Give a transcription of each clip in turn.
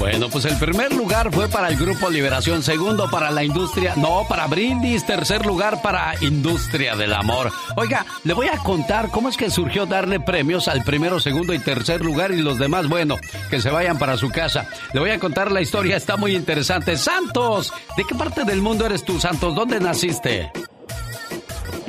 Bueno, pues el primer lugar fue para el Grupo Liberación, segundo para la industria, no, para Brindis, tercer lugar para Industria del Amor. Oiga, le voy a contar cómo es que surgió darle premios al primero, segundo y tercer lugar y los demás, bueno, que se vayan para su casa. Le voy a contar la historia, está muy interesante. Santos, ¿de qué parte del mundo eres tú, Santos? ¿Dónde naciste?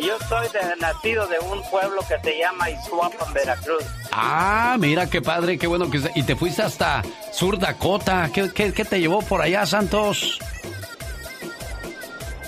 Yo soy de, nacido de un pueblo que se llama Isuapan, Veracruz. Ah, mira qué padre, qué bueno que... Y te fuiste hasta Sur Dakota. ¿Qué, qué, qué te llevó por allá, Santos?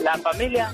La familia.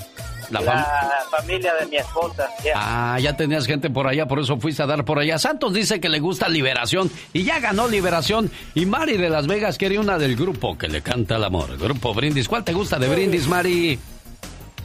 La, familia de mi esposa. Ah, ya tenías gente por allá, por eso fuiste a dar por allá. Santos dice que le gusta Liberación y ya ganó Liberación. Y Mari de Las Vegas quiere una del grupo que le canta el amor. Grupo Brindis. ¿Cuál te gusta de Brindis, Mari?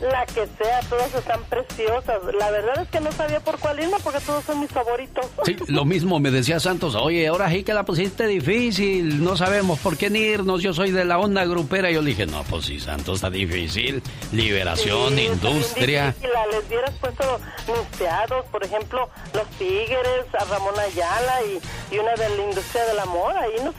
La que sea, todas están preciosas. La verdad es que no sabía por cuál irme porque todos son mis favoritos. Sí, lo mismo me decía Santos. Oye, ahora sí que la pusiste difícil. No sabemos por qué ni irnos. Yo soy de la onda grupera. Yo le dije, no, pues sí, Santos está difícil. Liberación, industria. Les hubieras puesto anunciados, por ejemplo, Los Tigres, a Ramón Ayala y, y, una de la industria del amor. Ahí nos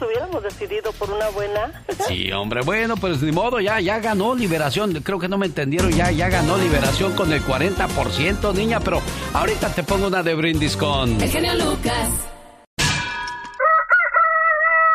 hubiéramos decidido por una buena. Sí, hombre, bueno, pues ni modo, ya, ya ganó Liberación. Creo que no me entendieron ya ya ganó Liberación con el 40%, niña, pero ahorita te pongo una de brindis con... El genio Lucas.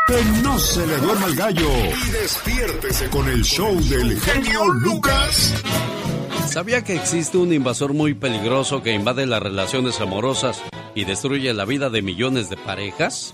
Que no se le duerma el gallo y despiértese con el show del genio Lucas. ¿Sabía que existe un invasor muy peligroso que invade las relaciones amorosas y destruye la vida de millones de parejas?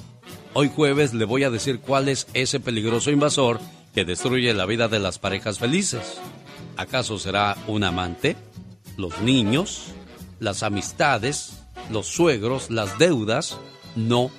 Hoy jueves le voy a decir cuál es ese peligroso invasor que destruye la vida de las parejas felices. ¿Acaso será un amante? ¿Los niños? ¿Las amistades? ¿Los suegros? ¿Las deudas? No.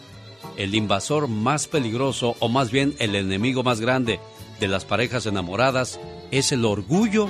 El invasor más peligroso, o más bien el enemigo más grande de las parejas enamoradas, es el orgullo.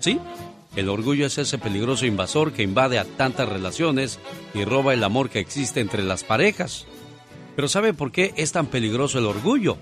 ¿Sí? El orgullo es ese peligroso invasor que invade a tantas relaciones y roba el amor que existe entre las parejas. Pero ¿sabe por qué es tan peligroso el orgullo?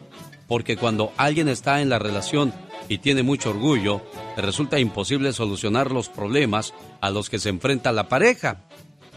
Porque cuando alguien está en la relación y tiene mucho orgullo, resulta imposible solucionar los problemas a los que se enfrenta la pareja.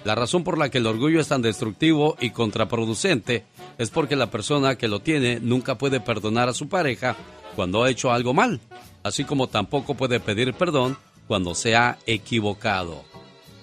La razón por la que el orgullo es tan destructivo y contraproducente es porque la persona que lo tiene nunca puede perdonar a su pareja cuando ha hecho algo mal, así como tampoco puede pedir perdón cuando se ha equivocado.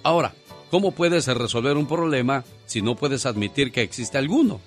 Ahora, ¿cómo puedes resolver un problema si no puedes admitir que existe alguno?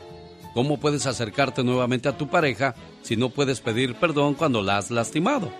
¿Cómo puedes acercarte nuevamente a tu pareja si no puedes pedir perdón cuando la has lastimado?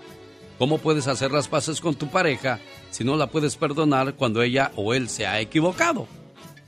¿Cómo puedes hacer las paces con tu pareja si no la puedes perdonar cuando ella o él se ha equivocado?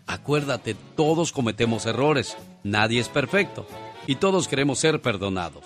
Acuérdate, todos cometemos errores, nadie es perfecto y todos queremos ser perdonados.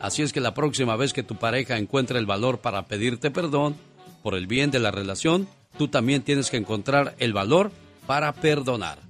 Así es que la próxima vez que tu pareja encuentre el valor para pedirte perdón, por el bien de la relación, tú también tienes que encontrar el valor para perdonar.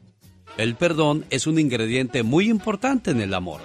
El perdón es un ingrediente muy importante en el amor.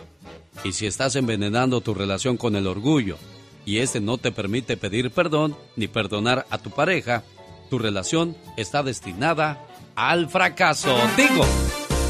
Y si estás envenenando tu relación con el orgullo y este no te permite pedir perdón ni perdonar a tu pareja, tu relación está destinada al fracaso. Digo,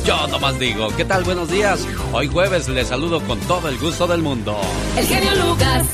yo nomás digo, ¿qué tal? Buenos días. Hoy jueves les saludo con todo el gusto del mundo. El genio Lucas.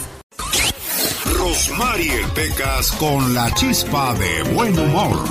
Rosmarie Pecas con la chispa de buen humor.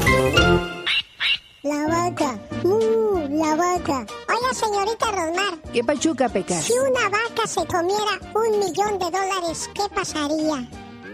La vaca, uh, la vaca. Oye, señorita Rosmar. ¿Qué pachuca, Pecas? Si una vaca se comiera un millón de dólares, ¿qué pasaría?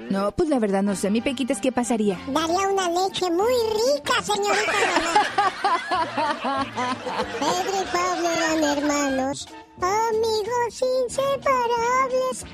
No, pues la verdad no sé. Mi Pequitas, ¿qué pasaría? Daría una leche muy rica, señorita Rosmar. Pedro y Pablo eran hermanos, amigos inseparables.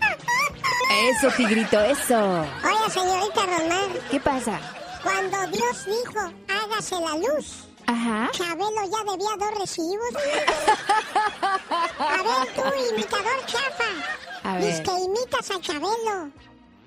Eso, tigrito, eso. Oye, señorita Román. ¿Qué pasa? Cuando Dios dijo, hágase la luz. Ajá. Chabelo ya debía dos recibos. A ver, tú, imitador chafa. A ver. que imitas a Chabelo.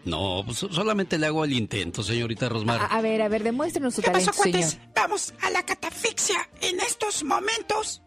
No, pues solamente le hago el intento, señorita Rosmar. A, a ver, a ver, demuéstrenos su ¿Qué pasó, talento, señor. cuates? Vamos a la catafixia en estos momentos.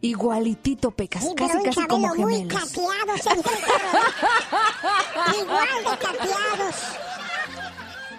Igualitito, Pecas, Sí, casi, un casi como muy gemelos. cateado, señorita Román. Igual de cateados.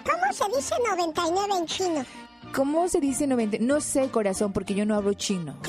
¿Cómo se dice 99 en chino? ¿Cómo se dice 90? No sé, corazón, porque yo no hablo chino.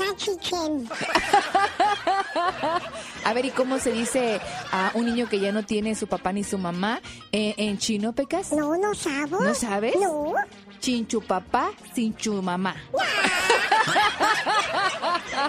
A ver, ¿y cómo se dice a un niño que ya no tiene su papá ni su mamá eh, en chino, Pecas? No, no sabo. ¿No sabes? No. Chinchu papá, sinchu mamá.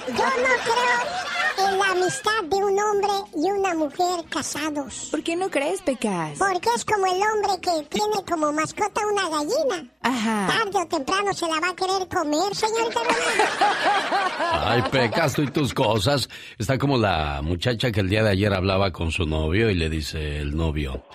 Yo no creo en la amistad de un hombre y una mujer casados. ¿Por qué no crees, Pecas? Porque es como el hombre que tiene como mascota una gallina. Ajá. Tarde o temprano se la va a querer comer, señorita Román. Ay, Pecas, tú y tus cosas. Está como la muchacha que el día de ayer hablaba con su novio y le dice el novio,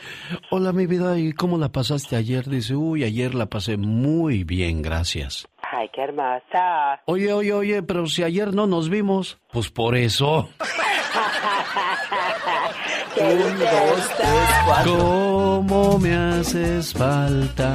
hola mi vida, ¿y cómo la pasaste ayer? Dice, uy, ayer la pasé muy bien, gracias. Ay, qué hermosa. Oye, oye, oye, pero si ayer no nos vimos, pues por eso. Un, dos, tres, cuatro. ¿Cómo me haces falta?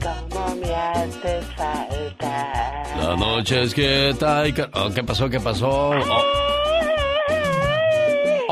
¿Cómo me hace falta? La noche es quieta y... Oh, ¿Qué pasó? ¿Qué pasó? Oh.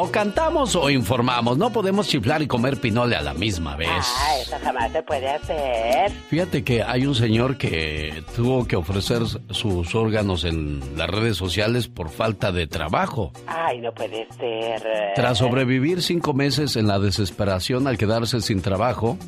O cantamos o informamos. No podemos chiflar y comer pinole a la misma vez. Ah, eso jamás se puede hacer. Fíjate que hay un señor que tuvo que ofrecer sus órganos en las redes sociales por falta de trabajo. Ay, no puede ser. Tras sobrevivir cinco meses en la desesperación al quedarse sin trabajo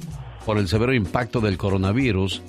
por el severo impacto del coronavirus,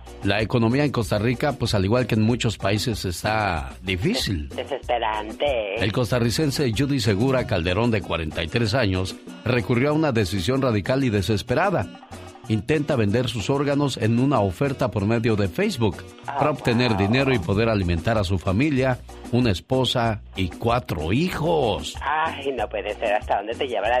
la economía en Costa Rica, pues al igual que en muchos países, está difícil. Desesperante. El costarricense Judy Segura Calderón, de 43 años, recurrió a una decisión radical y desesperada. Intenta vender sus órganos en una oferta por medio de Facebook para obtener dinero y poder alimentar a su familia, una esposa y cuatro hijos. Ay, no puede ser. ¿Hasta dónde te lleva la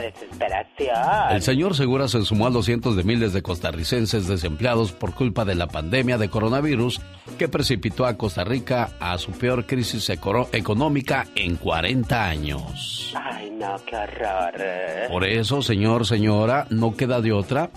desesperación? El señor Segura se sumó a los cientos de miles de costarricenses desempleados por culpa de la pandemia de coronavirus que precipitó a Costa Rica a su peor crisis eco- económica en 40 años. Ay, no, qué horror. Por eso, señor, señora, no queda de otra.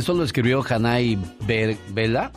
Esto lo escribió Hanay Vela,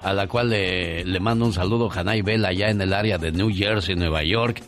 a la cual le, le mando un saludo, Hanay Vela, allá en el área de New Jersey, Nueva York.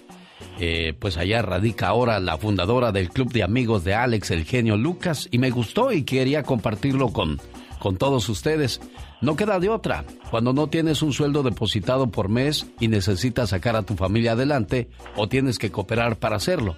Eh, pues allá radica ahora la fundadora del club de amigos de Alex, el genio Lucas, y me gustó y quería compartirlo con, con todos ustedes. No queda de otra. Cuando no tienes un sueldo depositado por mes y necesitas sacar a tu familia adelante, o tienes que cooperar para hacerlo.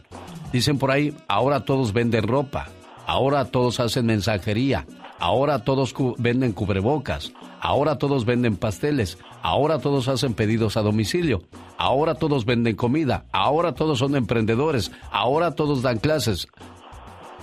Dicen por ahí, ahora todos venden ropa, ahora todos hacen mensajería, ahora todos venden cubrebocas, ahora todos venden pasteles, ahora todos hacen pedidos a domicilio, ahora todos venden comida, ahora todos son emprendedores, ahora todos dan clases.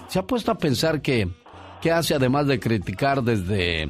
¿Se ha puesto a pensar que qué hace además de criticar desde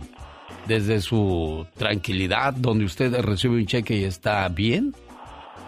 desde su tranquilidad donde usted recibe un cheque y está bien?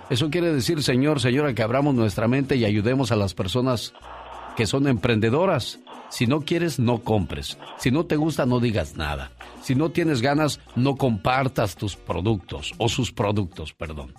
Eso quiere decir, señor, señora, que abramos nuestra mente y ayudemos a las personas que son emprendedoras. Si no quieres, no compres. Si no te gusta, no digas nada. Si no tienes ganas, no compartas tus productos o sus productos, perdón.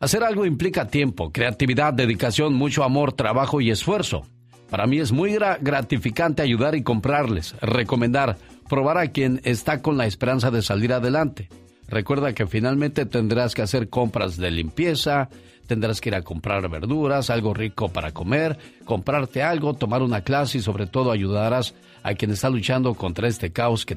Hacer algo implica tiempo, creatividad, dedicación, mucho amor, trabajo y esfuerzo. Para mí es muy gra- gratificante ayudar y comprarles, recomendar, probar a quien está con la esperanza de salir adelante. Recuerda que finalmente tendrás que hacer compras de limpieza, tendrás que ir a comprar verduras, algo rico para comer, comprarte algo, tomar una clase y sobre todo ayudarás a quien está luchando contra este caos que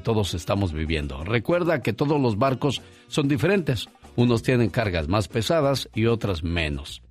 todos estamos viviendo. Recuerda que todos los barcos son diferentes. Unos tienen cargas más pesadas y otras menos.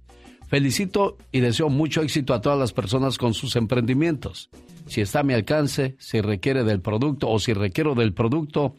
Felicito y deseo mucho éxito a todas las personas con sus emprendimientos. Si está a mi alcance, si requiere del producto o si requiero del producto,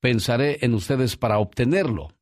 pensaré en ustedes para obtenerlo.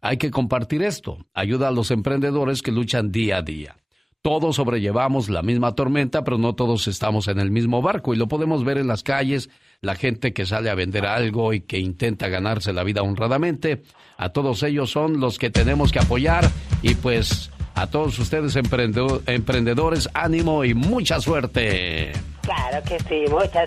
Hay que compartir esto. Ayuda a los emprendedores que luchan día a día. Todos sobrellevamos la misma tormenta, pero no todos estamos en el mismo barco y lo podemos ver en las calles, la gente que sale a vender algo y que intenta ganarse la vida honradamente. A todos ellos son los que tenemos que apoyar y pues a todos ustedes emprendedores, ánimo y mucha suerte. Claro que sí, mucha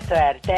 suerte.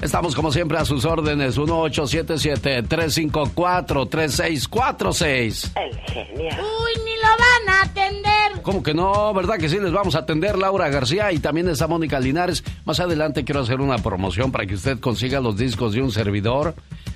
Estamos como siempre a sus órdenes, 1877-354-3646. El genio. Uy, ni lo van a atender. ¿Cómo que no? ¿Verdad que sí? Les vamos a atender Laura García y también está Mónica Linares. Más adelante quiero hacer una promoción para que usted consiga los discos de un servidor.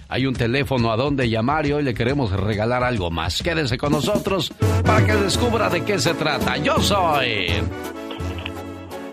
Hay un teléfono a donde llamar y hoy le queremos regalar algo más. Quédense con nosotros para que descubra de qué se trata. Yo soy...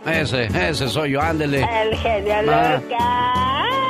Ese, ese soy yo, ándele. El genio Ah. Lucas.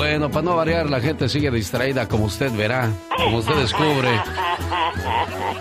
Bueno, para no variar, la gente sigue distraída, como usted verá, como usted descubre.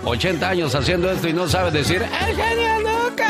80 años haciendo esto y no sabe decir, ¡El genio Lucas!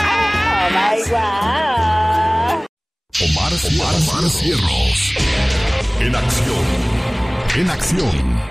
Oh my God. Omar, Omar, Omar Cierros. En acción. En acción.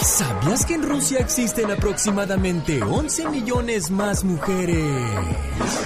¿Sabías que en Rusia existen aproximadamente 11 millones más mujeres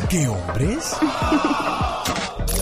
que hombres?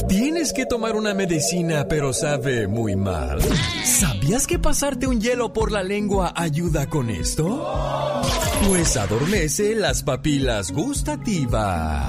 ¿Tienes que tomar una medicina pero sabe muy mal? ¿Sabías que pasarte un hielo por la lengua ayuda con esto? Pues adormece las papilas gustativas.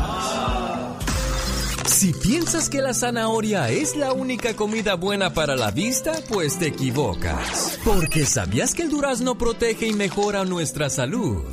Si piensas que la zanahoria es la única comida buena para la vista, pues te equivocas. Porque ¿sabías que el durazno protege y mejora nuestra salud?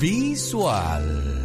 Visual.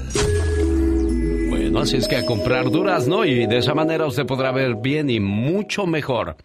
Bueno, así es que a comprar durazno y de esa manera usted podrá ver bien y mucho mejor.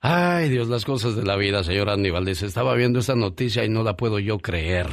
Ay, Dios, las cosas de la vida, señor Aníbal. Dice, estaba viendo esta noticia y no la puedo yo creer.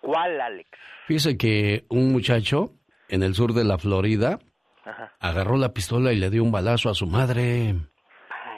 ¿Cuál, Alex? Fíjese que un muchacho en el sur de la Florida Ajá. agarró la pistola y le dio un balazo a su madre.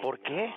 ¿Por qué?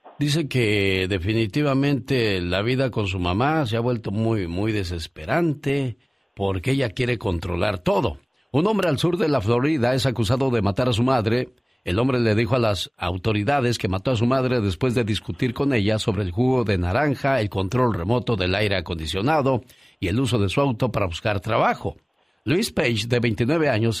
Dice que definitivamente la vida con su mamá se ha vuelto muy, muy desesperante porque ella quiere controlar todo. Un hombre al sur de la Florida es acusado de matar a su madre. El hombre le dijo a las autoridades que mató a su madre después de discutir con ella sobre el jugo de naranja, el control remoto del aire acondicionado y el uso de su auto para buscar trabajo. Luis Page, de 29 años,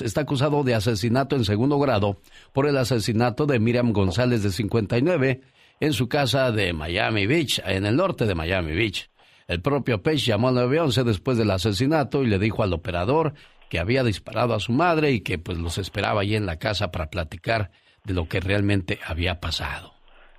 está acusado de asesinato en segundo grado por el asesinato de Miriam González, de 59, en su casa de Miami Beach, en el norte de Miami Beach. El propio Page llamó al 911 después del asesinato y le dijo al operador que había disparado a su madre y que pues los esperaba allí en la casa para platicar de lo que realmente había pasado.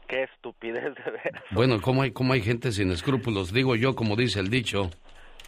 Qué estupidez de ver. Bueno, ¿cómo hay, cómo hay gente sin escrúpulos? Digo yo, como dice el dicho,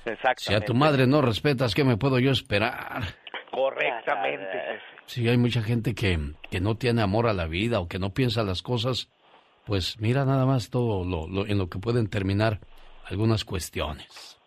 Exactamente. si a tu madre no respetas, ¿qué me puedo yo esperar? Correctamente. Sí, hay mucha gente que, que no tiene amor a la vida o que no piensa las cosas, pues mira nada más todo lo, lo- en lo que pueden terminar algunas cuestiones.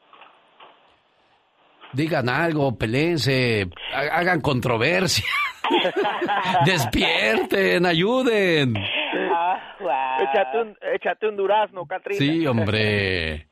Digan algo, peleense, ha- hagan controversia, despierten, ayuden. Échate un, échate un durazno, Catrina. Sí, hombre,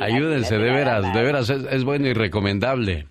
ayúdense, de veras, de veras, es, es bueno y recomendable.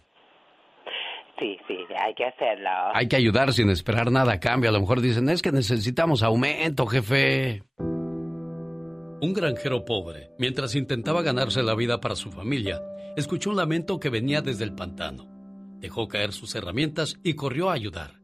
Sí, sí, hay que hacerlo. Hay que ayudar sin esperar nada a cambio. A lo mejor dicen, es que necesitamos aumento, jefe. Un granjero pobre, mientras intentaba ganarse la vida para su familia, escuchó un lamento que venía desde el pantano. Dejó caer sus herramientas y corrió a ayudar.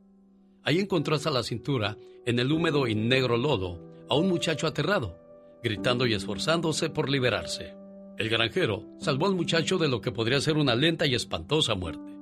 Ahí encontró hasta la cintura, en el húmedo y negro lodo, a un muchacho aterrado, gritando y esforzándose por liberarse. El granjero salvó al muchacho de lo que podría ser una lenta y espantosa muerte.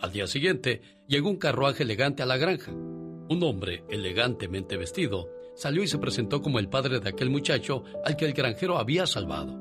Al día siguiente, llegó un carruaje elegante a la granja. Un hombre, elegantemente vestido, salió y se presentó como el padre de aquel muchacho al que el granjero había salvado.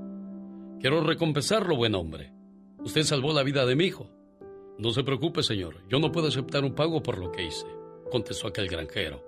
Quiero recompensarlo, buen hombre. Usted salvó la vida de mi hijo. No se preocupe, señor. Yo no puedo aceptar un pago por lo que hice, contestó aquel granjero.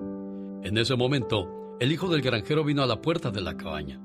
En ese momento, el hijo del granjero vino a la puerta de la cabaña.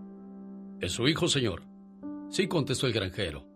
¿Es su hijo, señor? Sí, contestó el granjero,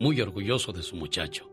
muy orgulloso de su muchacho.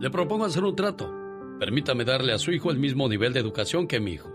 Le propongo hacer un trato. Permítame darle a su hijo el mismo nivel de educación que mi hijo.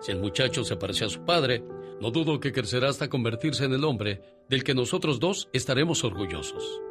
Si el muchacho se parece a su padre, no dudo que crecerá hasta convertirse en el hombre del que nosotros dos estaremos orgullosos.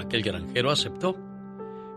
Aquel granjero aceptó.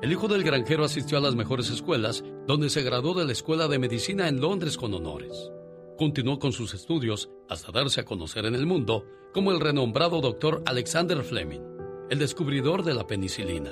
El hijo del granjero asistió a las mejores escuelas, donde se graduó de la Escuela de Medicina en Londres con honores. Continuó con sus estudios hasta darse a conocer en el mundo como el renombrado doctor Alexander Fleming, el descubridor de la penicilina.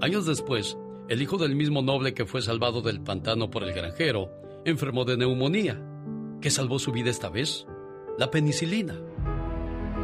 Años después, el hijo del mismo noble que fue salvado del pantano por el granjero enfermó de neumonía. ¿Qué salvó su vida esta vez? La penicilina.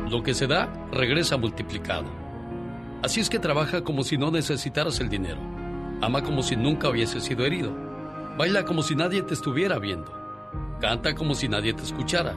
Lo que se da regresa multiplicado. Así es que trabaja como si no necesitaras el dinero. Ama como si nunca hubiese sido herido. Baila como si nadie te estuviera viendo. Canta como si nadie te escuchara.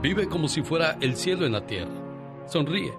Vive como si fuera el cielo en la tierra. Sonríe.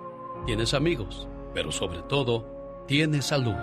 Tienes amigos. Pero sobre todo, tienes salud.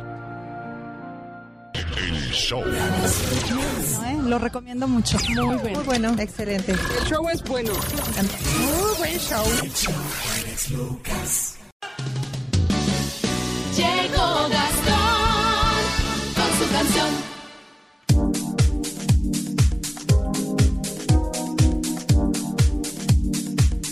El show. ¿eh? Lo recomiendo mucho. Muy bueno. Muy bueno. Excelente. El show es bueno. Muy buen show.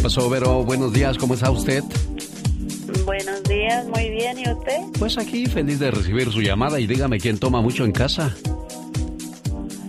¿Qué pasó, Vero? Buenos días, ¿cómo está usted? Buenos días, muy bien, ¿y usted? Pues aquí feliz de recibir su llamada y dígame quién toma mucho en casa.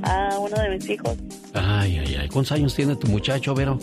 Ah, uno de mis hijos. Ay, ay, ay. ¿Cuántos años tiene tu muchacho, Vero?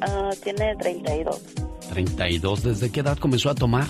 Ah, tiene 32. 32. ¿Desde qué edad comenzó a tomar?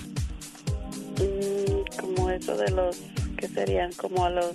Mm, como eso de los, que serían como a los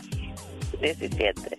17.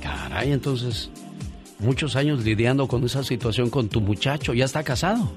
Caray, entonces, muchos años lidiando con esa situación con tu muchacho. ¿Ya está casado?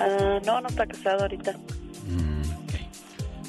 Ah, no, no está casado ahorita.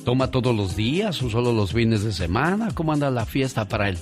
¿Toma todos los días o solo los fines de semana? ¿Cómo anda la fiesta para él?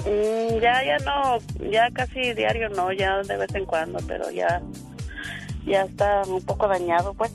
Mm, ya, ya no, ya casi diario no, ya de vez en cuando, pero ya, ya está un poco dañado, pues.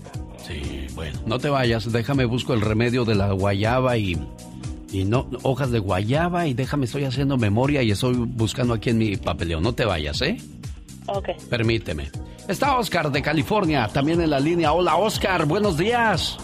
Sí, bueno, no te vayas, déjame busco el remedio de la guayaba y, y no, hojas de guayaba y déjame, estoy haciendo memoria y estoy buscando aquí en mi papeleo. No te vayas, ¿eh? Ok. Permíteme. Está Oscar de California, también en la línea. Hola, Oscar, buenos días.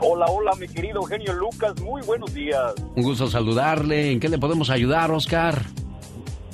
Hola, hola, mi querido Eugenio Lucas, muy buenos días. Un gusto saludarle. ¿En qué le podemos ayudar, Oscar?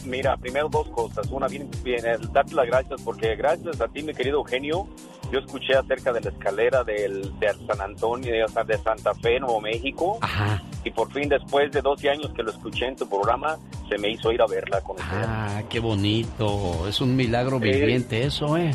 Mira, primero dos cosas. Una, bien, bien, eh, darte las gracias porque gracias a ti, mi querido Eugenio, yo escuché acerca de la escalera del, de San Antonio, de, de Santa Fe, Nuevo México. Ajá. Y por fin, después de 12 años que lo escuché en tu programa, se me hizo ir a verla con usted. Ah, qué bonito. Es un milagro Sí. viviente eso, ¿eh?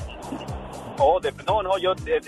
Oh, de- no, no, yo de-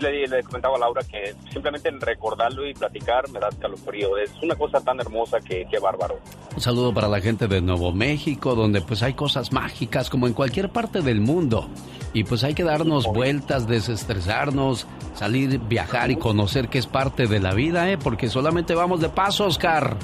le, le comentaba a Laura que simplemente en recordarlo y platicar me da escalofrío. Es una cosa tan hermosa que, que bárbaro. Un saludo para la gente de Nuevo México, donde pues hay cosas mágicas como en cualquier parte del mundo. Y pues hay que darnos vueltas, desestresarnos, salir, viajar y conocer que es parte de la vida, ¿eh? Porque solamente vamos de paso, Oscar.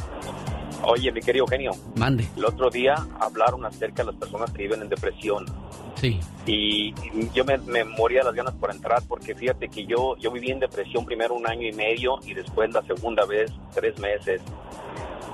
Oye, mi querido Eugenio, Mande. el otro día hablaron acerca de las personas que viven en depresión. Sí. Y yo me, me moría las ganas por entrar porque fíjate que yo, yo viví en depresión primero un año y medio y después la segunda vez tres meses.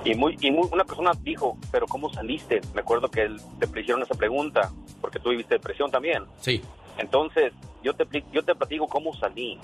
Y, muy, y muy- una persona dijo, pero ¿cómo saliste? Me acuerdo que él- te hicieron esa pregunta porque tú viviste depresión también. Sí. Entonces, yo te, yo te platico cómo salí.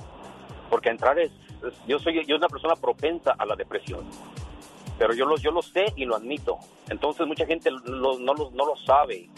Porque entrar es, es- yo soy yo una persona propensa a la depresión. Pero yo lo, yo lo sé y lo admito. Entonces, mucha gente no, lo, no lo sabe.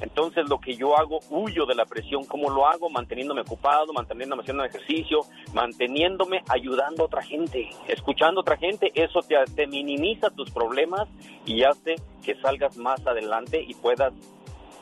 Entonces, lo que yo hago, huyo de la presión. ¿Cómo lo hago? Manteniéndome ocupado, manteniéndome haciendo ejercicio, manteniéndome ayudando a otra gente, escuchando a otra gente. Eso te, te minimiza tus problemas y hace que salgas más adelante y puedas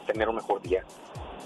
tener un mejor día.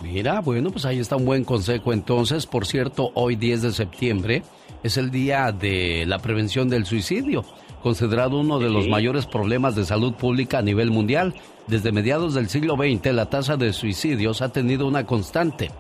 Mira, bueno, pues ahí está un buen consejo. Entonces, por cierto, hoy 10 de septiembre es el día de la prevención del suicidio, considerado uno de los Sí. mayores problemas de salud pública a nivel mundial. Desde mediados del siglo XX, la tasa de suicidios ha tenido una constante,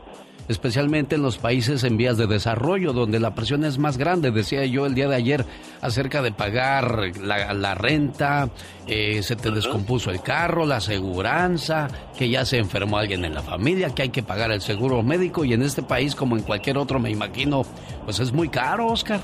especialmente en los países en vías de desarrollo, donde la presión es más grande. Decía yo el día de ayer acerca de pagar la, la renta, eh, se te descompuso el carro, la aseguranza, que ya se enfermó alguien en la familia, que hay que pagar el seguro médico y en este país como en cualquier otro me imagino, pues es muy caro, Oscar.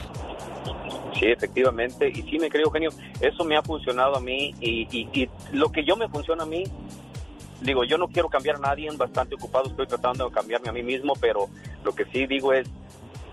Sí, efectivamente. Y sí, me creo, genio, eso me ha funcionado a mí y, y- lo que yo me funciona a mí, digo, yo no quiero cambiar a nadie, bastante ocupado estoy tratando de cambiarme a mí mismo, pero lo que sí digo es,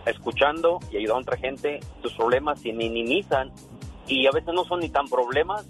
escuchando y ayudando a otra gente, tus problemas se minimizan y a veces no son ni tan problemas,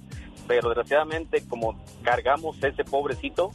pero desgraciadamente como cargamos ese pobrecito,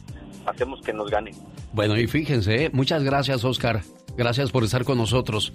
hacemos que nos gane. Bueno, y fíjense, ¿eh? muchas gracias, Oscar. Gracias por estar con nosotros.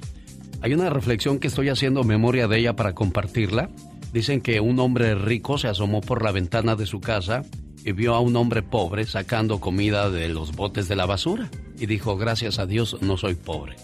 Hay una reflexión que estoy haciendo memoria de ella para compartirla. Dicen que un hombre rico se asomó por la ventana de su casa y vio a un hombre pobre sacando comida de los botes de la basura y dijo, gracias a Dios no soy pobre.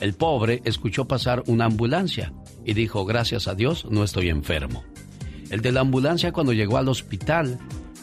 El pobre escuchó pasar una ambulancia y dijo, gracias a Dios no estoy enfermo. El de la ambulancia cuando llegó al hospital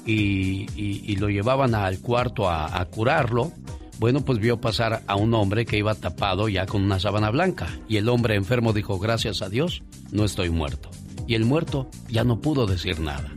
y, lo llevaban al cuarto a curarlo, bueno, pues vio pasar a un hombre que iba tapado ya con una sábana blanca. Y el hombre enfermo dijo, gracias a Dios, no estoy muerto. y el muerto ya no pudo decir nada.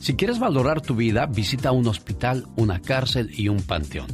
Si quieres valorar tu vida, visita un hospital, una cárcel y un panteón.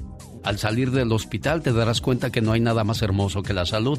Al salir del hospital te darás cuenta que no hay nada más hermoso que la salud.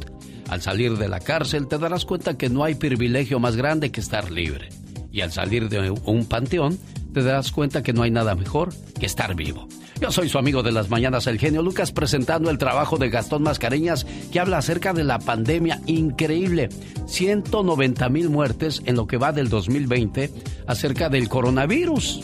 Al salir de la cárcel te darás cuenta que no hay privilegio más grande que estar libre. Y al salir de un panteón te darás cuenta que no hay nada mejor que estar vivo. Yo soy su amigo de las mañanas, el genio Lucas, presentando el trabajo de Gastón Mascareñas, que habla acerca de la pandemia increíble. 190 mil muertes en lo que va del 2020 acerca del coronavirus.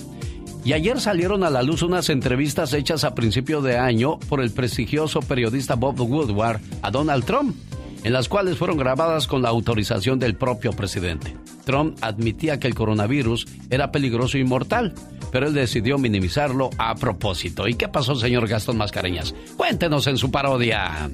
Y ayer salieron a la luz unas entrevistas hechas a principio de año por el prestigioso periodista Bob Woodward a Donald Trump, en las cuales fueron grabadas con la autorización del propio presidente. Trump admitía que el coronavirus era peligroso y mortal, pero él decidió minimizarlo a propósito. ¿Y qué pasó, señor Gastón Mascareñas? Cuéntenos en su parodia.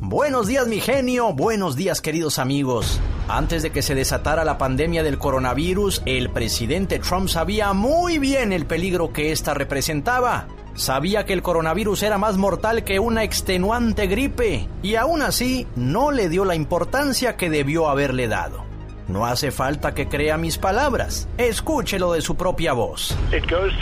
Buenos días, mi genio. Buenos días, queridos amigos. Antes de que se desatara la pandemia del coronavirus, el presidente Trump sabía muy bien el peligro que ésta representaba. Sabía que el coronavirus era más mortal que una extenuante gripe y aún así no le dio la importancia que debió haberle dado. No hace falta que crea mis palabras. Escúchelo de su propia voz. It goes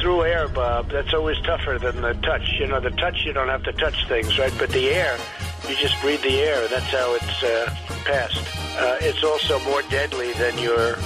through air, Bob. That's always tougher than the touch. You know, the touch you don't have to touch things, right? But the air, you just breathe the air. That's how it's uh, passed. Uh, it's also more deadly than your,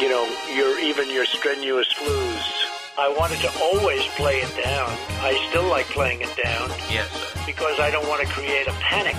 you know, your even your strenuous flus. I wanted to always play it down. I still like playing it down. Yes, sir. Because I don't want to create a panic.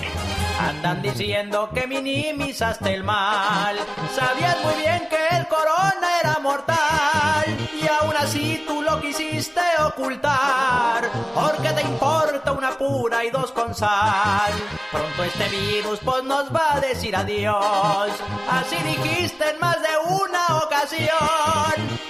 Andan diciendo que minimizaste el mal. Sabías muy bien que el corona era mortal. Y aún así tú lo quisiste ocultar. Porque te importa una pura y dos con sal. Pronto este virus pues nos va a decir adiós. Así dijiste en más de una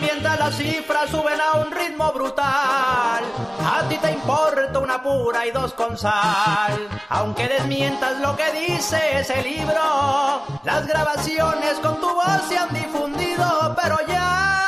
Mientras las cifras suben a un ritmo brutal. A ti te importa una pura y dos con sal. Aunque desmientas lo que dice ese libro, las grabaciones con tu voz se han difundido, pero ya.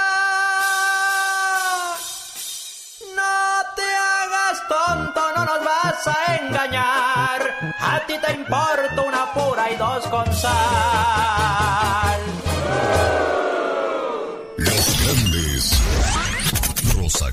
No te hagas tonto, no nos vas a engañar. A ti te importa una pura y dos con sal.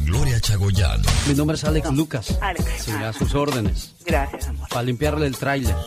Gloria Chagoyán. Mi nombre es Alex Lucas. Alex. Sí, a sus órdenes. Gracias, amor. Para limpiarle el tráiler.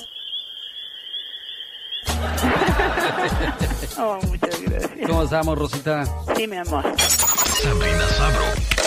Oh, muchas gracias. ¿Cómo estamos, Rosita? Sí, mi amor. Sabrina Sabro.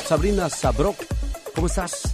Sabrina Sabrok, ¿cómo estás?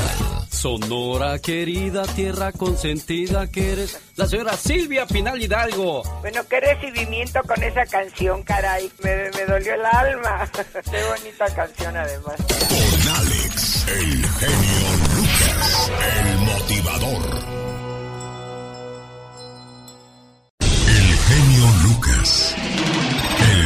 Sonora querida, tierra consentida que eres. La señora Silvia Pinal Hidalgo. Bueno, qué recibimiento con esa canción, caray. Me, me dolió el alma. qué bonita canción, además. Con Alex, el genio Lucas, el motivador.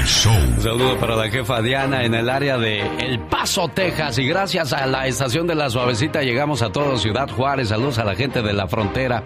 Show. Un saludo para la jefa Diana en el área de El Paso, Texas. Y gracias a la estación de la Suavecita llegamos a toda Ciudad Juárez. Saludos a la gente de la frontera.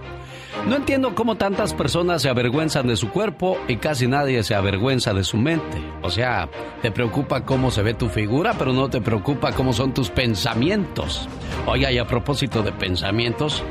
No entiendo cómo tantas personas se avergüenzan de su cuerpo y casi nadie se avergüenza de su mente. O sea, te preocupa cómo se ve tu figura, pero no te preocupa cómo son tus pensamientos. Oye, y a propósito de pensamientos,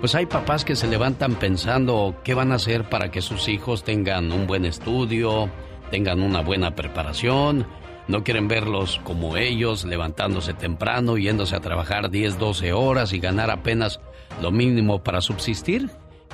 pues hay papás que se levantan pensando qué van a hacer para que sus hijos tengan un buen estudio, tengan una buena preparación. No quieren verlos como ellos, levantándose temprano, yéndose a trabajar 10, 12 horas y ganar apenas lo mínimo para subsistir.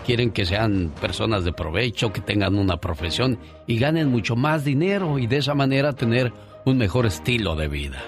Quieren que sean personas de provecho, que tengan una profesión y ganen mucho más dinero y de esa manera tener un mejor estilo de vida.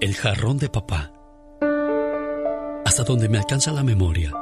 El jarrón de papá. Hasta donde me alcanza la memoria,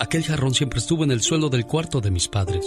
aquel jarrón siempre estuvo en el suelo del cuarto de mis padres,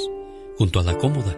junto a la cómoda.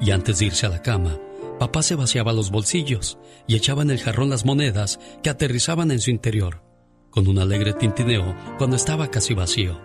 Y antes de irse a la cama, papá se vaciaba los bolsillos y echaba en el jarrón las monedas que aterrizaban en su interior, con un alegre tintineo cuando estaba casi vacío.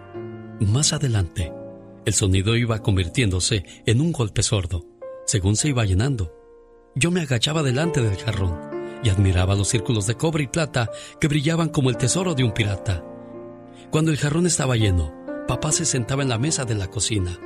Más adelante, el sonido iba convirtiéndose en un golpe sordo, según se iba llenando. Yo me agachaba delante del jarrón y admiraba los círculos de cobre y plata que brillaban como el tesoro de un pirata. Cuando el jarrón estaba lleno, papá se sentaba en la mesa de la cocina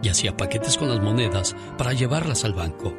y hacía paquetes con las monedas para llevarlas al banco.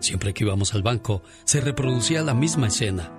Siempre que íbamos al banco, se reproducía la misma escena.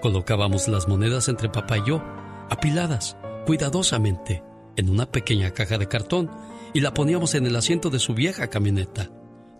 Colocábamos las monedas entre papá y yo, apiladas, cuidadosamente, en una pequeña caja de cartón y la poníamos en el asiento de su vieja camioneta.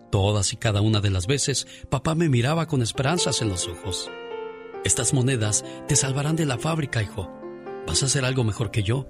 Todas y cada una de las veces, papá me miraba con esperanzas en los ojos. Estas monedas te salvarán de la fábrica, hijo. Vas a hacer algo mejor que yo.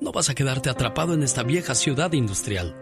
No vas a quedarte atrapado en esta vieja ciudad industrial.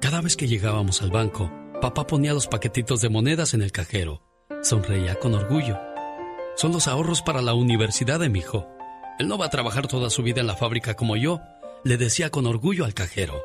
Cada vez que llegábamos al banco, papá ponía los paquetitos de monedas en el cajero. Sonreía con orgullo. Son los ahorros para la universidad de mi hijo. Él no va a trabajar toda su vida en la fábrica como yo, le decía con orgullo al cajero.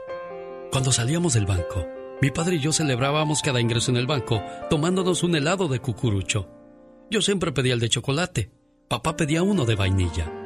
Cuando salíamos del banco, mi padre y yo celebrábamos cada ingreso en el banco tomándonos un helado de cucurucho. Yo siempre pedía el de chocolate, papá pedía uno de vainilla.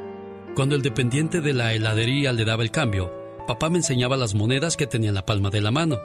Cuando el dependiente de la heladería le daba el cambio, papá me enseñaba las monedas que tenía en la palma de la mano.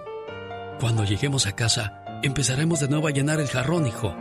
Cuando lleguemos a casa, empezaremos de nuevo a llenar el jarrón, hijo.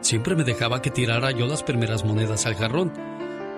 Siempre me dejaba que tirara yo las primeras monedas al jarrón.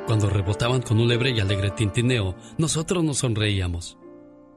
Cuando rebotaban con un lebre y alegre tintineo, nosotros nos sonreíamos.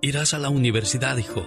Irás a la universidad, hijo,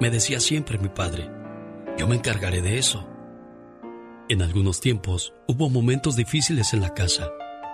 me decía siempre mi padre. Yo me encargaré de eso. En algunos tiempos hubo momentos difíciles en la casa,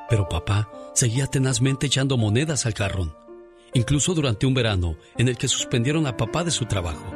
pero papá seguía tenazmente echando monedas al jarrón, incluso durante un verano en el que suspendieron a papá de su trabajo.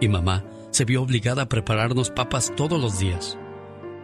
Y mamá se vio obligada a prepararnos papas todos los días.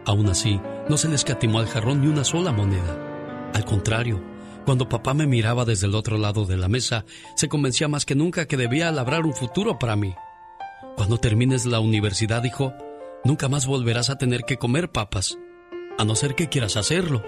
Aún así, no se le escatimó al jarrón ni una sola moneda. Al contrario, cuando papá me miraba desde el otro lado de la mesa, se convencía más que nunca que debía labrar un futuro para mí. Cuando termines la universidad, hijo, nunca más volverás a tener que comer papas, a no ser que quieras hacerlo.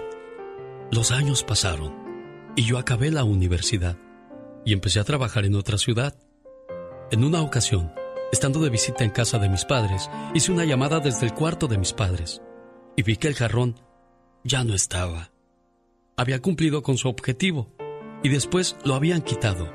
Los años pasaron y yo acabé la universidad y empecé a trabajar en otra ciudad. En una ocasión, estando de visita en casa de mis padres, hice una llamada desde el cuarto de mis padres y vi que el jarrón ya no estaba. Había cumplido con su objetivo y después lo habían quitado.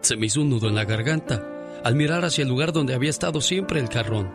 Se me hizo un nudo en la garganta al mirar hacia el lugar donde había estado siempre el jarrón.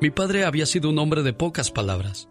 Mi padre había sido un hombre de pocas palabras,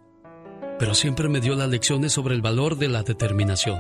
pero siempre me dio las lecciones sobre el valor de la determinación,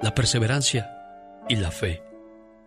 la perseverancia y la fe.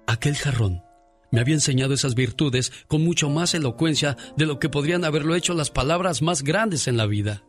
Aquel jarrón me había enseñado esas virtudes con mucho más elocuencia de lo que podrían haberlo hecho las palabras más grandes en la vida.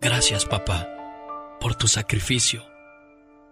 Gracias, papá, por tu sacrificio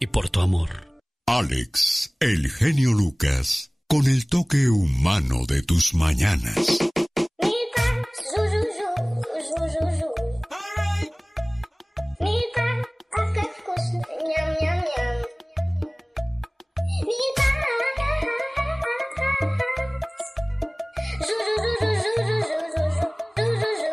y por tu amor. Alex, el genio Lucas con el toque humano de tus mañanas.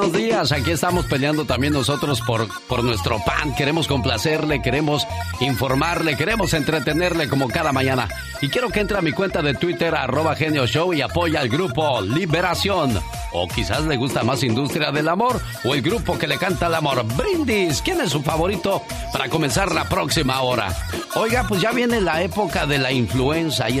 Buenos días, aquí estamos peleando también nosotros por, por nuestro pan. Queremos complacerle, queremos informarle, queremos entretenerle como cada mañana. Y quiero que entre a mi cuenta de Twitter, arroba Genio Show, y apoya al grupo Liberación. O quizás le gusta más Industria del Amor o el grupo que le canta el amor, Brindis. ¿Quién es su favorito para comenzar la próxima hora? Oiga, pues ya viene la época de la influenza y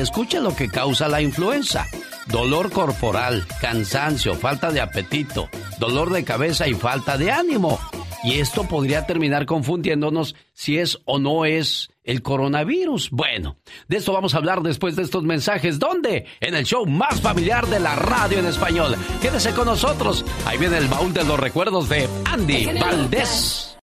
escuche lo que causa la influenza dolor corporal, cansancio, falta de apetito, dolor de cabeza y falta de ánimo. Y esto podría terminar confundiéndonos si es o no es el coronavirus. Bueno, de esto vamos a hablar después de estos mensajes. ¿Dónde? En el show más familiar de la radio en español. Quédese con nosotros. Ahí viene el baúl de los recuerdos de Andy Valdés.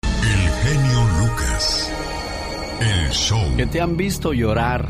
El genio Lucas. El show. Que te han visto llorar.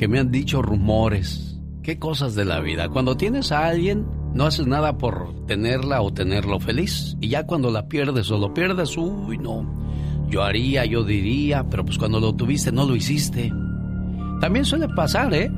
Que me han dicho rumores qué cosas de la vida. Cuando tienes a alguien, no haces nada por tenerla o tenerlo feliz. Y ya cuando la pierdes o lo pierdes, uy, no. Yo haría, yo diría, pero pues cuando lo tuviste no lo hiciste. También suele pasar, ¿eh?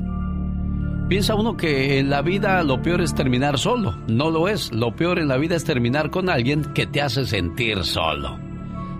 Piensa uno que en la vida lo peor es terminar solo. No lo es. Lo peor en la vida es terminar con alguien que te hace sentir solo.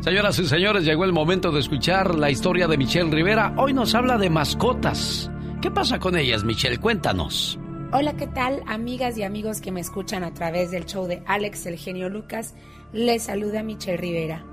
Señoras y señores, llegó el momento de escuchar la historia de Michelle Rivera. Hoy nos habla de mascotas. ¿Qué pasa con ellas, Michelle? Cuéntanos. Hola, ¿qué tal, amigas y amigos que me escuchan a través del show de Alex el genio Lucas? Les saluda Michelle Rivera.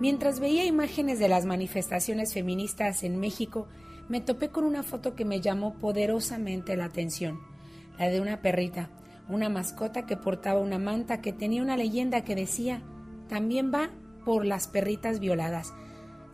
Mientras veía imágenes de las manifestaciones feministas en México, me topé con una foto que me llamó poderosamente la atención, la de una perrita, una mascota que portaba una manta que tenía una leyenda que decía, también va por las perritas violadas.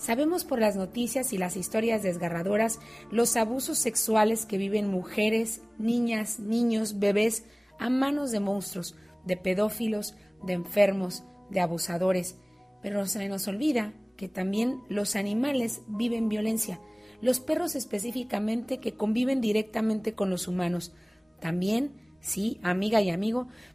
Sabemos por las noticias y las historias desgarradoras los abusos sexuales que viven mujeres, niñas, niños, bebés a manos de monstruos, de pedófilos, de enfermos, de abusadores. Pero se nos olvida que también los animales viven violencia, los perros específicamente que conviven directamente con los humanos. También, sí, amiga y amigo,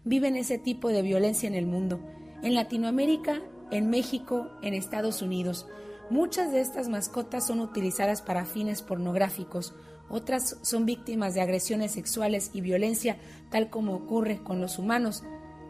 viven ese tipo de violencia en el mundo. En Latinoamérica, en México, en Estados Unidos. Muchas de estas mascotas son utilizadas para fines pornográficos, otras son víctimas de agresiones sexuales y violencia, tal como ocurre con los humanos.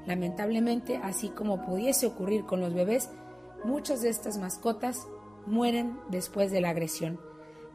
Lamentablemente, así como pudiese ocurrir con los bebés, muchas de estas mascotas mueren después de la agresión.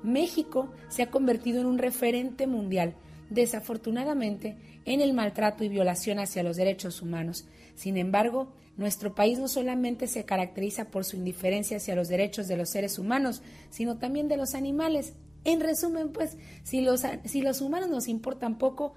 México se ha convertido en un referente mundial, desafortunadamente, en el maltrato y violación hacia los derechos humanos. Sin embargo, nuestro país no solamente se caracteriza por su indiferencia hacia los derechos de los seres humanos, sino también de los animales. En resumen, pues, si los, si los humanos nos importan poco,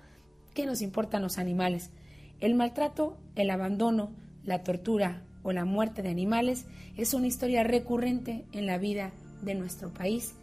¿qué nos importan los animales? El maltrato, el abandono, la tortura o la muerte de animales es una historia recurrente en la vida de nuestro país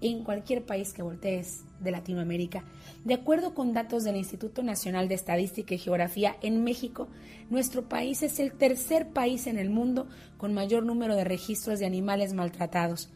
en cualquier país que voltees de Latinoamérica. De acuerdo con datos del Instituto Nacional de Estadística y Geografía, en México, nuestro país es el tercer país en el mundo con mayor número de registros de animales maltratados.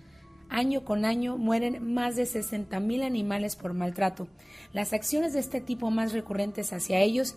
Año con año mueren más de 60.000 animales por maltrato. Las acciones de este tipo más recurrentes hacia ellos,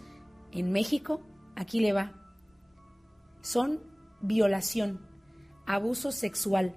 en México, aquí le va, son violación, abuso sexual,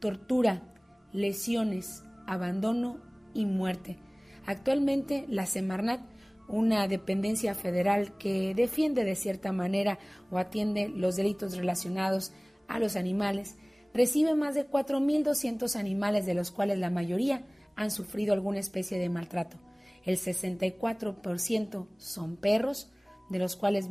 tortura, lesiones, abandono y muerte. Actualmente la Semarnat, una dependencia federal que defiende de cierta manera o atiende los delitos relacionados a los animales, recibe más de 4.200 animales de los cuales la mayoría han sufrido alguna especie de maltrato. El 64% son perros, de los cuales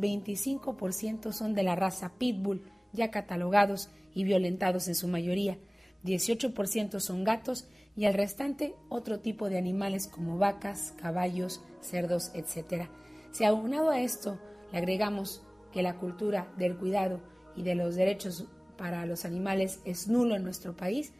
25% son de la raza pitbull, ya catalogados y violentados en su mayoría. 18% son gatos y el restante otro tipo de animales como vacas, caballos, cerdos, etc. Si aunado a esto le agregamos que la cultura del cuidado y de los derechos para los animales es nulo en nuestro país,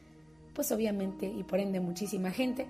pues obviamente y por ende muchísima gente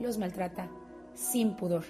los maltrata sin pudor.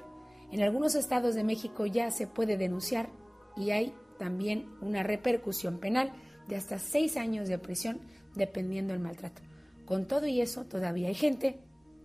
En algunos estados de México ya se puede denunciar y hay también una repercusión penal de hasta seis años de prisión dependiendo del maltrato. Con todo y eso, todavía hay gente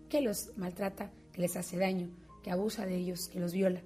que los maltrata, que les hace daño, que abusa de ellos, que los viola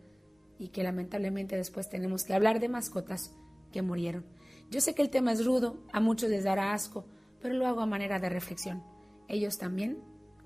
y que lamentablemente después tenemos que hablar de mascotas que murieron. Yo sé que el tema es rudo, a muchos les dará asco, pero lo hago a manera de reflexión. Ellos también,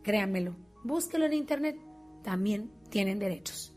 créanmelo, búsquelo en internet, también tienen derechos.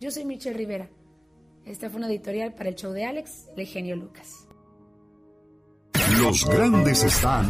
Yo soy Michelle Rivera. Esta fue una editorial para el show de Alex, el genio Lucas. Los grandes están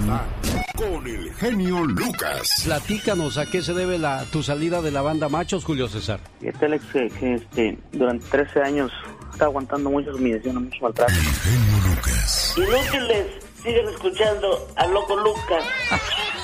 con el genio Lucas. Platícanos a qué se debe la, tu salida de la banda Machos, Julio César. Este Alex, que, que, este, durante 13 años está aguantando muchas humillaciones, mucho maltrato. El genio Lucas. Inútiles, siguen escuchando al loco Lucas.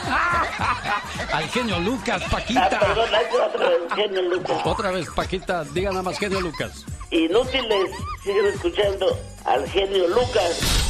Al genio Lucas, Paquita. Ah, perdón, otra vez, genio Lucas. Otra vez, Paquita, diga nada más genio Lucas. Inútiles, siguen escuchando al genio Lucas.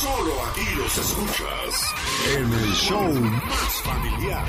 Solo aquí los escuchas. En el show más familiar.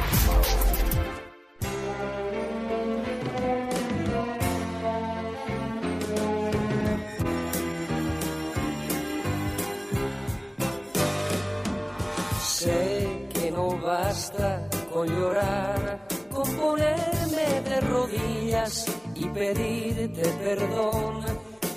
Sé que no basta con llorar, con ponerme de rodillas y pedirte perdón.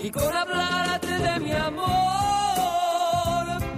Y con hablarte de mi amor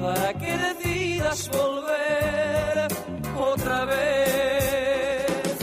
para que decidas volver otra vez.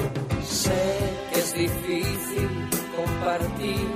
Sé que es difícil compartir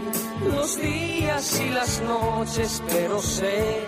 los días y las noches, pero sé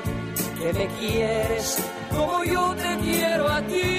que me quieres como yo te quiero a ti.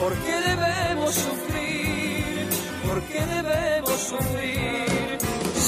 ¿Por qué debemos sufrir? ¿Por qué debemos sufrir?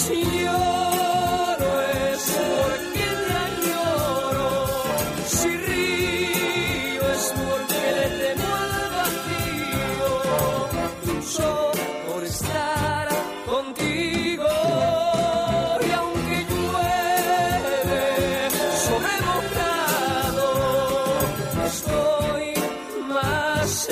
Si lloro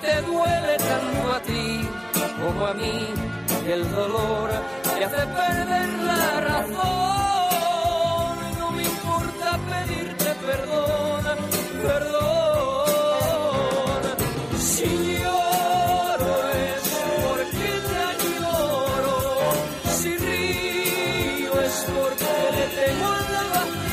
te duele tanto a ti como a mí el dolor te hace perder la razón. No me importa pedirte perdón, perdón.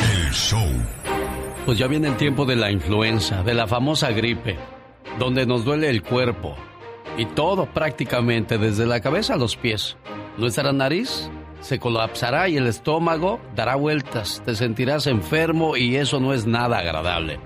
El show. Pues ya viene el tiempo de la influenza, de la famosa gripe, donde nos duele el cuerpo y todo prácticamente desde la cabeza a los pies. Nuestra nariz se colapsará y el estómago dará vueltas, te sentirás enfermo y eso no es nada agradable.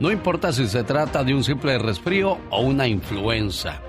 No importa si se trata de un simple resfrío o una influenza.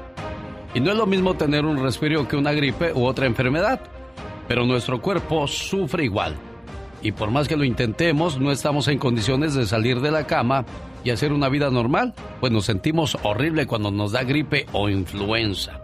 Y no es lo mismo tener un resfrío que una gripe u otra enfermedad, pero nuestro cuerpo sufre igual. Y por más que lo intentemos, no estamos en condiciones de salir de la cama y hacer una vida normal, pues nos sentimos horrible cuando nos da gripe o influenza.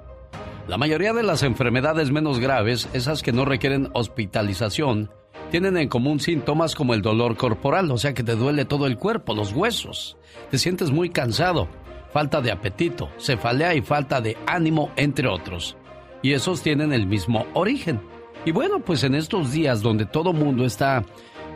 La mayoría de las enfermedades menos graves, esas que no requieren hospitalización, tienen en común síntomas como el dolor corporal, o sea que te duele todo el cuerpo, los huesos, te sientes muy cansado, falta de apetito, cefalea y falta de ánimo, entre otros. Y esos tienen el mismo origen. Y bueno, pues en estos días donde todo mundo está,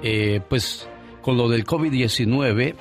eh, pues, con lo del COVID-19,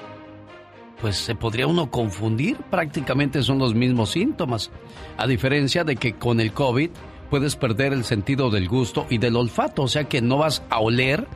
pues se podría uno confundir, prácticamente son los mismos síntomas, a diferencia de que con el COVID puedes perder el sentido del gusto y del olfato, o sea que no vas a oler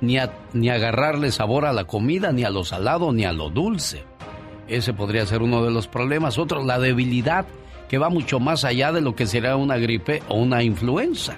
ni a, ni agarrarle sabor a la comida, ni a lo salado, ni a lo dulce. Ese podría ser uno de los problemas. Otro, la debilidad, que va mucho más allá de lo que será una gripe o una influenza.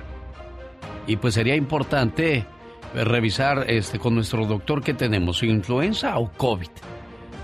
Y pues sería importante eh, revisar este, con nuestro doctor qué tenemos, influenza o COVID.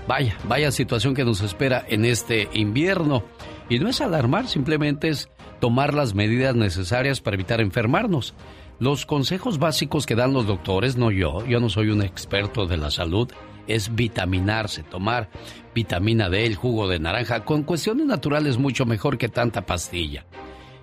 Vaya, vaya situación que nos espera en este invierno. Y no es alarmar, simplemente es tomar las medidas necesarias para evitar enfermarnos. Los consejos básicos que dan los doctores, no yo, yo no soy un experto de la salud, es vitaminarse, tomar vitamina D, el jugo de naranja, con cuestiones naturales mucho mejor que tanta pastilla.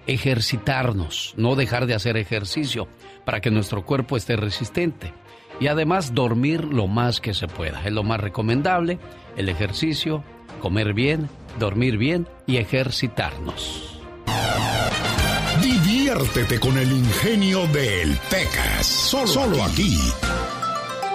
Ejercitarnos, no dejar de hacer ejercicio para que nuestro cuerpo esté resistente. Y además dormir lo más que se pueda. Es lo más recomendable, el ejercicio, comer bien, dormir bien y ejercitarnos. Diviértete con el ingenio del Pecas. Solo, solo aquí.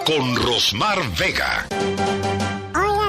Con Rosmar Vega.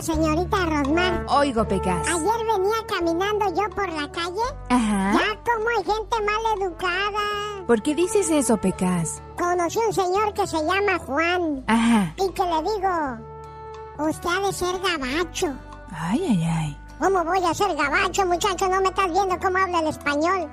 Señorita Rosmar. Oigo, Pecas. Ayer venía caminando yo por la calle. Ajá. Ya como hay gente mal educada. ¿Por qué dices eso, Pecas? Conocí un señor que se llama Juan. Ajá. Y que le digo, usted ha de ser gabacho. Ay, ay, ay. ¿Cómo voy a ser gabacho, muchacho? No me estás viendo cómo habla el español.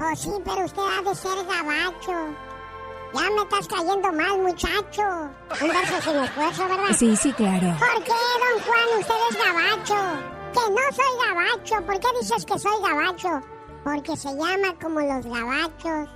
Oh, sí, pero usted ha de ser gabacho. Ya me estás cayendo mal, muchacho. Un verso sin esfuerzo, ¿verdad? Sí, sí, claro. ¿Por qué, don Juan, usted es gabacho? Que no soy gabacho. ¿Por qué dices que soy gabacho? Porque se llama como los gabachos.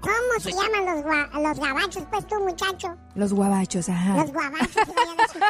¿Cómo se llaman los, gua- los gabachos, pues tú, muchacho? Los guabachos, ajá. Los guabachos, voy a decir.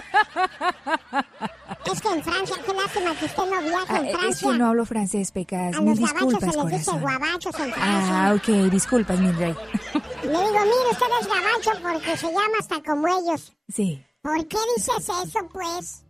Es que en Francia, qué lástima que usted no viaja Ah, en es Francia. que no hablo francés, Pecas. A Mil los gabachos se les dice guabachos en Francia. Ah, ok, disculpas, mi rey. Le digo, mire, usted es gabacho porque se llama hasta como ellos. Sí. ¿Por qué dices eso, pues?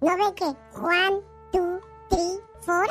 ¿No ve que Juan, tú, tri, for?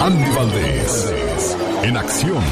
Andy Valdés. En acción.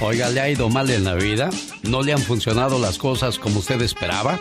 Oiga, ¿le ha ido mal en la vida? ¿No le han funcionado las cosas como usted esperaba?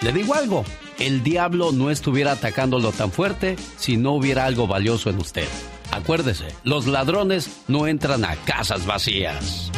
Le digo algo, el diablo no estuviera atacándolo tan fuerte si no hubiera algo valioso en usted. Acuérdese, los ladrones no entran a casas vacías.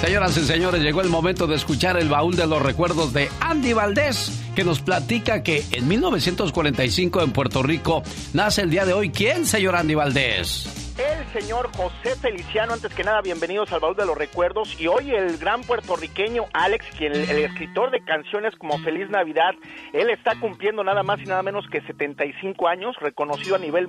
Señoras y señores, llegó el momento de escuchar el baúl de los recuerdos de Andy Valdés, que nos platica que en 1945 en Puerto Rico nace el día de hoy. ¿Quién, señor Andy Valdés? El señor José Feliciano. Antes que nada, bienvenidos al baúl de los recuerdos. Y hoy el gran puertorriqueño Alex, quien el, escritor de canciones como Feliz Navidad, él está cumpliendo nada más y nada menos que 75 años, reconocido a nivel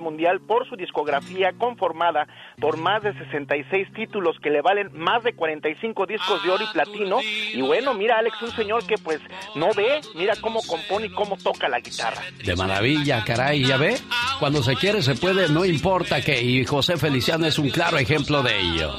mundial por su discografía conformada por más de 66 títulos que le valen más de 45 discos de oro y platino. Y bueno, mira Alex, un señor que pues no ve, mira cómo compone y cómo toca la guitarra. De maravilla, caray, ya ve, cuando se quiere se puede, no importa que. Y José Feliciano es un claro ejemplo de ello.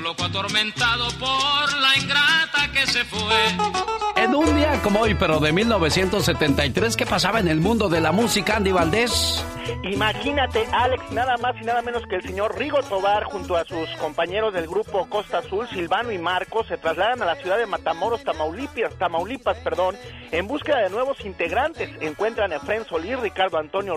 Un loco atormentado por la ingrata que se fue. En un día como hoy, pero de 1973, ¿qué pasaba en el mundo de la música, Andy Valdés? Imagínate, Alex, nada más y nada menos que el señor Rigo Tobar junto a sus compañeros del grupo Costa Azul, Silvano y Marcos, se trasladan a la ciudad de Matamoros, Tamaulipas, Tamaulipas perdón, en búsqueda de nuevos integrantes. Encuentran a Efren Solís, Ricardo Antonio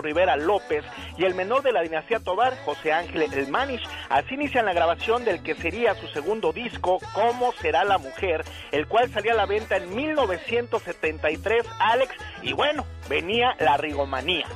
Rivera López y el menor de la dinastía Tobar, José Ángel El Manish. Así inician la grabación del que sería su segundo disco, ¿Cómo será la mujer?, el cual salía a la venta en 1973, Alex, y bueno, venía la rigomanía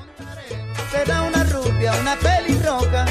será una rubia, una pelirroja.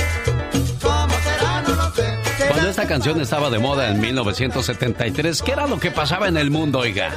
¿Cómo será? No lo sé. Cuando esta canción estaba de moda en 1973, ¿qué era lo que pasaba en el mundo, oiga?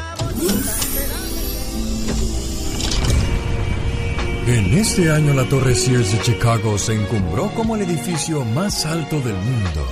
En este año la Torre Sears de Chicago se encumbró como el edificio más alto del mundo.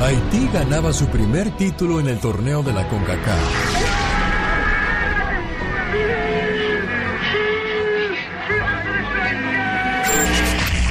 Haití ganaba su primer título en el torneo de la CONCACAF.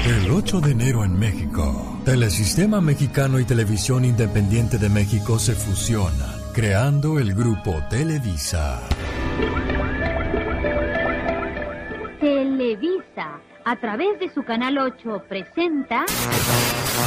El 8 de enero en México, Telesistema Mexicano y Televisión Independiente de México se fusionan, creando el grupo Televisa. Televisa, a través de su canal 8, presenta...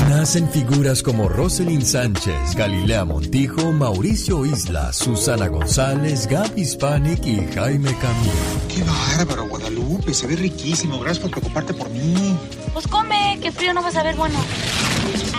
Nacen figuras como Roselyn Sánchez, Galilea Montijo, Mauricio Isla, Susana González, Gaby Hispanic y Jaime Camilo. ¡Qué bárbaro, Guadalupe! Se ve riquísimo. Gracias por preocuparte por mí. Pues come, que frío no vas a ver bueno.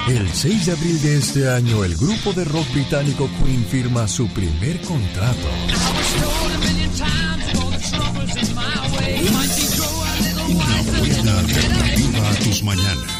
El 6 de abril de este año, el grupo de rock británico Queen firma su primer contrato. Una buena alternativa a tus mañanas.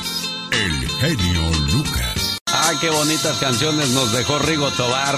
Genio Lucas. Ay, qué bonitas canciones nos dejó Rigo Tobar.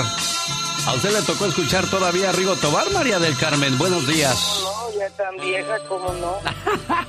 ¿A usted le tocó escuchar todavía a Rigo Tobar, María del Carmen? Buenos días. No, ya tan vieja como no.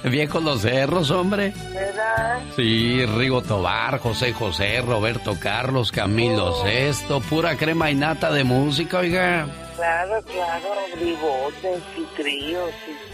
Viejos los cerros, hombre. ¿Verdad? Sí, Rigo Tobar, José José, Roberto Carlos, Camilo Oh. Sesto, pura crema y nata de música, oiga. Claro, claro, bribotes y tríos y...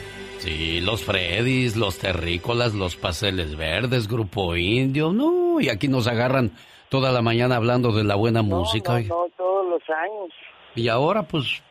Sí, los Freddys, los Terrícolas, los Pasteles Verdes, Grupo Indio, no, y aquí nos agarran toda la mañana hablando de la buena música, No, todos los años. Y ahora, pues,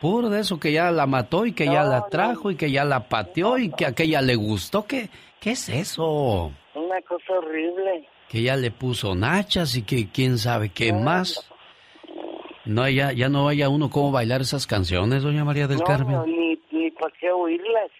puro de eso que ya la mató y que ya la trajo y que ya la pateó y que aquella le gustó. ¿Qué, ¿Qué es eso? Una cosa horrible. Que ya le puso nachas y que quién sabe qué más. No, ya, ya no haya uno cómo bailar esas canciones, doña María del Carmen. no, ni, ni para qué oírlas.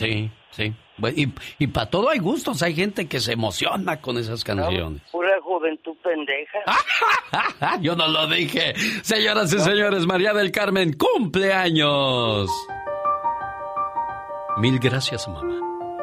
Sí, sí. Y, y para todo hay gustos. Hay gente que se emociona con esas canciones. Pura juventud pendeja. Ah, Yo no lo dije. Señoras y señores, María del Carmen, cumpleaños. Mil gracias, mamá,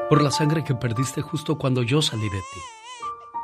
por la sangre que perdiste justo cuando yo salí de ti.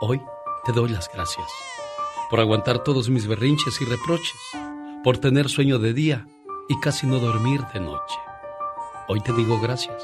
Hoy te doy las gracias por aguantar todos mis berrinches y reproches, por tener sueño de día y casi no dormir de noche. Hoy te digo gracias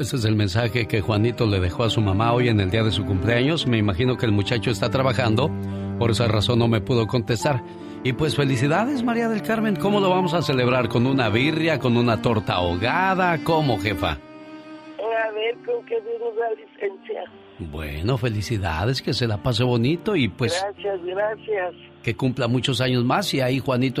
Ese es el mensaje que Juanito le dejó a su mamá hoy en el día de su cumpleaños. Me imagino que el muchacho está trabajando, por esa razón no me pudo contestar. Y pues felicidades, María del Carmen. ¿Cómo lo vamos a celebrar? ¿Con una birria? ¿Con una torta ahogada? ¿Cómo, jefa? A ver con qué nos da licencia. Bueno, felicidades, que se la pase bonito y pues Gracias, gracias. que cumpla muchos años más. Y ahí Juanito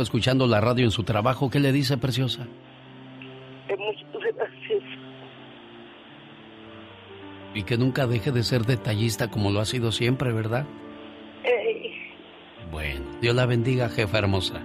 escuchando la radio en su trabajo, ¿qué le dice, preciosa? Eh, muchas gracias. Y que nunca deje de ser detallista como lo ha sido siempre, ¿verdad? Ey, Bueno, Dios la bendiga, jefa hermosa.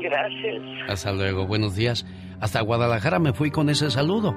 gracias. Hasta luego, buenos días. Hasta Guadalajara me fui con ese saludo.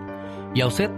¿Y a usted?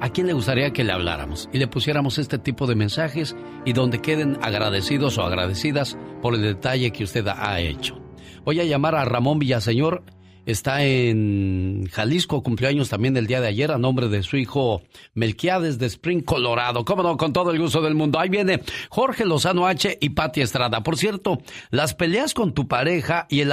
¿A quién le gustaría que le habláramos y le pusiéramos este tipo de mensajes y donde queden agradecidos o agradecidas por el detalle que usted ha hecho? Voy a llamar a Ramón Villaseñor. Está en Jalisco, cumpleaños también el día de ayer a nombre de su hijo Melquiades de Spring, Colorado. Cómo no, con todo el gusto del mundo. Ahí viene Jorge Lozano H y Pati Estrada. Por cierto, las peleas con tu pareja y el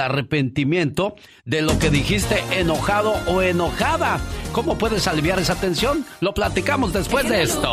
arrepentimiento de lo que dijiste enojado o enojada. ¿Cómo puedes aliviar esa tensión? Lo platicamos después de esto.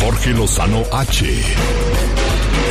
Jorge Lozano H.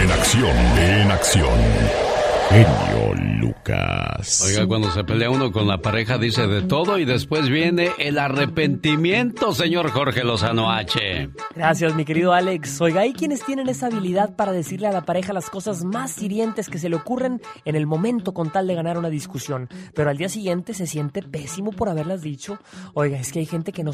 En acción, en acción. Genio Lucas. Oiga, cuando se pelea uno con la pareja dice de todo y después viene el arrepentimiento, señor Jorge Lozano H. Gracias, mi querido Alex. Oiga, hay quienes tienen esa habilidad para decirle a la pareja las cosas más hirientes que se le ocurren en el momento con tal de ganar una discusión, pero al día siguiente se siente pésimo por haberlas dicho. Oiga, es que hay gente que no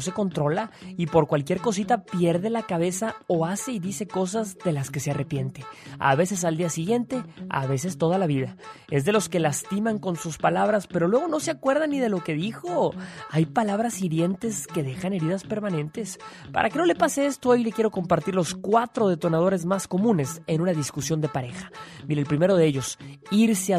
se controla y por cualquier cosita pierde la cabeza o hace y dice cosas de las que se arrepiente. A veces al día siguiente, a veces toda la vida. Es de los que lastiman con sus palabras, pero luego no se acuerdan ni de lo que dijo. Hay palabras hirientes que dejan heridas permanentes. Para que no le pase esto, hoy le quiero compartir los cuatro detonadores más comunes en una discusión de pareja. Mire, el primero de ellos, irse a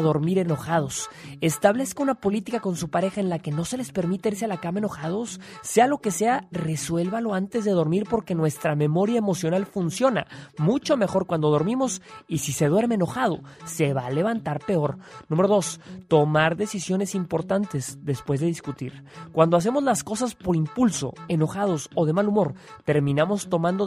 dormir enojados. Establezca una política con su pareja en la que no se les permite irse a la cama enojados. Sea lo que sea, resuélvalo antes de dormir porque nuestra memoria emocional funciona mucho mejor cuando dormimos y si se duerme enojado, se va a levantar peor. Número dos, tomar decisiones importantes después de discutir. Cuando hacemos las cosas por impulso, enojados o de mal humor, terminamos tomando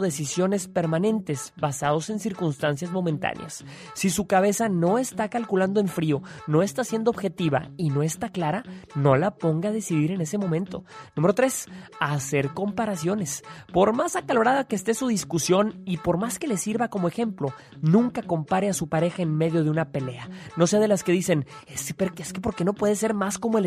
decisiones permanentes basados en circunstancias momentáneas. Si su cabeza no está calculando en frío, no está siendo objetiva y no está clara, no la ponga a decidir en ese momento. Número tres, hacer comparaciones. Por más acalorada que esté su discusión y por más que le sirva como ejemplo, nunca compare a su pareja en medio de una pelea. No sea de las que dicen, es que, es que ¿por qué no puede ser más como el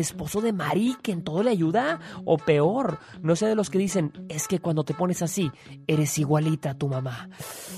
esposo de Mari, que en todo le ayuda? O peor, no sea de los que dicen, es que cuando te pones así, eres igualita a tu mamá.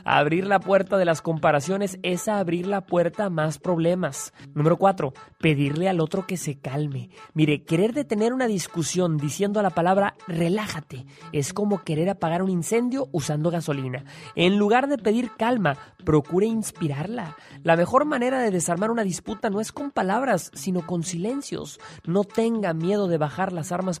Abrir la puerta de las comparaciones es abrir la puerta a más problemas. Número cuatro, pedirle al otro que se calme. Mire, querer detener una discusión diciendo la palabra relájate es como querer apagar un incendio usando gasolina. En lugar de pedir calma, procure inspirarla. La mejor manera de desarmar una disputa no es con palabras, sino con silencios. No tenga miedo de bajar las armas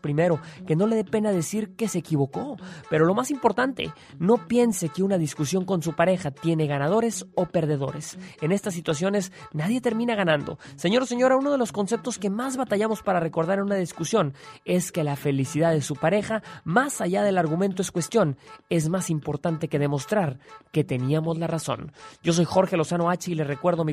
primero, que no le dé pena decir que se equivocó. Pero lo más importante, no piense que una discusión con su pareja tiene ganadores o perdedores. En estas situaciones nadie termina ganando. Señor o señora, uno de los conceptos que más batallamos para recordar en una discusión es que la felicidad de su pareja, más allá del argumento es cuestión, es más importante que demostrar que teníamos la razón. Yo soy Jorge Lozano H y le recuerdo mi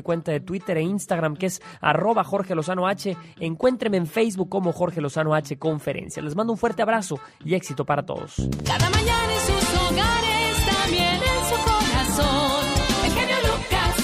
cuenta de Twitter e Instagram que es arroba Jorge Lozano H. Encuéntreme en Facebook como Jorge Lozano H Conferencia. Les mando un fuerte abrazo y éxito para todos. Cada mañana en sus hogares, también en su corazón. El genio Lucas.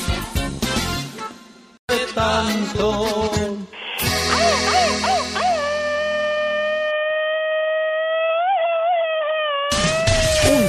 tanto.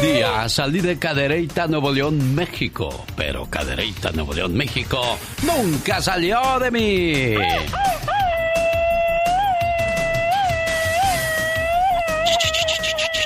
Un día salí de Cadereyta, Nuevo León, México. Pero Cadereyta, Nuevo León, México nunca salió de mí.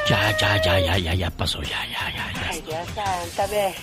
Ya, ya, ya, ya, ya, ya pasó, ya, ya, ya, ya. Ay, Dios santo, me,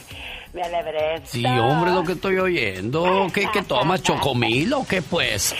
me alegré. Sí, hombre, lo que estoy oyendo. ¿Qué, qué tomas, chocomil o qué, pues?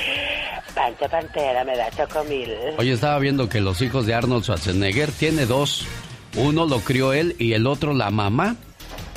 Pancho Pantera me da chocomil. Oye, estaba viendo que los hijos de Arnold Schwarzenegger tiene dos. Uno lo crió él y el otro la mamá.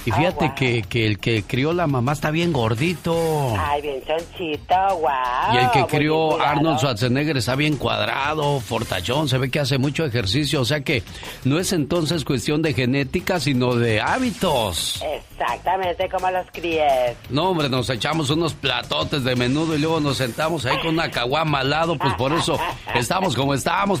Y fíjate que, que el que crió la mamá está bien gordito. Ay, bien chonchito, wow. Y el que crió Arnold Schwarzenegger está bien cuadrado, fortachón, se ve que hace mucho ejercicio, o sea que no es entonces cuestión de genética, sino de hábitos. Exactamente como los crié. No, hombre, nos echamos unos platotes de menudo y luego nos sentamos ahí con una caguama al lado, pues por eso estamos como estamos,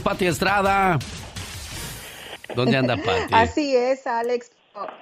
Pati Estrada. ¿Dónde anda Pati? Así es, Alex.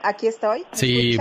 Aquí estoy. Sí,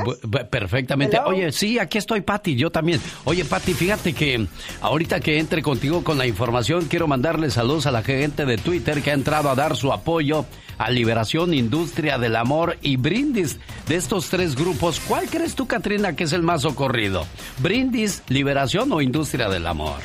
perfectamente. Oye, sí, aquí estoy, Pati, yo también. Oye, Pati, fíjate que ahorita que entre contigo con la información, quiero mandarle saludos a la gente de Twitter que ha entrado a dar su apoyo a Liberación, Industria del Amor y Brindis. De estos tres grupos, ¿cuál crees tú, Katrina, que es el más socorrido? ¿Brindis, Liberación o Industria del Amor?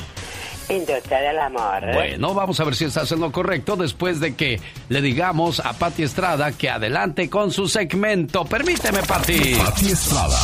Industria del amor. Bueno, vamos a ver si estás en lo correcto después de que le digamos a Pati Estrada que adelante con su segmento. Permíteme, Pati. Pati Estrada.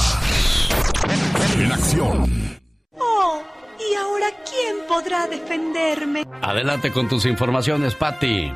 En acción. Oh, ¿y ahora quién podrá defenderme? Adelante con tus informaciones, Pati.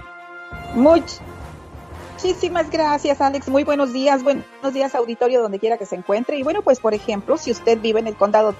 Muchísimas gracias, Alex. Muy buenos días. Buenos días, auditorio, donde quiera que se encuentre. Y bueno, pues, por ejemplo, si usted vive en el condado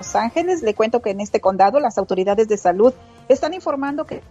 los Ángeles. Le cuento que en este condado las autoridades de salud están informando que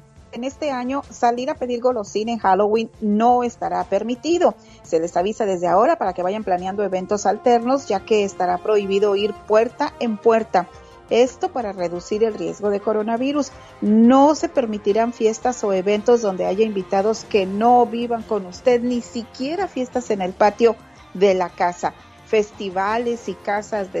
en este año salir a pedir golosina en Halloween no estará permitido. Se les avisa desde ahora para que vayan planeando eventos alternos, ya que estará prohibido ir puerta en puerta. Esto para reducir el riesgo de coronavirus. No se permitirán fiestas o eventos donde haya invitados que no vivan con usted, ni siquiera fiestas en el patio de la casa festivales y casas de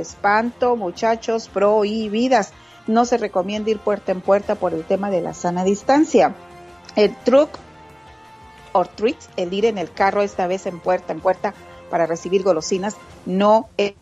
espanto, muchachos, prohibidas. No se recomienda ir puerta en puerta por el tema de la sana distancia. El truck o treats, el ir en el carro esta vez en puerta en puerta para recibir golosinas, no es,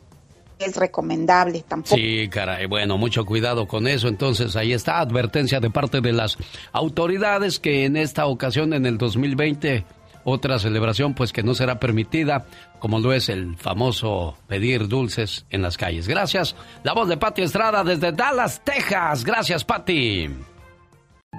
es recomendable tampoco. Sí, caray, bueno, mucho cuidado con eso. Entonces, ahí está advertencia de parte de las autoridades que en esta ocasión, en el 2020, otra celebración pues que no será permitida, como lo es el famoso pedir dulces en las calles. Gracias. La voz de Patti Estrada desde Dallas, Texas. Gracias, Patti.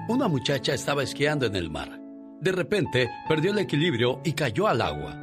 Una muchacha estaba esquiando en el mar. De repente perdió el equilibrio y cayó al agua.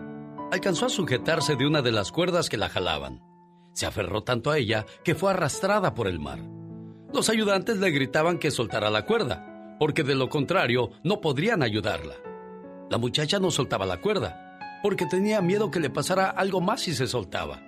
Alcanzó a sujetarse de una de las cuerdas que la jalaban. Se aferró tanto a ella que fue arrastrada por el mar. Los ayudantes le gritaban que soltara la cuerda, porque de lo contrario no podrían ayudarla. La muchacha no soltaba la cuerda, porque tenía miedo que le pasara algo más si se soltaba.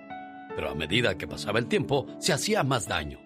Pero a medida que pasaba el tiempo, se hacía más daño.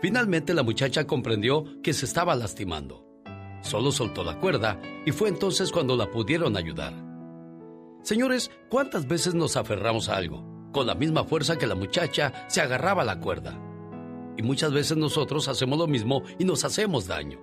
Finalmente la muchacha comprendió que se estaba lastimando. Solo soltó la cuerda y fue entonces cuando la pudieron ayudar. Señores, ¿cuántas veces nos aferramos a algo? Con la misma fuerza que la muchacha se agarraba a la cuerda. Y muchas veces nosotros hacemos lo mismo y nos hacemos daño.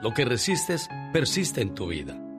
Lo que resistes persiste en tu vida.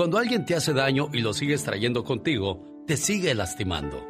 Cuando alguien te hace daño y lo sigues trayendo contigo, te sigue lastimando.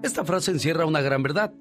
Esta frase encierra una gran verdad.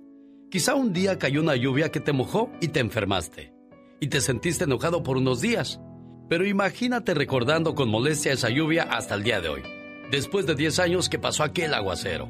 Quizá un día cayó una lluvia que te mojó y te enfermaste. Y te sentiste enojado por unos días. Pero imagínate recordando con molestia esa lluvia hasta el día de hoy, después de 10 años que pasó aquel aguacero.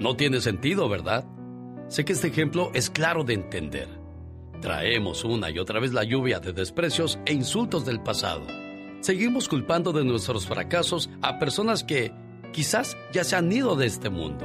No tiene sentido, ¿verdad? Sé que este ejemplo es claro de entender. Traemos una y otra vez la lluvia de desprecios e insultos del pasado seguimos culpando de nuestros fracasos a personas que quizás ya se han ido de este mundo.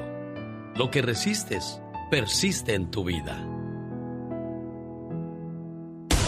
Lo que resistes persiste en tu vida.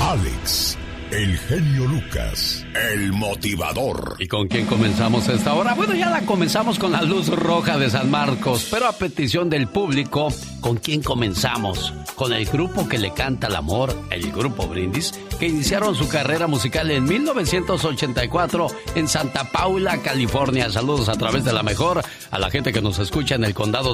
Alex el genio Lucas, el motivador. ¿Y con quién comenzamos esta hora? Bueno, ya la comenzamos con la luz roja de San Marcos, pero a petición del público, ¿con quién comenzamos? Con el grupo que le canta el amor, el grupo Brindis, que iniciaron su carrera musical en 1984 en Santa Paula, California. Saludos a través de la mejor a la gente que nos escucha en el condado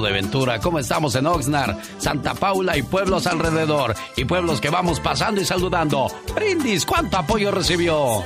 de Ventura. ¿Cómo estamos en Oxnard, Santa Paula y pueblos alrededor? Y pueblos que vamos pasando y saludando. Brindis, ¿cuánto? Apoyo recibió?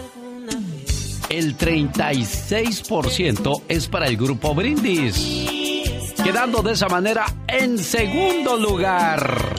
El 36% es para el grupo Brindis, quedando de esa manera en segundo lugar.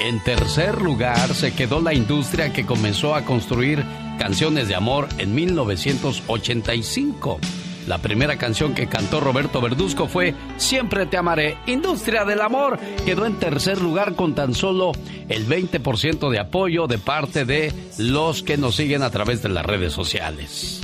En tercer lugar se quedó la industria que comenzó a construir canciones de amor en 1985 la primera canción que cantó Roberto Verduzco fue Siempre te amaré. Industria del Amor quedó en tercer lugar con tan solo el 20% de apoyo de parte de los que nos siguen a través de las redes sociales.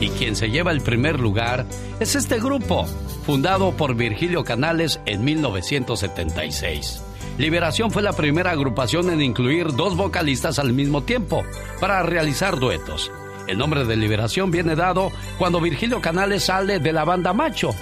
Y quien se lleva el primer lugar es este grupo, fundado por Virgilio Canales en 1976. Liberación fue la primera agrupación en incluir dos vocalistas al mismo tiempo para realizar duetos. El nombre de Liberación viene dado cuando Virgilio Canales sale de la banda Macho.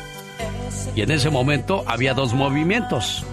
Y en ese momento había dos movimientos.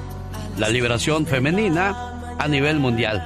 La liberación femenina a nivel mundial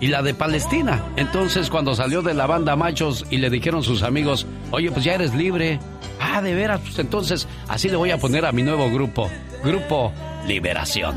y la de Palestina. Entonces cuando salió de la banda Machos y le dijeron sus amigos, oye, pues ya eres libre, Ah, de veras, pues entonces así le voy a poner a mi nuevo grupo, Grupo Liberación.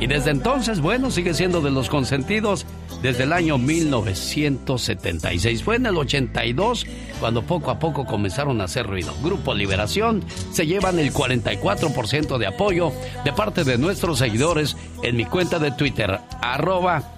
Y desde entonces, bueno, sigue siendo de los consentidos desde el año 1976. Fue en el 82 cuando poco a poco comenzaron a hacer ruido. Grupo Liberación se llevan el 44% de apoyo de parte de nuestros seguidores en mi cuenta de Twitter, arroba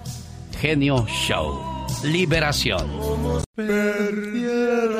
Genio Show. Liberación. Perdiera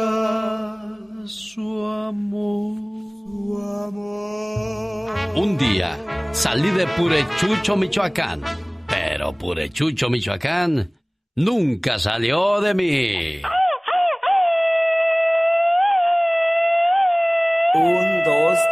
su amor, su amor. Un día salí de Purechucho, Michoacán. Pero Purechucho, Michoacán nunca salió de mí.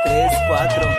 Tres, cuatro.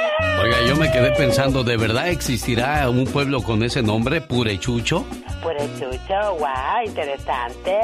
Oiga, yo me quedé pensando, ¿de verdad existirá un pueblo con ese nombre, Purechucho? Purechucho, guau, interesante.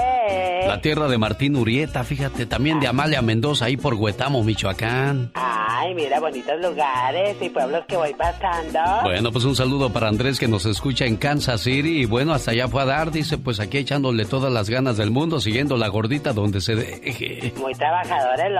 La tierra de Martín Urieta, fíjate, también de Amalia Mendoza, ahí por Huetamo, Michoacán. Ay, mira, bonitos lugares y pueblos que voy pasando. Bueno, pues un saludo para Andrés que nos escucha en Kansas City y bueno, hasta allá fue a dar, dice, pues aquí echándole todas las ganas del mundo, siguiendo la gordita donde se deje. Muy trabajador el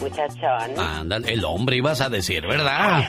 muchachón. Ándale, el hombre ibas a decir, ¿verdad?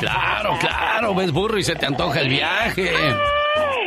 claro, claro, ves burro y se te antoja el viaje.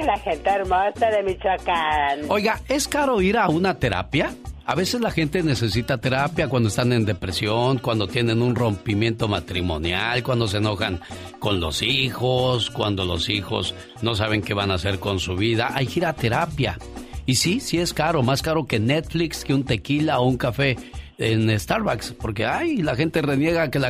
La gente hermosa de Michoacán. Oiga, ¿es caro ir a una terapia? A veces la gente necesita terapia cuando están en depresión, cuando tienen un rompimiento matrimonial, cuando se enojan con los hijos, cuando los hijos no saben qué van a hacer con su vida. Hay que ir a terapia. Y sí, sí es caro, más caro que Netflix, que un tequila o un café en Starbucks, porque ay, la gente reniega que la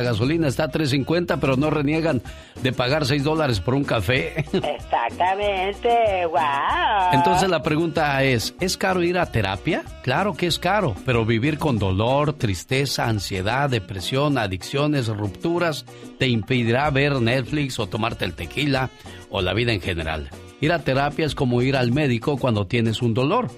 gasolina está a 3.50, pero no reniegan de pagar 6 dólares por un café. Exactamente, wow. Entonces la pregunta es, ¿es caro ir a terapia? Claro que es caro, pero vivir con dolor, tristeza, ansiedad, depresión, adicciones, rupturas, te impedirá ver Netflix o tomarte el tequila o la vida en general. Ir a terapia es como ir al médico cuando tienes un dolor.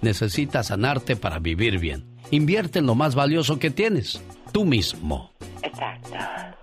Necesitas sanarte para vivir bien. Invierte en lo más valioso que tienes, tú mismo. Exacto.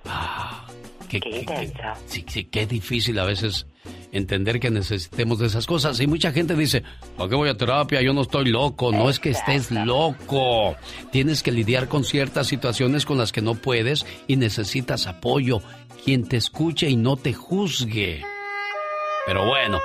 Ah, qué, qué, sí, sí, qué difícil a veces entender que necesitemos de esas cosas. Y mucha gente dice, ¿por qué voy a terapia? Yo no estoy loco. No es que estés loco. Tienes que lidiar con ciertas situaciones con las que no puedes y necesitas apoyo. Quien te escuche y no te juzgue. Pero bueno,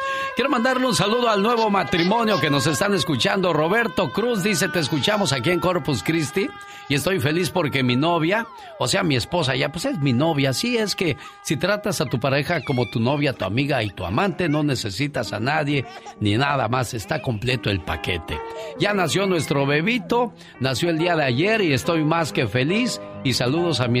quiero mandarle un saludo al nuevo matrimonio que nos están escuchando. Roberto Cruz dice, te escuchamos aquí en Corpus Christi y estoy feliz porque mi novia, o sea, mi esposa ya, pues es mi novia. Así es que si tratas a tu pareja como tu novia, tu amiga y tu amante, no necesitas a nadie ni nada más, está completo el paquete. Ya nació nuestro bebito, nació el día de ayer y estoy más que feliz y saludos a mi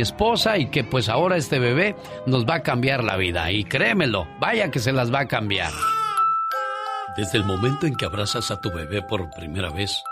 esposa y que pues ahora este bebé nos va a cambiar la vida y créemelo, vaya que se las va cambiar. Desde el momento en que abrazas a tu bebé por primera vez,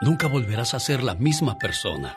nunca volverás a ser la misma persona.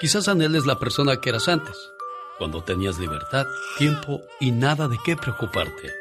Quizás anheles la persona que eras antes, cuando tenías libertad, tiempo y nada de qué preocuparte.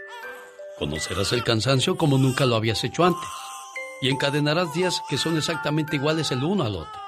Conocerás el cansancio como nunca lo habías hecho antes y encadenarás días que son exactamente iguales el uno al otro,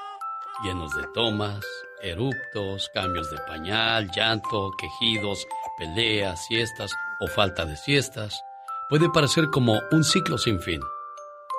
llenos de tomas, eruptos, cambios de pañal, llanto, quejidos, peleas, siestas o falta de siestas. Puede parecer como un ciclo sin fin,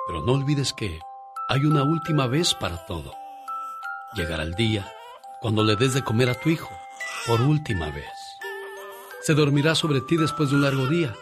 pero no olvides que hay una última vez para todo. Llegará el día cuando le des de comer a tu hijo por última vez. Se dormirá sobre ti después de un largo día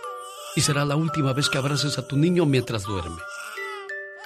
y será la última vez que abraces a tu niño mientras duerme.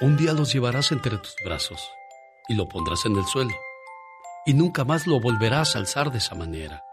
Un día los llevarás entre tus brazos y lo pondrás en el suelo y nunca más lo volverás a alzar de esa manera.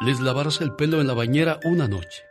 Les lavarás el pelo en la bañera una noche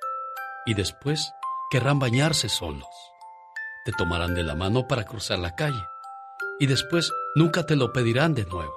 y después querrán bañarse solos. Te tomarán de la mano para cruzar la calle y después nunca te lo pedirán de nuevo.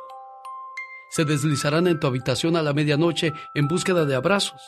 Se deslizarán en tu habitación a la medianoche en búsqueda de abrazos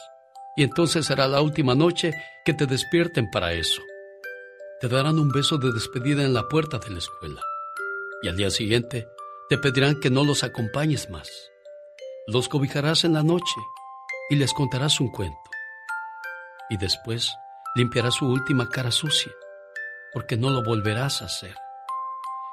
y entonces será la última noche que te despierten para eso. Te darán un beso de despedida en la puerta de la escuela y al día siguiente te pedirán que no los acompañes más. Los cobijarás en la noche y les contarás un cuento. Y después limpiarás su última cara sucia, porque no lo volverás a hacer.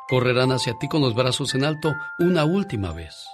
Correrán hacia ti con los brazos en alto una última vez.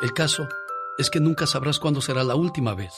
El caso es que nunca sabrás cuándo será la última vez,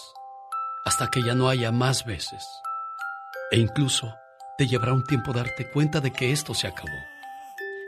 hasta que ya no haya más veces. E incluso te llevará un tiempo darte cuenta de que esto se acabó.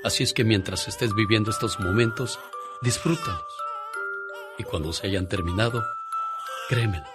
Así es que mientras estés viviendo estos momentos, disfrútalos. Y cuando se hayan terminado, créemelo,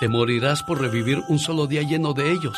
te morirás por revivir un solo día lleno de ellos.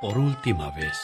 Por última vez.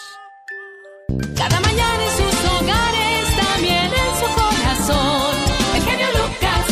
Cada mañana en sus hogares, también en su corazón. El genio Lucas.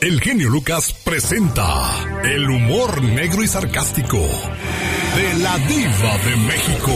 El genio Lucas presenta el humor negro y sarcástico de la diva de México.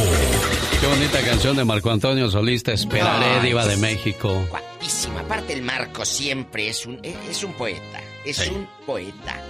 Qué bonita canción de Marco Antonio Solís, te esperaré, Ay, diva de México. Guapísima. Aparte el Marco siempre es un, es es un poeta. Es Sí. un poeta.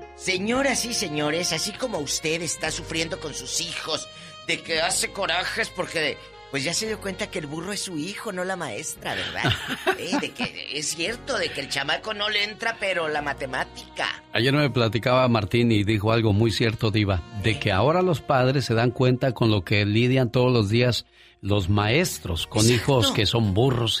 Señoras y señores, así como usted está sufriendo con sus hijos de que hace corajes porque pues ya se dio cuenta que el burro es su hijo, no la maestra, ¿verdad? Eh, de que es cierto, de que el chamaco no le entra, pero la matemática. Ayer me platicaba Martín y dijo algo muy cierto, Diva, de que ahora los padres se dan cuenta con lo que lidian todos los días los maestros, con hijos que son burros,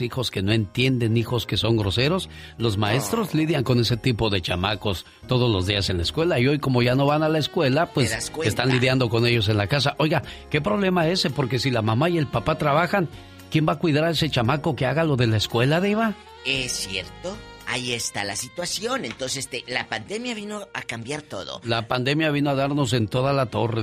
hijos que no entienden, hijos que son groseros. Los maestros lidian con ese tipo de chamacos todos los días en la escuela y hoy como ya no van a la escuela, pues están lidiando con ellos en la casa. Oiga, ¿qué problema es ese? Porque si la mamá y el papá trabajan, ¿quién va a cuidar a ese chamaco que haga lo de la escuela, Diva? Es cierto, ahí está la situación. Entonces, este, la pandemia vino a cambiar todo. La pandemia vino a darnos en toda la torre,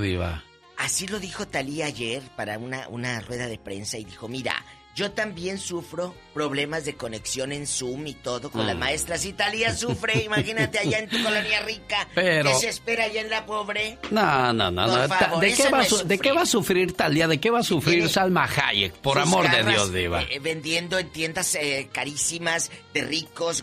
Diva. Así lo dijo Talía ayer para una, una rueda de prensa y dijo, mira, yo también sufro problemas de conexión en Zoom y todo con Mm. las maestras. Y Talía sufre, imagínate allá en tu colonia rica. Pero- ¿Qué se espera allá en la pobre? No, no, no, Por no. Ta- favor, ¿De, qué va a es su- ¿De qué va a sufrir Talia? ¿De qué va a sufrir Salma Hayek? Por amor de Dios, Diva. eh, vendiendo en tiendas eh, carísimas, de ricos,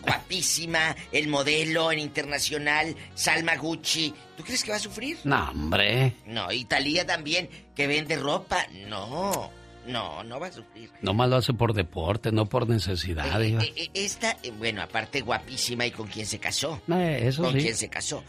guapísima, el modelo en internacional, Salma Gucci. ¿Tú crees que va a sufrir? No, hombre. No, y Talía también, que vende ropa. No, no, no va a sufrir. Nomás lo hace por deporte, no por necesidad, Diva. Eh, eh, esta, eh, bueno, aparte guapísima y con quien se casó. Eh, eso con sí. quien se casó.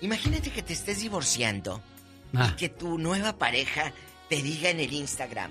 Imagínate que te estés divorciando Ah. y que tu nueva pareja te diga en el Instagram,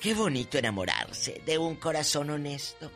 qué bonito enamorarse de un corazón honesto,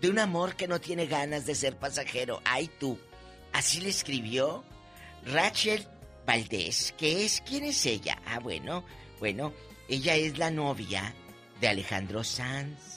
de un amor que no tiene ganas de ser pasajero. Ay tú, así le escribió Rachel Valdés, que es, ¿quién es ella? Ah, bueno, bueno, ella es la novia de Alejandro Sanz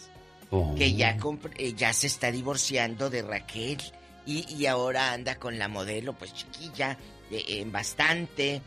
Oh. que ya, eh, ya se está divorciando de Raquel y, y ahora anda con la modelo, pues chiquilla, eh, eh, bastante.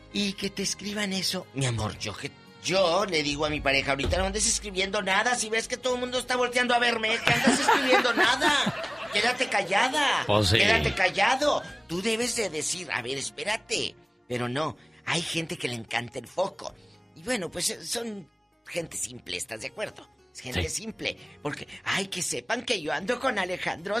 Y que te escriban eso, mi amor, yo que yo le digo a mi pareja, ahorita no andes escribiendo nada, si ves que todo el mundo está volteando a verme, que andas escribiendo nada. Quédate callada. Sí. Quédate callado. Tú debes de decir, a ver, espérate. Pero no, hay gente que le encanta el foco. Y bueno, pues eh, son gente simple, ¿estás de acuerdo? Es gente Sí. simple. Porque, ay, que sepan que yo ando con Alejandro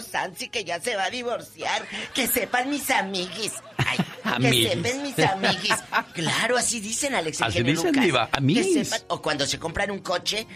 Sanz y que ya se va a divorciar. Que sepan mis amiguis. Ay, que Amiguis. sepan mis amiguis. Claro, así dicen, Alex. Así dicen, Lucas. diva, Que sepan- o cuando se compran un coche.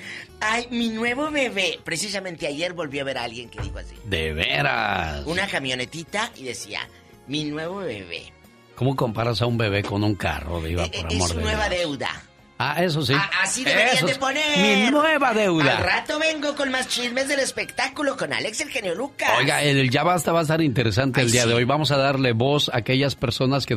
Ay, mi nuevo bebé. Precisamente ayer volví a ver a alguien que dijo así. De veras. Una camionetita y decía, mi nuevo bebé. ¿Cómo comparas a un bebé con un carro, Diva, por es amor de nueva Dios? deuda. Ah, eso sí. A- así deberían Eso de poner. Mi nueva Al deuda. rato vengo con más chismes del espectáculo con Alex el genio Lucas. Oiga, el ya basta va a estar interesante el día sí. de hoy. Vamos a darle voz a aquellas personas que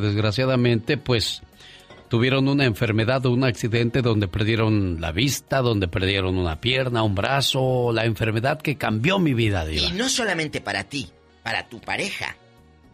desgraciadamente, pues, tuvieron una enfermedad o un accidente donde perdieron la vista, donde perdieron una pierna, un brazo, la enfermedad que cambió mi vida, Diva. Y no solamente para ti, para tu pareja.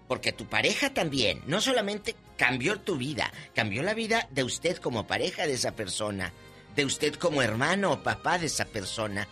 Porque tu pareja también, no solamente cambió tu vida, cambió la vida de usted como pareja de esa persona, de usted como hermano o papá de esa persona.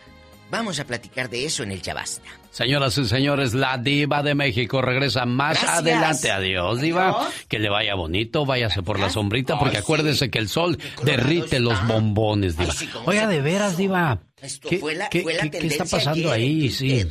Vamos a platicar de eso en el Ya Basta. Señoras y señores, la diva de México regresa más Gracias. adelante. Adiós, diva. Adiós. Que le vaya bonito, váyase por la sombrita, porque Ay, acuérdese sí. que el sol derrite los bombones, diva. Ay, sí, cómo Oiga, de veras, diva. Esto ¿Qué, fue la- qué- fue la qué- qué está pasando ayer ahí? Sí.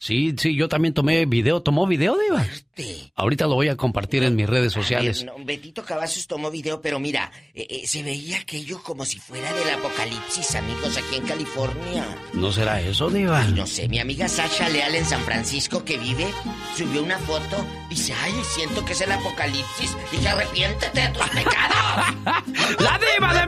Sí, sí, yo también tomé video. ¿Tomó video, diva? Fuerte. Ahorita lo voy a compartir en mis redes sociales. A ver, no, Betito Cavazos tomó video, pero mira, eh, eh, se veía aquello como si fuera del apocalipsis, amigos, aquí en California. ¿No será eso, diva? Ay, no sé, mi amiga Sasha Leal en San Francisco que vive, subió una foto, dice, ay, siento que es el apocalipsis. Dije, arrepiéntete de tus pecados. La diva de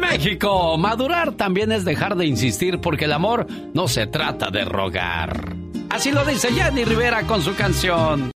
México. Madurar también es dejar de insistir porque el amor no se trata de rogar. Así lo dice Jenny Rivera con su canción.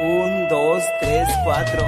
Un, dos, tres, cuatro.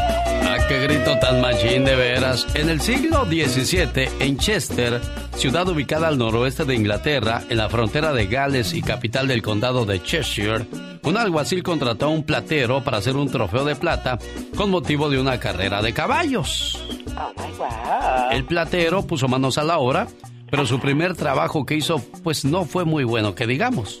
Ah, qué grito tan machín de veras. En el siglo XVII, en Chester, ciudad ubicada al noroeste de Inglaterra, en la frontera de Gales y capital del condado de Cheshire, un alguacil contrató a un platero para hacer un trofeo de plata con motivo de una carrera de caballos. Oh, El platero puso manos a la obra pero su primer trabajo que hizo pues no fue muy bueno, que digamos.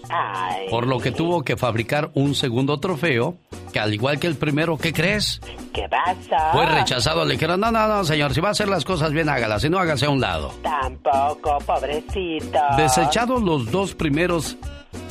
Por lo que tuvo que fabricar un segundo trofeo, que al igual que el primero, ¿qué crees? ¿Qué pasa? Fue rechazado, le dijeron, no, no, no, señor, si va a hacer las cosas bien, hágalas, si no, hágase a un lado. Tampoco, pobrecito. Desechados los dos primeros,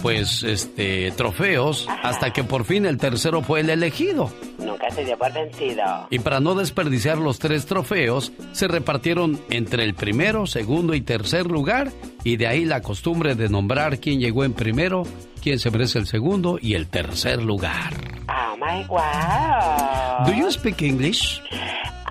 pues, este, trofeos, hasta que por fin el tercero fue el elegido. Nunca se dio por vencido. Y para no desperdiciar los tres trofeos, se repartieron entre el primero, segundo y tercer lugar, y de ahí la costumbre de nombrar quién llegó en primero, quién se merece el segundo y el tercer lugar. Oh my wow. Do you speak English?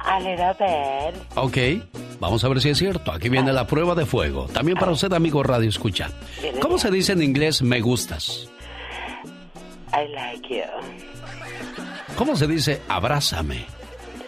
A little bit. Ok, vamos a ver si es cierto. Aquí viene la prueba de fuego. También para usted, amigo Radio Escucha. ¿Cómo se dice en inglés me gustas? I like you. ¿Cómo se dice abrázame?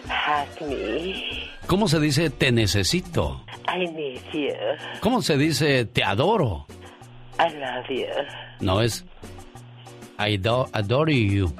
Hug me. ¿Cómo se dice te necesito? I need you. ¿Cómo se dice te adoro? I love you. No es I do, adore you.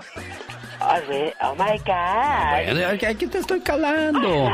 Oh, oh my God. Aquí te estoy calando.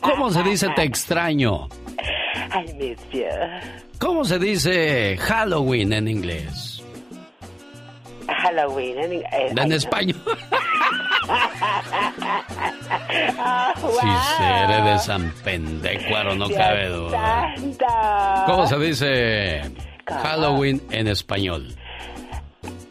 ¿Cómo se dice te extraño? I miss you. ¿Cómo se dice Halloween en inglés? Halloween en, en, En español. Oh, Si wow. seré de San Pendecuaro, no Dios cabe duda. santo. ¿Cómo se dice Halloween en español?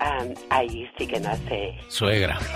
Um, ahí sí que no sé. Suegra.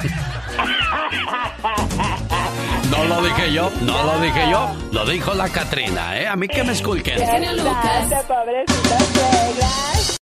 No lo dije yo, no lo dije yo, lo dijo la Catrina, ¿eh? A mí que me esculquen.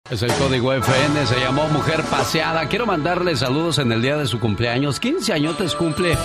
Es el código FN, se llamó Mujer Paseada. Quiero mandarle saludos en el día de su cumpleaños. 15 añotes cumple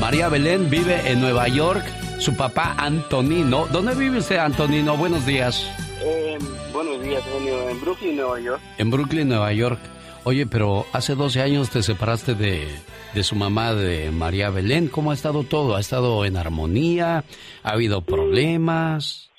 María Belén, vive en Nueva York. Su papá Antonino. ¿Dónde vive usted, Antonino? Buenos días. Eh, buenos días, genio. En Brooklyn, Nueva York. En Brooklyn, Nueva York. Oye, pero hace 12 años te separaste de, de su mamá, de María Belén. ¿Cómo ha estado todo? ¿Ha estado en armonía? ¿Ha habido problemas?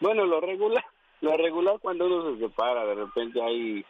Bueno, lo regular, lo regular cuando uno se separa, de repente hay,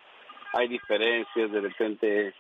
hay diferencias, de repente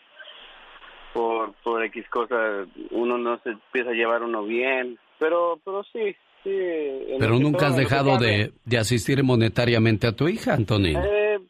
por, por X cosas uno no se empieza a llevar uno bien, pero, pero sí, sí. Pero nunca has dejado de, de asistir monetariamente a tu hija, Antonino. Eh,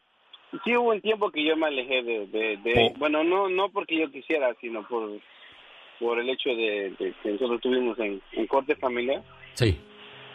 sí hubo un tiempo que yo me alejé de, de, de- bueno, no no porque yo quisiera, sino por por el hecho de, de que nosotros estuvimos en, en corte familiar. Sí.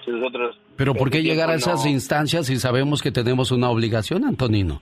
Nosotros Pero ¿por qué llegar a esas no- instancias si sabemos que tenemos una obligación, Antonino?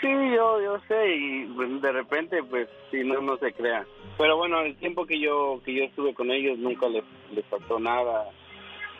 Sí, yo, yo sé, y pues, de repente, pues, si no, no se crea. Pero bueno, el tiempo que yo que yo estuve con ellos nunca les, les faltó nada.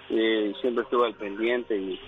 Y siempre estuve al pendiente y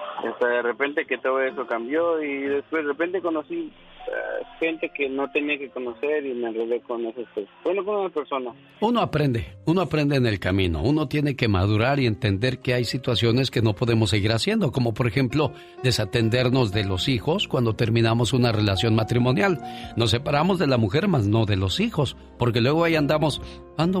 de repente que todo eso cambió y después de repente conocí eh, gente que no tenía que conocer y me enredé con esas. Bueno, con una persona. Uno aprende, uno aprende en el camino, uno tiene que madurar y entender que hay situaciones que no podemos seguir haciendo, como por ejemplo desatendernos de los hijos cuando terminamos una relación matrimonial. Nos separamos de la mujer, más no de los hijos, porque luego ahí andamos, ando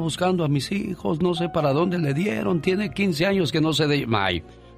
buscando a mis hijos, no sé para dónde le dieron, tiene 15 años que no sé de...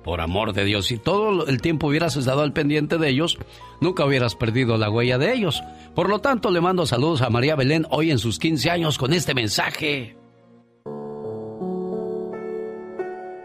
por amor de Dios, si todo el tiempo hubieras estado al pendiente de ellos, nunca hubieras perdido la huella de ellos. Por lo tanto, le mando saludos a María Belén hoy en sus 15 años con este mensaje.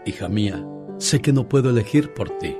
Hija mía, sé que no puedo elegir por ti,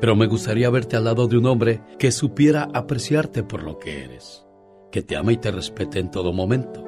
pero me gustaría verte al lado de un hombre que supiera apreciarte por lo que eres, que te ama y te respete en todo momento.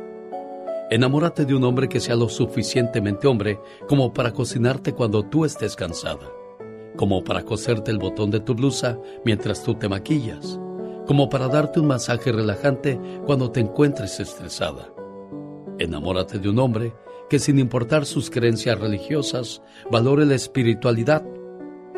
Enamórate de un hombre que sea lo suficientemente hombre como para cocinarte cuando tú estés cansada, como para coserte el botón de tu blusa mientras tú te maquillas, como para darte un masaje relajante cuando te encuentres estresada. Enamórate de un hombre que sin importar sus creencias religiosas, valore la espiritualidad.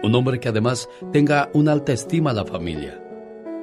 Un hombre que además tenga una alta estima a la familia.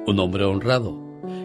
Un hombre honrado,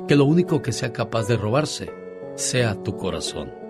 que lo único que sea capaz de robarse sea tu corazón.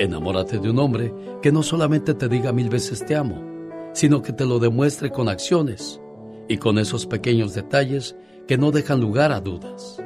Enamórate de un hombre que no solamente te diga mil veces te amo, sino que te lo demuestre con acciones y con esos pequeños detalles que no dejan lugar a dudas,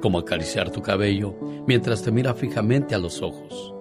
como acariciar tu cabello mientras te mira fijamente a los ojos,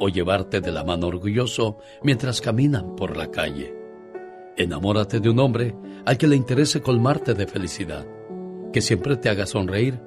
o llevarte de la mano orgulloso mientras caminan por la calle. Enamórate de un hombre al que le interese colmarte de felicidad, que siempre te haga sonreír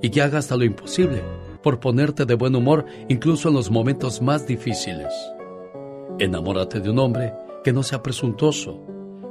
y que haga hasta lo imposible por ponerte de buen humor incluso en los momentos más difíciles. Enamórate de un hombre que no sea presuntuoso,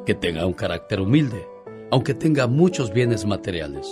que tenga un carácter humilde, aunque tenga muchos bienes materiales.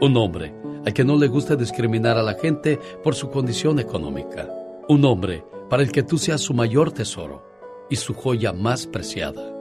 Un hombre al que no le guste discriminar a la gente por su condición económica. Un hombre para el que tú seas su mayor tesoro y su joya más preciada.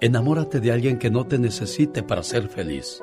Enamórate de alguien que no te necesite para ser feliz,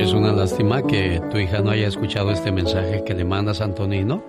Es una lástima que tu hija no haya escuchado este mensaje que le mandas a Antonino,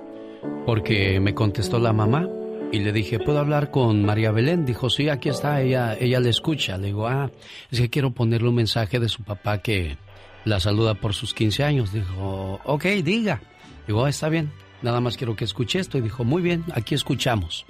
porque me contestó la mamá y le dije, ¿puedo hablar con María Belén? Dijo, sí, aquí está, ella, ella le escucha. Le digo, ah, es que quiero ponerle un mensaje de su papá que la saluda por sus 15 años. Dijo, ok, diga. Digo, ah, está bien, nada más quiero que escuche esto. Y dijo, muy bien, aquí escuchamos.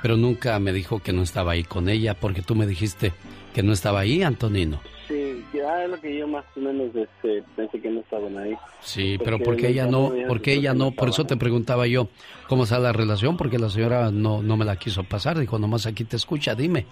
Pero nunca me dijo que no estaba ahí con ella, porque tú me dijiste que no estaba ahí, Antonino. Sí, es lo que yo más o menos este, pensé que no estaban ahí. Sí, pero porque ella no, porque ella no, por eso te preguntaba yo cómo está la relación, porque la señora no, no me la quiso pasar, dijo, nomás aquí te escucha, dime.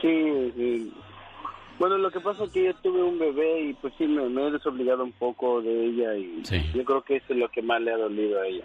Sí, sí. Bueno, lo que pasa es que yo tuve un bebé y pues sí, me, me he desobligado un poco de ella y yo creo que eso es lo que más le ha dolido a ella.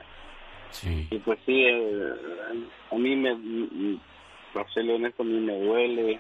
Sí. Y pues sí, eh, a mí me, mm, para serle honesto, a mí me duele,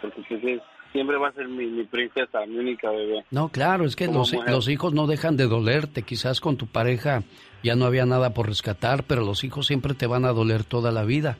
porque pues es- siempre va a ser mi, mi princesa, mi única bebé. No, claro, es que los, hijos no dejan de dolerte. Quizás con tu pareja ya no había nada por rescatar, pero los hijos siempre te van a doler toda la vida.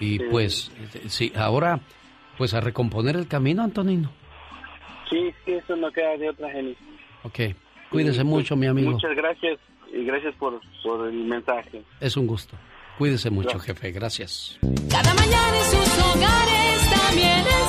Y Sí. pues, sí, ahora, pues a recomponer el camino, Antonino. Sí, sí, eso no queda de otra, Jenny. Ok, cuídese Sí, mucho, mi amigo. Muchas gracias y gracias por, por el mensaje. Es un gusto. Cuídese mucho, jefe. Gracias. Cada mañana en sus hogares, también en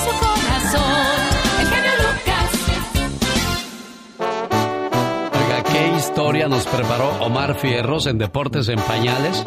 historia nos preparó Omar Fierros en Deportes en Pañales?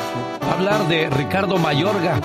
Hablar de Ricardo Mayorga.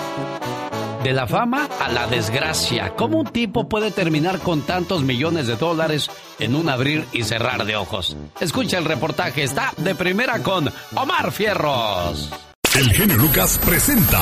De la fama a la desgracia. ¿Cómo un tipo puede terminar con tantos millones de dólares en un abrir y cerrar de ojos? Escucha el reportaje, está de primera con Omar Fierros. El genio Lucas presenta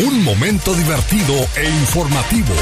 un momento divertido e informativo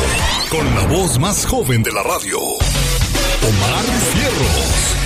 con la voz más joven de la radio, Omar Fierros.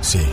Sí,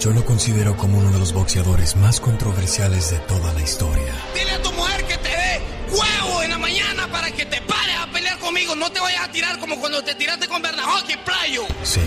yo lo considero como uno de los boxeadores más controversiales de toda la historia. Dile a tu mujer que te dé huevo en la mañana para que te pares a pelear conmigo. No te vayas a tirar como cuando te tiraste con Bernajoki, playo. Sí,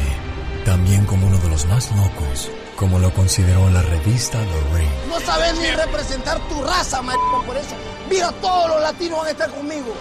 también como uno de los más locos, como lo consideró la revista The Ring. No sabes ni representar tu raza, maricón, por eso. Mira, todos los latinos van a estar conmigo.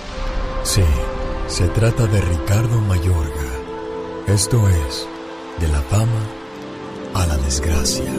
Sí, se trata de Ricardo Mayorga. Esto es, de la fama a la desgracia.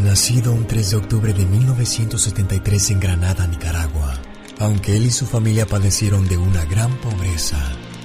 Nacido un 3 de octubre de 1973 en Granada, Nicaragua, aunque él y su familia padecieron de una gran pobreza,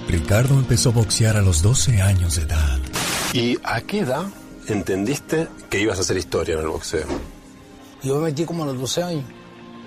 Ricardo empezó a boxear a los 12 años de edad. ¿Y a qué edad entendiste que ibas a hacer historia en el boxeo? Yo me metí como a los 12 años.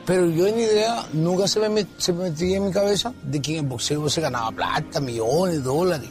Pero yo ni idea, nunca se me, met- se me metía en mi cabeza de que en el boxeo se ganaba plata, millones, dólares.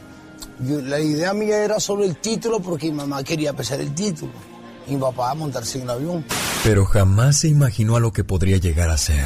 Yo- la idea mía era solo el título porque mi mamá quería pesar el título. Y mi papá montarse en un avión. Pero jamás se imaginó a lo que podría llegar a ser.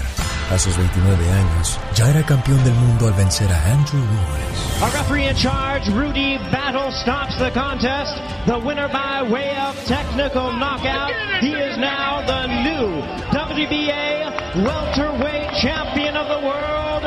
A sus 29 años, ya era campeón del mundo al vencer a Andrew Lewis. A referee in charge, Rudy Battle, stops the contest. The winner by way of technical knockout. He is now the new WBA welterweight champion of the world,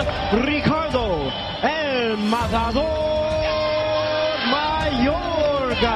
Ricardo El Matador Mayorga.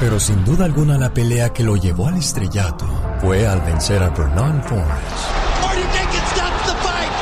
Pero sin duda alguna la pelea que lo llevó al estrellato fue al vencer a Bernard Forrest. Marty Dickens stops the fight.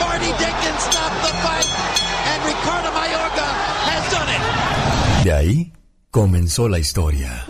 Marty Dickens stopped the fight. And Ricardo Mayorga has done it. ahí comenzó la historia.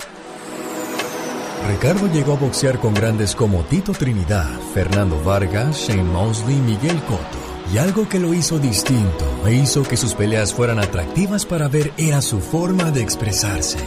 Ricardo llegó a boxear con grandes como Tito Trinidad, Fernando Vargas, Shane Mosley y Miguel Cotto. Y algo que lo hizo distinto e hizo que sus peleas fueran atractivas para ver era su forma de expresarse.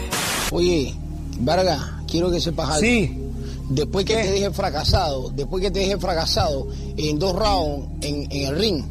Oye, Vargas, quiero que sepas algo. Sí. Después que te dije fracasado, después que te dije fracasado en dos rounds en, en el ring,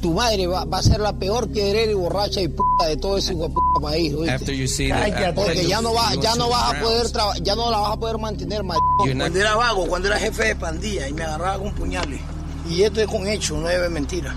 tu madre va, va a ser la peor piedrera y borracha y puta de todo ese puta país. ¿oíste? After you see that- Cállate. Porque ya no va, ya no vas a poder ya no la vas a poder mantener, mal. Cuando era vago, cuando era jefe de pandilla y me agarraba con puñales. Y esto es con hecho, no es mentira.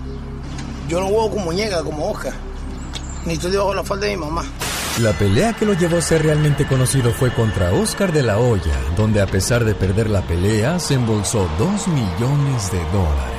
Yo no juego como muñeca, como Oscar. Ni estoy debajo de la falda de mi mamá. La pelea que lo llevó a ser realmente conocido fue contra Oscar de la Hoya, donde a pesar de perder la pelea, se embolsó 2 millones de dólares.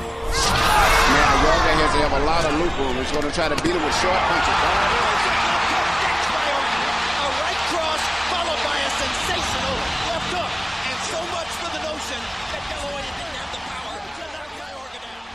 Have a lot of loopholes. He's going to try to beat it with short punches. A right cross followed by a sensational left hook. And so much for the notion that De La Hoya didn't have the power to knock Mayorga down.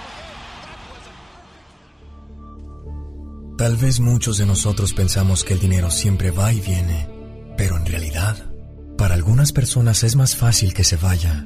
Tal vez muchos de nosotros pensamos que el dinero siempre va y viene, pero en realidad, para algunas personas es más fácil que se vaya,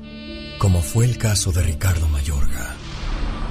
como fue el caso de Ricardo Mayorga,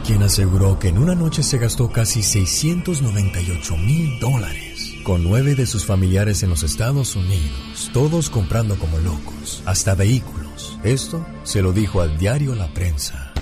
quien aseguró que en una noche se gastó casi 698 mil dólares, con nueve de sus familiares en los Estados Unidos, todos comprando como locos, hasta vehículos. Esto se lo dijo al diario La Prensa.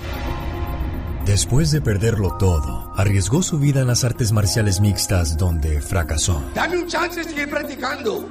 Después de perderlo todo, arriesgó su vida en las artes marciales mixtas donde fracasó. Dame un chance de seguir practicando.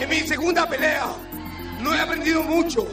En mi segunda pelea no he aprendido mucho.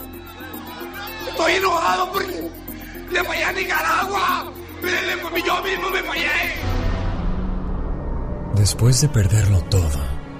Estoy enojado porque le fallé a Nicaragua. Pero le- yo mismo me fallé. Después de perderlo todo,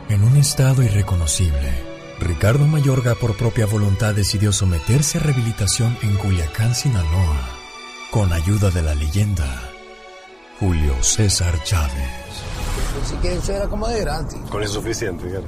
en un estado irreconocible, Ricardo Mayorga por propia voluntad decidió someterse a rehabilitación en Culiacán, Sinaloa, con ayuda de la leyenda Julio César Chávez. Que eso era como de gratis. Con eso es suficiente, claro.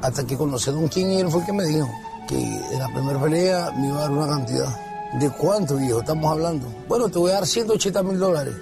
Hasta que conocí a Don King y él fue el que me dijo que en la primera pelea me iba a dar una cantidad. ¿De cuánto, viejo? Estamos hablando. Bueno, te voy a dar 180 mil dólares.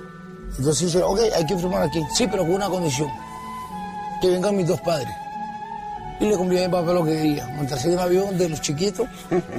Entonces dice, ok, hay que firmar aquí. Sí, pero con una condición. Que vengan mis dos padres. Y le cumplí a mi papá lo que quería. Montarse en un avión de los chiquitos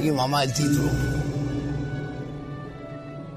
y mamá el título.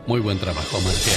Muy buen trabajo, Marcial.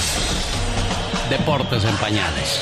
Deportes en pañales.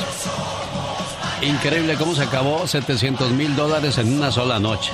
Increíble cómo se acabó 700 mil dólares en una sola noche.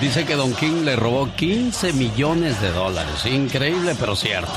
Dice que Don King le robó 15 millones de dólares. Increíble, pero cierto.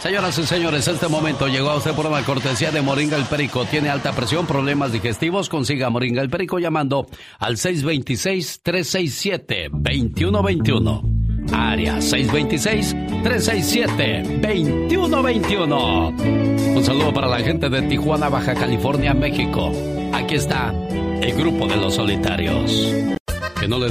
Señoras y señores, este momento llegó a usted por una cortesía de Moringa el Perico. Tiene alta presión, problemas digestivos. Consiga Moringa el Perico llamando al 626-367-2121. Área 626-367-2121. Un saludo para la gente de Tijuana, Baja California, México. Aquí está el grupo de los solitarios. Que no le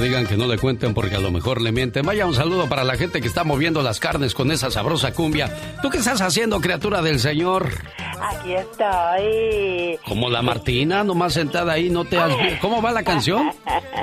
digan, que no le cuenten porque a lo mejor le mienten. Vaya un saludo para la gente que está moviendo las carnes con esa sabrosa cumbia. ¿Tú qué estás haciendo, criatura del Señor? Aquí estoy. Como la Martina, nomás sentada ahí, no te has... ¿Cómo va la canción?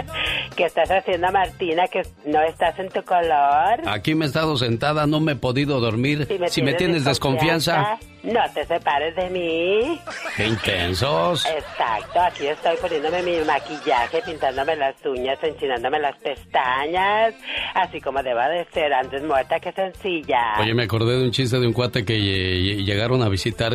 ¿Qué estás haciendo, Martina? Que no estás en tu color. Aquí me he estado sentada, no me he podido dormir. Si me, tienes desconfianza, no te separes de mí. qué intensos. Exacto, aquí estoy poniéndome mi maquillaje, pintándome las uñas, enchinándome las pestañas, así como deba de ser, antes muerta que sencilla. Oye, me acordé de un chiste de un cuate que lle- llegaron a visitar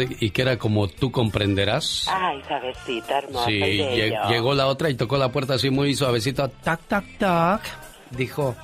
y que era como tú comprenderás. Ay, suavecita, hermosa Sí, y llegó la otra y tocó la puerta así muy suavecito. Tac, tac, tac. Dijo,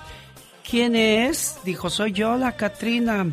¿quién es? Dijo, soy yo, la Catrina.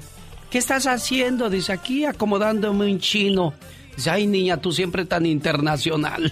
¿Qué estás haciendo? Dice, aquí acomodándome un chino. Dice, ay, niña, tú siempre tan internacional.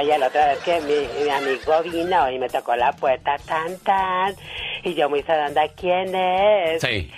Oye, la otra vez que mi, mi amigo vino y me tocó la puerta tan tan y yo muy sonando, ¿quién es? Sí.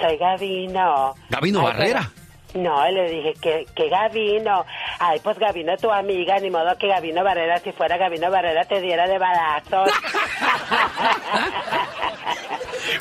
Soy Gavino. Gavino Ay, Barrera. pero- No, le dije que, que Gavino. Ay, pues Gavino tu amiga, ni modo que Gavino Barrera, si fuera Gavino Barrera, te diera de balazos.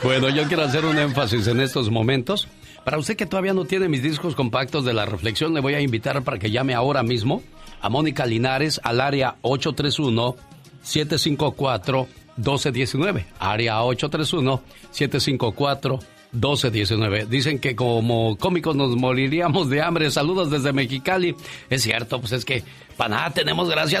Bueno, yo quiero hacer un énfasis en estos momentos. Para usted que todavía no tiene mis discos compactos de la reflexión, le voy a invitar para que llame ahora mismo a Mónica Linares al área 831-754-1219. Área 831-754-1219. 1219. Dicen que como cómicos nos moriríamos de hambre. Saludos desde Mexicali. Es cierto, pues es que para nada tenemos gracia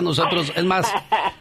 nosotros. Es más,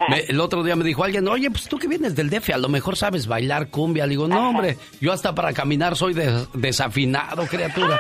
me- el otro día me dijo alguien, oye, pues tú que vienes del DF, a lo mejor sabes bailar cumbia. Le digo, no, hombre, yo hasta para caminar soy des- desafinado, criatura.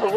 ¡Wow!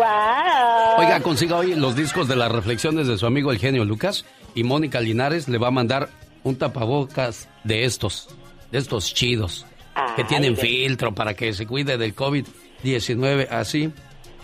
Oiga, consiga hoy los discos de las reflexiones de su amigo el genio Lucas y Mónica Linares le va a mandar un tapabocas de estos, de estos chidos, que tienen filtro para que se cuide del COVID-19 así.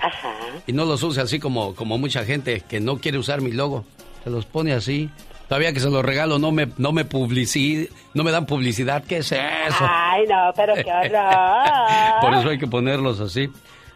Ajá. Y no los use así como, como mucha gente que no quiere usar mi logo. Se los pone así. Todavía que se los regalo no me, no me publici- no me dan publicidad. ¿Qué es eso? Ay, no, pero qué horror. Por eso hay que ponerlos así.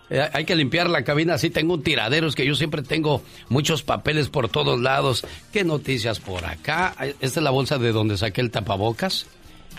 Eh, hay que limpiar la cabina así. Tengo un tiradero, es que yo siempre tengo muchos papeles por todos lados. ¿Qué noticias por acá? Esta es la bolsa de donde saqué el tapabocas.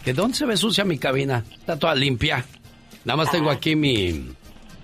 ¿De dónde se ve sucia mi cabina? Está toda limpia. Nada más tengo aquí mi,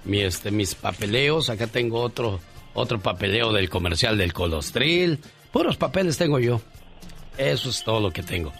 mi este, mis papeleos. Acá tengo otro, otro papeleo del comercial del Colostril. Puros papeles tengo yo. Eso es todo lo que tengo.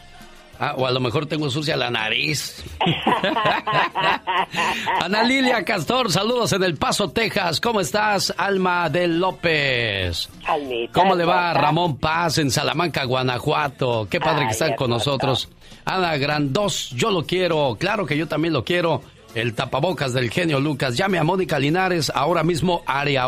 Ah, o a lo mejor tengo sucia la nariz. Ana Lilia Castor, saludos en El Paso, Texas. ¿Cómo estás, Alma de López? Almita, ¿Cómo le va. Ramón Paz en Salamanca, Guanajuato? Qué padre que están con nosotros. Ana Grandos, yo lo quiero. Claro que yo también lo quiero. El tapabocas del genio Lucas. Llame a Mónica Linares ahora mismo, área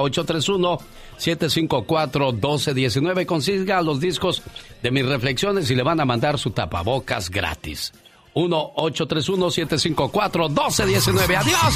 831-754-1219. Consiga los discos de mis reflexiones y le van a mandar su tapabocas gratis. 1-831-754-1219. ¡Adiós!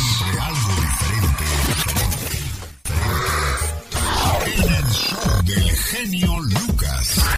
Del genio Lucas.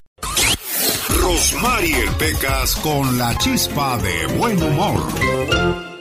Rosmarie Pecas con la chispa de buen humor.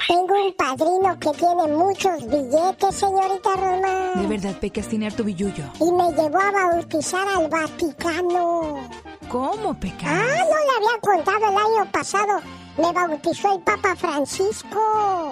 Tengo un padrino que tiene muchos billetes, señorita Roma. De verdad, Pecas tiene harto billullo. Y me llevó a bautizar al Vaticano. ¿Cómo, Pecas? Ah, no le había contado el año pasado. Me bautizó el Papa Francisco.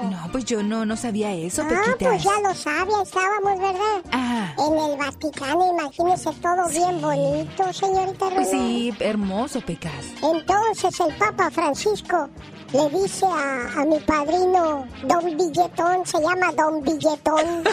No, pues yo no, no sabía eso, Ah, Pequitas. pues ya lo sabía, estábamos, ¿verdad? Ajá. En el Vaticano, imagínese todo bien bonito, señorita Roma. Pues sí, hermoso, Pecas. Entonces el Papa Francisco le dice a, a mi padrino, Don Billetón, se llama Don Billetón.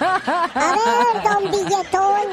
A ver, Don Billetón.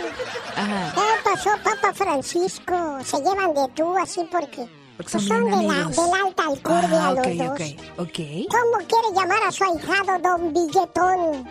¿Qué pasó, Papa Francisco? Se llevan de tú así porque, Porque pues son son de la, de la alta alcurnia Ah, los dos. ¿Cómo quiere llamar a su ahijado Don Billetón?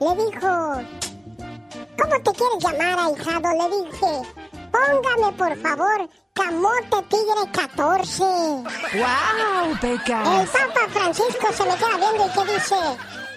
Le dijo, ¿cómo te quieres llamar, ahijado? Le dije, póngame por favor Camote Tigre 14. ¡Wow, Pecas! El Papa Francisco se me queda viendo y que dice,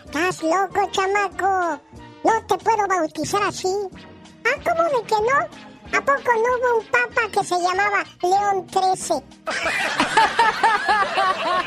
¿estás loco, chamaco? No te puedo bautizar así. Ah, ¿cómo de que no? ¿A poco no hubo un papa que se llamaba León 13?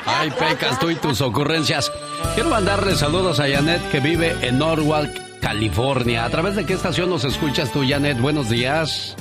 Ay, Pecas, tú y tus ocurrencias. Quiero mandarle saludos a Janet que vive en Norwalk, California. ¿A través de qué estación nos escuchas tú, Janet? Buenos días.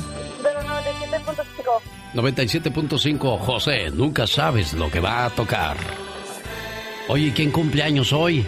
Pero 97.5. 97.5, José, nunca sabes lo que va a tocar. Oye, ¿quién cumple años hoy?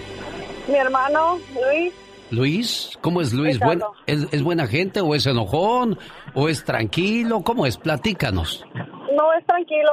Mi hermano, Luis, Luis, ¿cómo es Luis? ¿Buen-. ¿es, es buena gente o es enojón o es tranquilo? ¿Cómo es? Platícanos. no es tranquilo.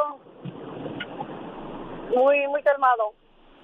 Muy, muy calmado.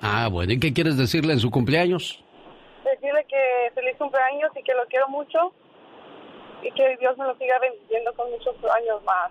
Ah, bueno, ¿y qué quieres decirle en su cumpleaños? Decirle que feliz cumpleaños y que lo quiero mucho. Y que Dios me lo siga bendiciendo con muchos años más.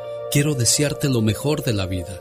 quiero desearte lo mejor de la vida.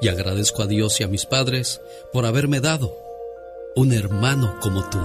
Y agradezco a Dios y a mis padres por haberme dado un hermano como tú.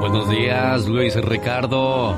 Buenos días, Luis Ricardo.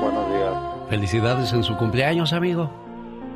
Buenos días, Felicidades en su cumpleaños, amigo.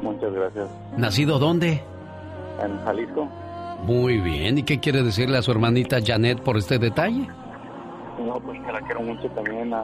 muchas gracias. ¿Nacido dónde? En Jalisco, Muy bien. ¿Y qué quiere decirle a su hermanita Janet por este detalle? no, pues que la quiero mucho también. ah,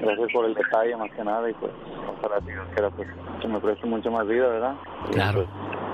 gracias por el detalle más que nada y pues ojalá Dios quiera pues que me preste mucho más vida, ¿verdad? Claro.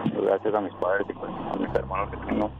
pues, pues, gracias a mis padres y pues a mis hermanos que tengo.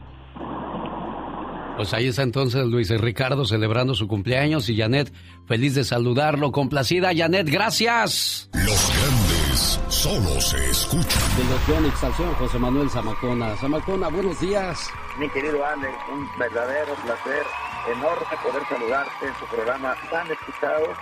Pues ahí está entonces Luis Ricardo celebrando su cumpleaños y Janet feliz de saludarlo. Complacida, Janet, gracias. Los grandes solo se escuchan. De los al señor José Manuel Zamacona. Zamacona, buenos días. Mi querido Alex, un verdadero placer, enorme poder saludarte en tu programa tan escuchado.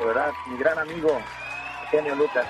De verdad, mi gran amigo, Genio Lucas,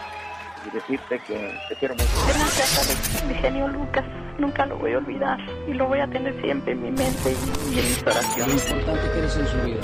y decirte que te quiero mucho. Gracias. Mi genio Lucas. Nunca lo voy a olvidar. Y lo voy a tener siempre en mi mente y en mis Lo oraciones. importante que eres en su vida.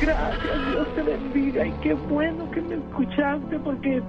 Gracias, Dios te bendiga. Y qué bueno que me escuchaste porque,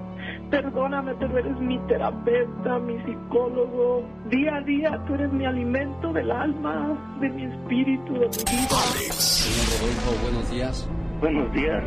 perdóname, pero eres mi terapeuta, mi psicólogo. Día a día tú eres mi alimento del alma, de mi espíritu, de mi vida. Señor Rodolfo, buenos días. Buenos días.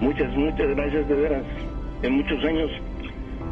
Muchas, muchas gracias de veras. En muchos años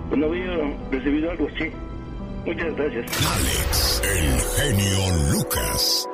pues, no había recibido algo así. Muchas gracias. Alex, el genio Lucas.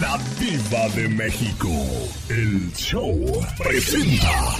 La diva de México. El show presenta.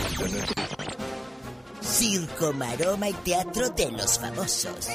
Circo, maroma y teatro de los famosos.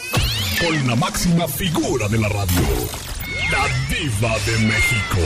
Con la máxima figura de la radio. La diva de México.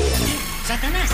Satanás,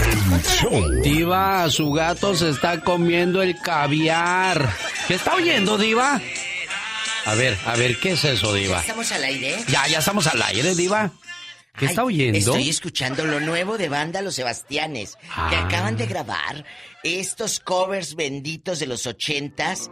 El. Diva, su gato se está comiendo el caviar. ¿Qué está oyendo, Diva? A ver, a ver, ¿qué es eso, Diva? ¿Estamos al aire? Ya, ya estamos al aire, Diva. ¿Qué está oyendo? Estoy escuchando lo nuevo de banda Los Sebastianes, que Ah. acaban de grabar estos covers benditos de los ochentas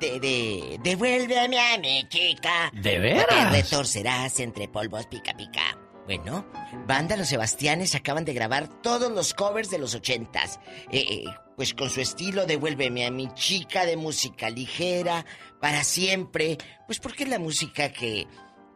de, de Devuélveme a mi chica. ¿De veras? Te retorcerás entre polvos pica pica. Bueno, Banda Los Sebastianes acaban de grabar todos los covers de los ochentas. Eh, eh, pues con su estilo Devuélveme a mi chica de música ligera, para siempre. Pues porque es la música que,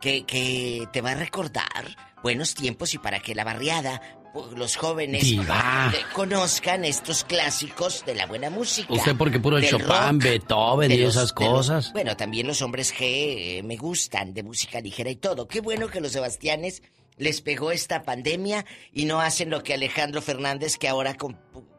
que, que te va a recordar buenos tiempos y para que la barriada, pues, los jóvenes, Diva. conozcan estos clásicos de la buena música. Usted porque puro del Chopin, rock, Beethoven y los- esas los- cosas. bueno, también los hombres G eh, me gustan, de música ligera y todo. Qué bueno que los Sebastianes les pegó esta pandemia y no hacen lo que Alejandro Fernández, que ahora con-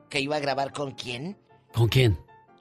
que iba a grabar con quién? ¿Con quién?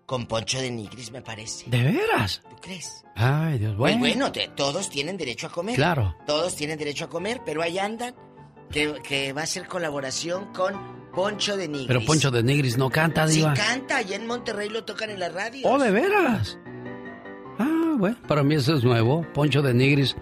Con Poncho de Nigris, me parece. ¿De veras? ¿Tú crees? Ay, Dios, Pues bueno. bueno, te- todos tienen derecho a comer. Claro. Todos tienen derecho a comer, pero ahí andan. Que, que va a ser colaboración con Poncho de Nigris. Pero Poncho de Nigris no canta, Sí Diva. canta, allá en Monterrey lo tocan en la radio. Oh, ¿de veras? Ah, bueno, para mí eso es nuevo. Poncho de Nigris.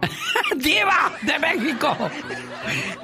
¡Diva de México!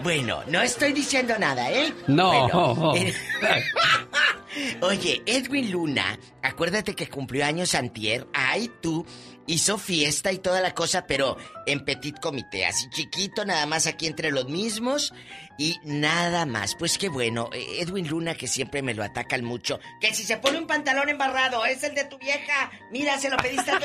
Bueno, no estoy diciendo nada, ¿eh? No. Bueno, eh, Oye, Edwin Luna, acuérdate que cumplió años antier. Ay, tú. Hizo fiesta y toda la cosa, pero en petit comité, así chiquito, nada más aquí entre los mismos y nada más. Pues qué bueno, eh, Edwin Luna que siempre me lo atacan mucho. Que si se pone un pantalón embarrado, es el de tu vieja. Mira, se lo pediste a tu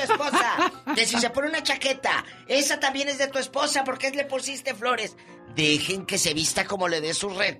esposa. Que si se pone una chaqueta, esa también es de tu esposa porque le pusiste flores. Dejen que se vista como le dé su red.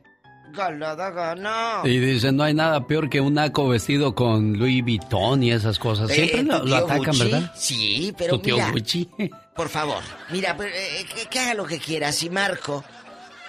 Gana. Y dicen, no hay nada peor que un naco vestido con Louis Vuitton y esas cosas. Siempre Eh, lo, tu lo atacan, Gucci, ¿verdad? Sí, pero Tu tío mira, Gucci. por favor, mira, eh, que, que haga lo que quiera. Si Marco,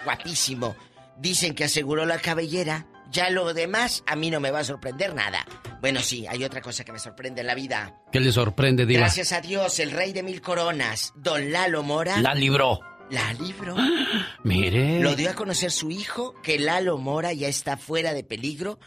guapísimo, dicen que aseguró la cabellera, ya lo demás a mí no me va a sorprender nada. Bueno, sí, hay otra cosa que me sorprende en la vida. ¿Qué le sorprende, Diva? Gracias a Dios, el rey de mil coronas, don Lalo Mora. La libró. La libró. Mire. Lo dio a conocer su hijo, que Lalo Mora ya está fuera de peligro.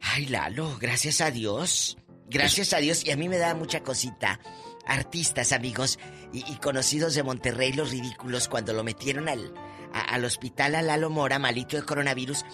Ay, Lalo, gracias a Dios. Gracias a Dios. Y a mí me da mucha cosita. Artistas, amigos, y, y conocidos de Monterrey, los ridículos, cuando lo metieron al, a- al hospital a Lalo Mora, malito de coronavirus,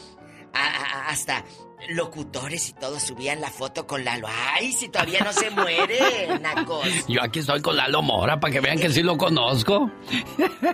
a- a- hasta locutores y todos subían la foto con Lalo. Ay, si todavía no se muere, nacos. Yo aquí estoy con Lalo Mora para que vean que sí lo conozco.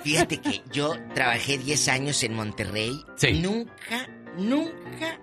Fíjate que yo trabajé 10 años en Monterrey. Sí. Nunca, nunca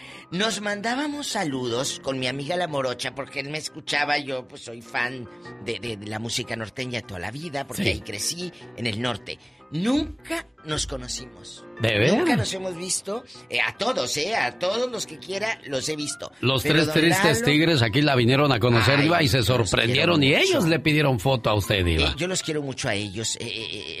nos mandábamos saludos con mi amiga La Morocha, porque él me escuchaba. Yo, pues, soy fan de, de- de la música norteña toda la vida, porque Sí. ahí crecí en el norte. Nunca nos conocimos. ¿De veras? Nunca nos hemos visto. eh, a todos, ¿eh? A todos los que quiera los he visto. Los Pero tres tristes Lalo- tigres aquí la vinieron a conocer, Ay, Diva, y se sorprendieron. Y ellos le pidieron foto a usted, Diva. Eh, yo los quiero mucho a ellos, eh, eh,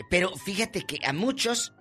pero fíjate que a muchos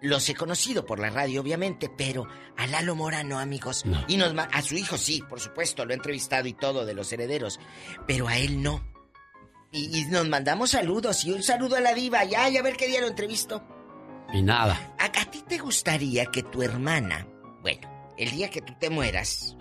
los he conocido por la radio, obviamente, pero a Lalo Mora no, amigos. Y nos a su hijo sí, por supuesto, lo he entrevistado y todo de los herederos, pero a él no. Y, y nos mandamos saludos y un saludo a la diva, ya, ya a ver qué día lo entrevisto. Y nada. ¿A, a ti te gustaría que tu hermana, bueno, el día que tú te mueras,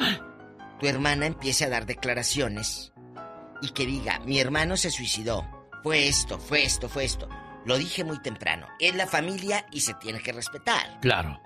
tu hermana empiece a dar declaraciones y que diga, mi hermano se suicidó, fue esto, fue esto, fue esto? Lo dije muy temprano, es la familia y se tiene que respetar. Claro.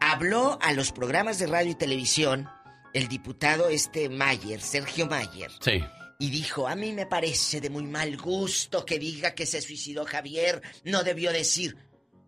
Habló a los programas de radio y televisión el diputado este Mayer, Sergio Mayer, Sí. Y dijo, a mí me parece de muy mal gusto que diga que se suicidó Javier, no debió decir,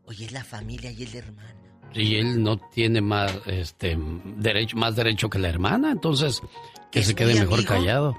oye, es la familia y el hermano. Y él no tiene más, este, derecho, más derecho que la hermana, entonces que se quede mejor amigo? callado.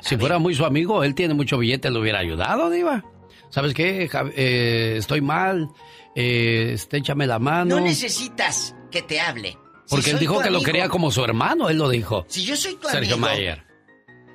Si fuera muy su amigo, él tiene mucho billete, le hubiera ayudado, Diva. ¿Sabes qué? Eh, estoy mal, eh, este, échame la mano. No necesitas que te hable. Si Porque él dijo que lo quería como su hermano, él lo dijo. Si yo soy tu Sergio amigo, Mayer.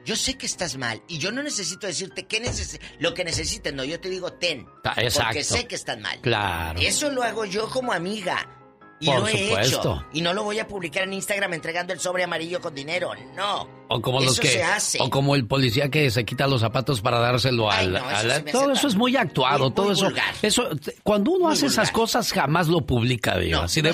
Yo sé que estás mal y yo no necesito decirte qué neces lo que necesites, no, yo te digo ten. Exacto. Porque sé que estás mal. Claro. Eso lo hago yo como amiga. Y Por lo he supuesto. hecho. Y no lo voy a publicar en Instagram entregando el sobre amarillo con dinero. No. O como los Eso que, se hace. o como el policía que se quita los zapatos para dárselo Ay, al, no, eso al- todo eso es muy actuado, todo eso, vulgar. eso, cuando uno hace esas cosas jamás lo publica, Diva. No, si no de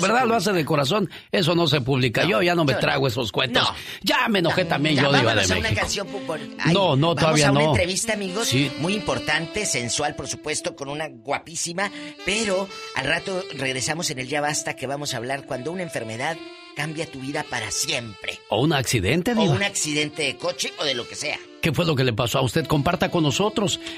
verdad lo hace de corazón, eso no se publica. yo ya no me trago no. esos cuentos. No. Ya me enojé también Ya, yo, de vámonos a una México. canción pu- por- ay, No, no, vamos todavía a una no. entrevista, amigos, Sí. muy importante, sensual, por supuesto, con una guapísima, pero al rato regresamos en el Ya Basta que vamos a hablar cuando una enfermedad cambia tu vida para siempre. O un accidente, O un accidente de coche o de lo que sea. ¿Qué fue lo que le pasó a usted? Comparta con nosotros.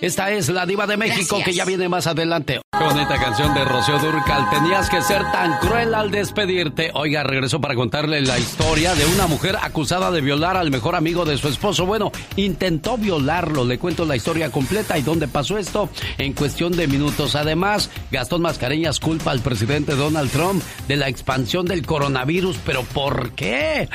Esta es la Diva de México Gracias. que ya viene más adelante. Qué bonita canción de Rocío Durcal. Tenías que ser tan cruel al despedirte. Oiga, regreso para contarle la historia de una mujer acusada de violar al mejor amigo de su esposo. Bueno, intentó violarlo. Le cuento la historia completa y dónde pasó esto en cuestión de minutos. Además, Gastón Mascareñas culpa al presidente Donald Trump de la expansión del coronavirus. ¿Pero por qué?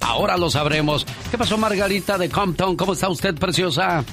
Ahora lo sabremos. ¿Qué pasó, Margarita de Compton? ¿Cómo está usted, preciosa?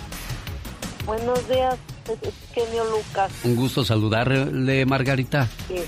Buenos días, es- es genio Lucas. Un gusto saludarle, Margarita. Sí.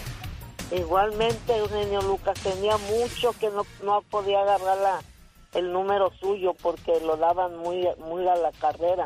Igualmente, Eugenio Lucas tenía mucho que no, no podía agarrar la, el número suyo porque lo daban muy, muy a la carrera.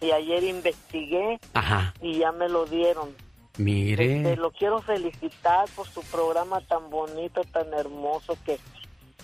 Y ayer investigué Ajá. y ya me lo dieron. Este, Mire. lo quiero felicitar por su programa tan bonito, tan hermoso que,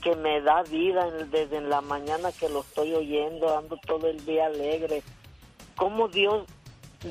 que me da vida desde la mañana que lo estoy oyendo, ando todo el día alegre. ¿Cómo Dios,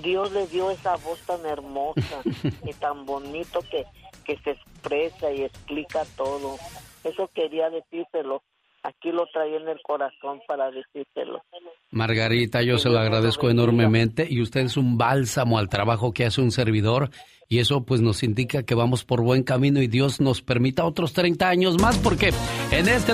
Dios le dio esa voz tan hermosa y tan bonito que, que se expresa y explica todo? Eso quería decírselo. Aquí lo traía en el corazón para decírselo. Margarita, yo se lo agradezco enormemente y usted es un bálsamo al trabajo que hace un servidor y eso pues nos indica que vamos por buen camino y Dios nos permita otros 30 años más porque en este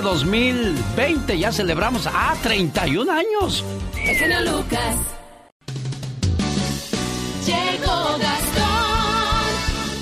2020 ya celebramos a 31 años. El genio Lucas. Llegó Gastón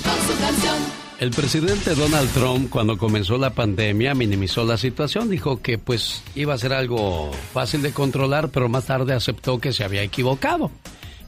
con su canción. El presidente Donald Trump cuando comenzó la pandemia minimizó la situación, dijo que pues iba a ser algo fácil de controlar, pero más tarde aceptó que se había equivocado.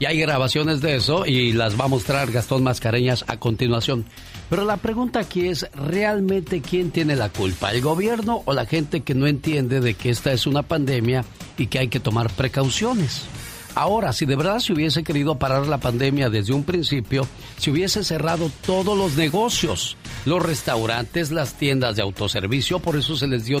Y hay grabaciones de eso y las va a mostrar Gastón Mascareñas a continuación. Pero la pregunta aquí es, ¿realmente quién tiene la culpa? ¿El gobierno o la gente que no entiende de que esta es una pandemia y que hay que tomar precauciones? Ahora, si de verdad se hubiese querido parar la pandemia desde un principio, se hubiese cerrado todos los negocios, los restaurantes, las tiendas de autoservicio, por eso se les dio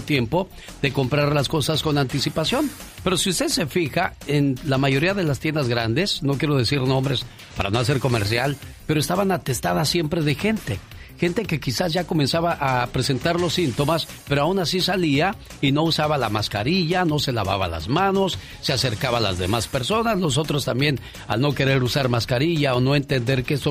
tiempo de comprar las cosas con anticipación. Pero si usted se fija, en la mayoría de las tiendas grandes, no quiero decir nombres para no hacer comercial, pero estaban atestadas siempre de gente gente que quizás ya comenzaba a presentar los síntomas, pero aún así salía y no usaba la mascarilla, no se lavaba las manos, se acercaba a las demás personas, los otros también al no querer usar mascarilla o no entender que esto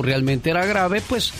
realmente era grave, pues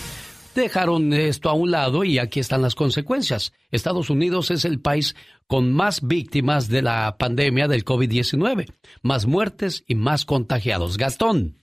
dejaron esto a un lado y aquí están las consecuencias. Estados Unidos es el país con más víctimas de la pandemia del COVID-19, más muertes y más contagiados. Gastón.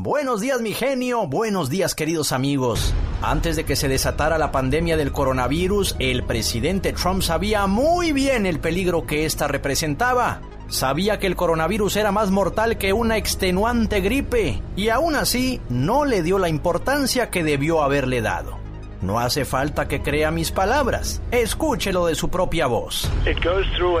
Buenos días mi genio, buenos días queridos amigos. Antes de que se desatara la pandemia del coronavirus, el presidente Trump sabía muy bien el peligro que ésta representaba. Sabía que el coronavirus era más mortal que una extenuante gripe y aún así no le dio la importancia que debió haberle dado. No hace falta que crea mis palabras. Escúchelo de su propia voz. It goes through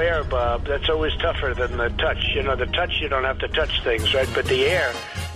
air, Bob. That's always tougher than the touch. You know, the touch, you don't have to touch things, right? But the air,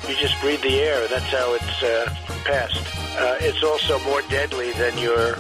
you just breathe the air. That's how it's uh, passed. uh, it's also more deadly than your,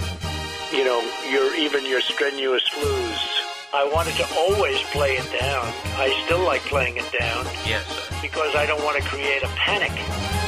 you know, your even your strenuous flus. I wanted to always play it down. I still like playing it down. Yes, sir. Because I don't want to create a panic.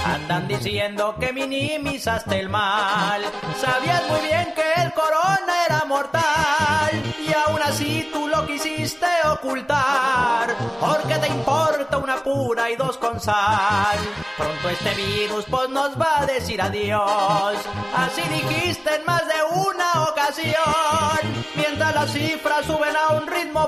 Andan diciendo que minimizaste el mal. Sabías muy bien que el corona era mortal. Y aún así tú lo quisiste ocultar. Porque te importa una pura y dos con sal. Pronto este virus pues nos va a decir adiós. Así dijiste en más de una ocasión. Mientras las cifras suben a un ritmo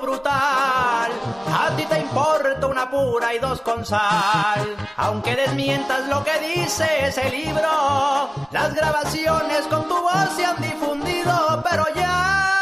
brutal. A ti te importa una pura y dos con sal. Aunque desmientas lo que dice ese libro, las grabaciones con tu voz se han difundido, pero ya.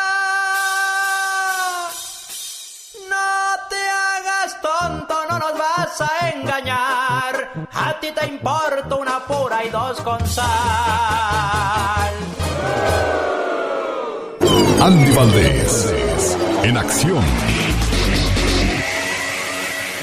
No te hagas tonto, no nos vas a engañar. A ti te importa una pura y dos con sal. Andy Valdés, en acción.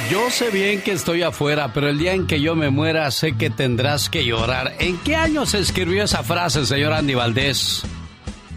Yo sé bien que estoy afuera, pero el día en que yo me muera sé que tendrás que llorar. ¿En qué año se escribió esa frase, señor Andy Valdés?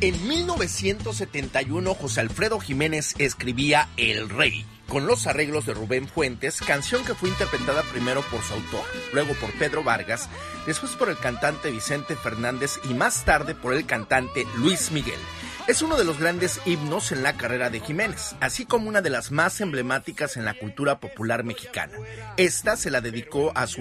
En 1971, José Alfredo Jiménez escribía El Rey, con los arreglos de Rubén Fuentes, canción que fue interpretada primero por su autor, luego por Pedro Vargas, después por el cantante Vicente Fernández y más tarde por el cantante Luis Miguel. Es uno de los grandes himnos en la carrera de Jiménez, así como una de las más emblemáticas en la cultura popular mexicana. Esta se la dedicó a su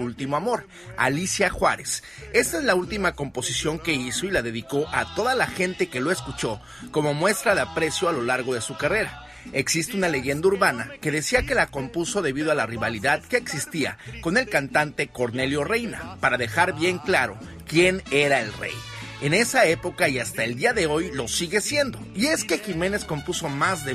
último amor, Alicia Juárez. Esta es la última composición que hizo y la dedicó a toda la gente que lo escuchó como muestra de aprecio a lo largo de su carrera. Existe una leyenda urbana que decía que la compuso debido a la rivalidad que existía con el cantante Cornelio Reina, para dejar bien claro quién era el rey. En esa época y hasta el día de hoy lo sigue siendo. Y es que Jiménez compuso más de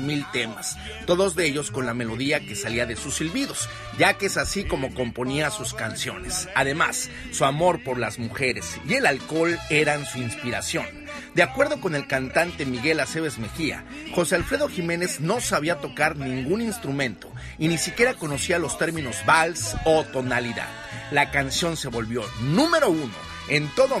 mil temas, todos de ellos con la melodía que salía de sus silbidos, ya que es así como componía sus canciones. Además, su amor por las mujeres y el alcohol eran su inspiración. De acuerdo con el cantante Miguel Aceves Mejía, José Alfredo Jiménez no sabía tocar ningún instrumento y ni siquiera conocía los términos vals o tonalidad. La canción se volvió número uno en todo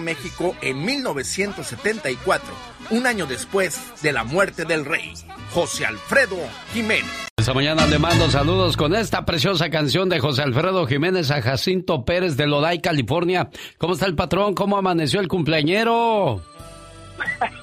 México en 1974, un año después de la muerte del rey, José Alfredo Jiménez. Esta mañana le mando saludos con esta preciosa canción de José Alfredo Jiménez a Jacinto Pérez de Lodai, California. ¿Cómo está el patrón? ¿Cómo amaneció el cumpleañero?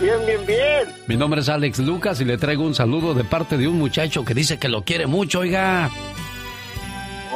Bien, bien, bien. Mi nombre es Alex Lucas y le traigo un saludo de parte de un muchacho que dice que lo quiere mucho, oiga.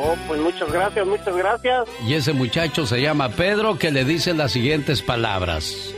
Oh, pues muchas gracias, muchas gracias. Y ese muchacho se llama Pedro que le dice las siguientes palabras.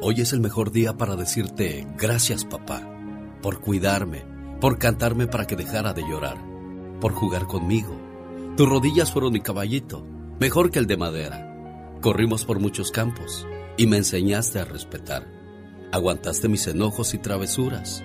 Hoy es el mejor día para decirte gracias papá, por cuidarme, por cantarme para que dejara de llorar, por jugar conmigo. Tus rodillas fueron mi caballito, mejor que el de madera. Corrimos por muchos campos y me enseñaste a respetar. Aguantaste mis enojos y travesuras.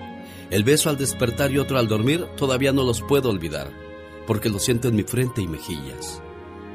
El beso al despertar y otro al dormir todavía no los puedo olvidar porque lo siento en mi frente y mejillas.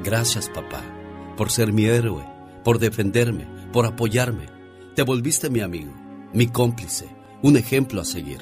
Gracias, papá, por ser mi héroe, por defenderme, por apoyarme. Te volviste mi amigo, mi cómplice, un ejemplo a seguir.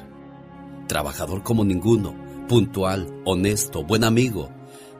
Trabajador como ninguno, puntual, honesto, buen amigo.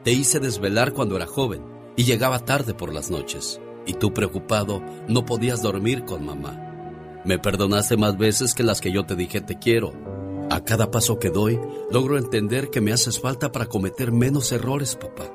Te hice desvelar cuando era joven y llegaba tarde por las noches. Y tú preocupado no podías dormir con mamá. Me perdonaste más veces que las que yo te dije te quiero a cada paso que doy, logro entender que me haces falta para cometer menos errores, papá.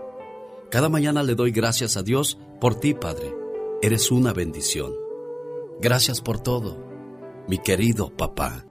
Cada mañana le doy gracias a Dios por ti, Padre. Eres una bendición. Gracias por todo, mi querido papá.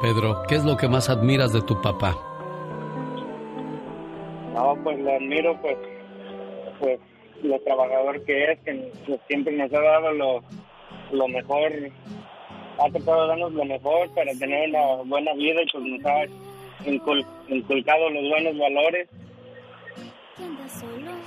Pedro, ¿qué es lo que más admiras de tu papá? No, pues lo admiro, pues, pues lo trabajador que es, que siempre nos ha dado lo, lo mejor ha tratado de darnos lo mejor para tener una buena vida y pues nos ha incul- inculcado los buenos valores.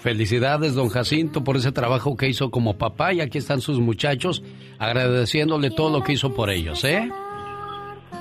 Felicidades, don Jacinto, por ese trabajo que hizo como papá y aquí están sus muchachos agradeciéndole todo lo que hizo por ellos, ¿eh?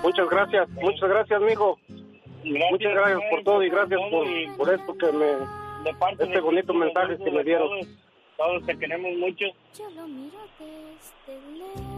Muchas gracias, muchas gracias, mijo. muchas gracias por todo y gracias por, por esto que me, este bonito mensaje que me dieron. Todos te queremos mucho.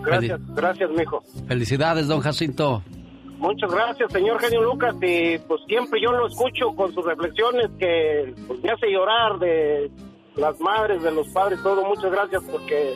Gracias, gracias, mijo. Felicidades, don Jacinto. Muchas gracias, señor Genio Lucas. Y pues siempre yo lo escucho con sus reflexiones que pues, me hace llorar de, las madres, de los padres, todo. Muchas gracias porque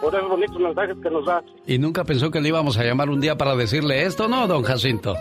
por esos bonitos mensajes que nos da. Y nunca pensó que le íbamos a llamar un día para decirle esto, ¿no, don Jacinto?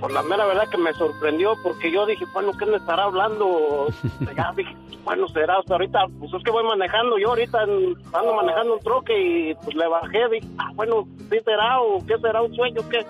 Por la mera verdad que me sorprendió porque yo dije, bueno, ¿qué me estará hablando? ya dije, bueno, será hasta ahorita, pues es que voy manejando, yo ahorita ando manejando un troque y pues le bajé, dije, ah, bueno, ¿sí será o qué será un sueño? ¿Qué?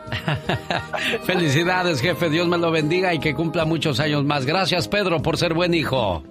Felicidades, jefe. Dios me lo bendiga y que cumpla muchos años más. Gracias, Pedro, por ser buen hijo.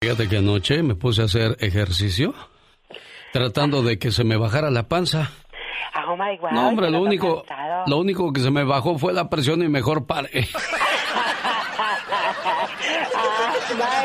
Fíjate que anoche me puse a hacer ejercicio tratando de que se me bajara la panza. Oh my God. No, hombre, lo único, cansado. lo único que se me bajó fue la presión y mejor paré.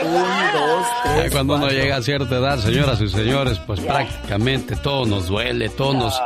Un, dos, Ay, Cuando uno llega a cierta edad, señoras y señores, pues prácticamente todo nos duele, todo nos...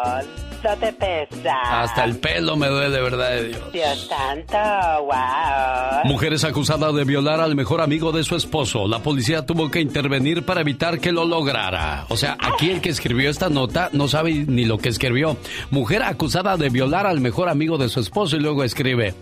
Te pesa. Hasta el pelo me duele, ¿verdad de Dios? Dios santo, wow. Mujer es acusada de violar al mejor amigo de su esposo. La policía tuvo que intervenir para evitar que lo lograra. O sea, aquí el que escribió esta nota no sabe ni lo que escribió. Mujer acusada de violar al mejor amigo de su esposo y luego escribe.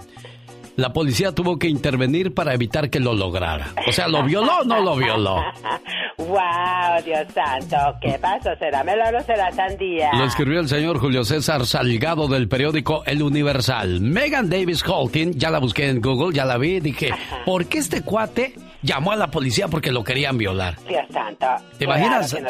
La policía tuvo que intervenir para evitar que lo lograra. O sea, ¿lo violó o no lo violó? Wow, Dios santo. ¿Qué pasó? ¿Será melón o será sandía? Lo escribió el señor Julio César Salgado del periódico El Universal. Megan Davis Holkin, ya la busqué en Google, ya la vi, dije, ¿por qué este cuate llamó a la policía porque lo querían violar? Dios santo. ¿Te imaginas? No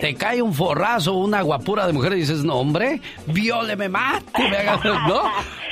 te, cae un forrazo, una guapura de mujer y dices, no, hombre, vióleme, mate, me haga-", ¿no?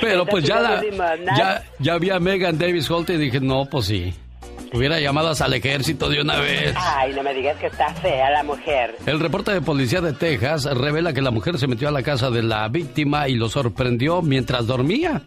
Pero pues ya la, ya, ya vi a Megan Davis Holt y dije, no, pues sí. Hubiera llamado hasta al ejército de una vez. Ay, no me digas que está fea la mujer. El reporte de policía de Texas revela que la mujer se metió a la casa de la víctima y lo sorprendió mientras dormía.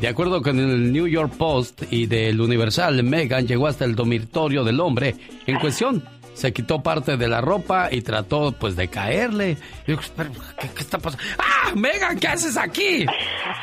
De acuerdo con el New York Post y del Universal, Megan llegó hasta el dormitorio del hombre en cuestión. Se quitó parte de la ropa y trató pues de caerle. Y digo, "Espera, ¿qué, qué está pasando? ¡Ah, Megan, ¿qué haces aquí?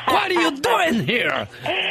What are you doing here?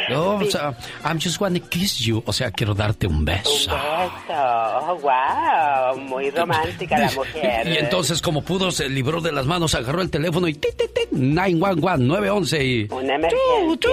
No, o sea, I'm just wanna kiss you. O sea, quiero darte un beso. Eso, wow, muy romántica la mujer. Y entonces, como pudo, se libró de las manos, agarró el teléfono y... tit, tit, tit, 911, 911 y... Una emergencia.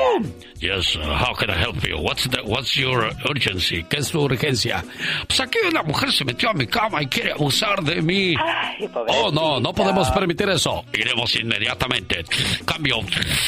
Yes, uh, how can I help you? What's, the, what's your urgency? ¿Qué es tu urgencia? Pues aquí una mujer se metió a mi cama y quiere abusar de mí. oh, no, no podemos permitir eso. Iremos inmediatamente. Cambio.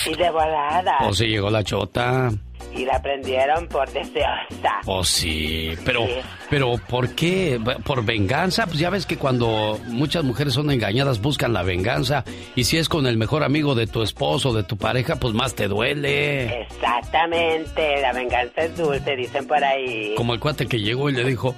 Y de volada. Oh, sí, llegó la chota. Y la prendieron por deseosa. Oh, sí, pero, Sí. pero ¿por qué? ¿Por venganza? Pues ya ves que cuando muchas mujeres son engañadas buscan la venganza y si es con el mejor amigo de tu esposo, de tu pareja, pues más te duele. Exactamente, la venganza es dulce, dicen por ahí. Como el cuate que llegó y le dijo,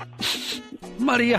María,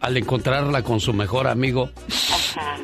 al encontrarla con su mejor amigo,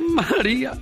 María,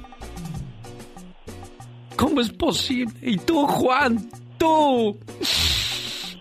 ¿cómo es posible? Y tú, Juan, tú,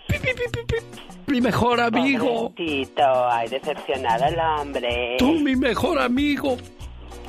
pi, pi, pi, pi, pi, mi mejor amigo, Pobrecito, ay, decepcionado el hombre. tú, mi mejor amigo,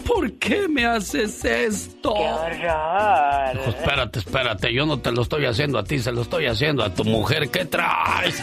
¿por qué me haces esto? ¡Qué horror! Espérate, espérate, yo no te lo estoy haciendo a ti, se lo estoy haciendo a tu mujer, ¿qué traes?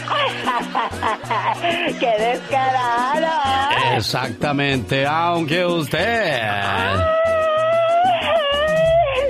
¡Qué descarado! Exactamente, aunque usted...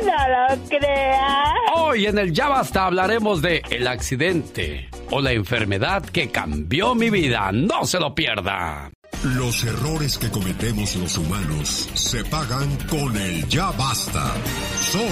No lo crea. Hoy en el Ya Basta hablaremos de el accidente o la enfermedad que cambió mi vida. No se lo pierda. Los errores que cometemos los humanos se pagan con el ya basta. Solo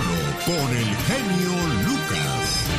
con el genio Lucas.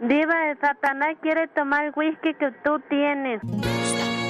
Diva, el Satanás quiere tomar el whisky que tú tienes.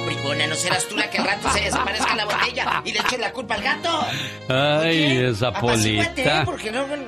Bribona, ¿no serás tú la que al rato se desaparezca la botella y le eche la culpa al gato? Ay, esa polita. porque no... bueno,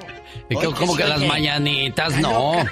Oye, como que las mañanitas, Está no. loca.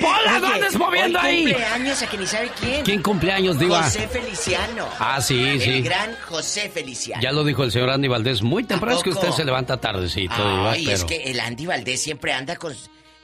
¡Pola, no Oye, andes moviendo hoy ahí! cumpleaños a que ni sabe quién. ¿Quién cumpleaños, Diva? José Feliciano. Ah, sí, El sí. gran José Feliciano. Ya lo dijo el señor Andy Valdés. Muy temprano es que usted se levanta tardecito, Diva, Ay, pero... es que el Andy Valdés siempre anda con,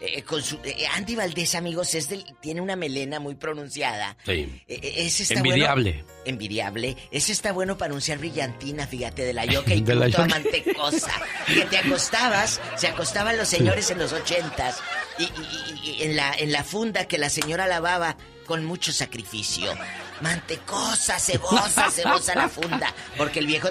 eh, con su... eh, Andy Valdés, amigos, es del, tiene una melena muy pronunciada. Sí. Eh, eh, ese está Envidiable. Bueno, envidiable. Ese está bueno para anunciar brillantina, fíjate, de la yoca y De la toda yoca. mantecosa. Que te acostabas, se acostaban los señores en los ochentas y, y- y- y en, la, en la funda que la señora lavaba con mucho sacrificio. Mantecosa, cebosa, cebosa la funda. Porque el viejo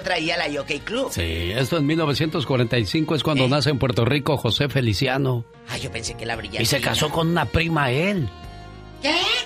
traía la Yockey Club. Sí, esto en 1945 es cuando nace en Puerto Rico José Feliciano. Ay, yo pensé que la brillantina. Y se casó con una prima él.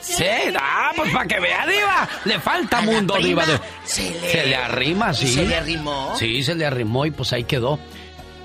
Sí, ah, pues para que vea, Diva. Le falta mundo, prima Diva. se le- Se le arrima, sí. ¿Se le arrimó? Sí, se le arrimó y pues ahí quedó.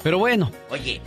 Pero bueno, Oye,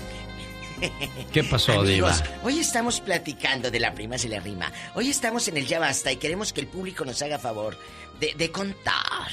¿qué pasó, amigos, Diva? hoy estamos platicando de la prima se le arrima. Hoy estamos en el Ya Basta y queremos que el público nos haga favor de, de contar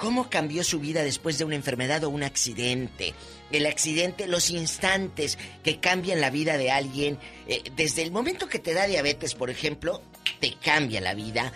cómo cambió su vida después de una enfermedad o un accidente. El accidente, los instantes que cambian la vida de alguien. eh, desde el momento que te da diabetes, por ejemplo, te cambia la vida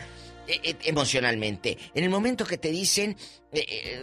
eh, eh, emocionalmente. En el momento que te dicen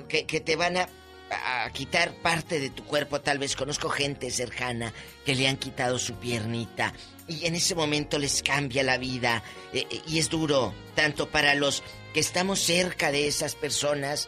que, que te van a, a quitar parte de tu cuerpo, tal vez conozco gente cercana que le han quitado su piernita y en ese momento les cambia la vida eh, eh, y es duro, tanto para los que estamos cerca de esas personas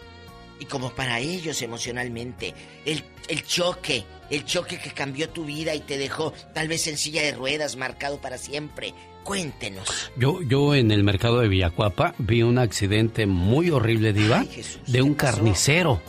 y como para ellos emocionalmente. El, el choque, el choque que cambió tu vida y te dejó tal vez en silla de ruedas, marcado para siempre. Cuéntenos. Yo, yo en el mercado de Villacuapa vi un accidente muy horrible, Diva, de un carnicero.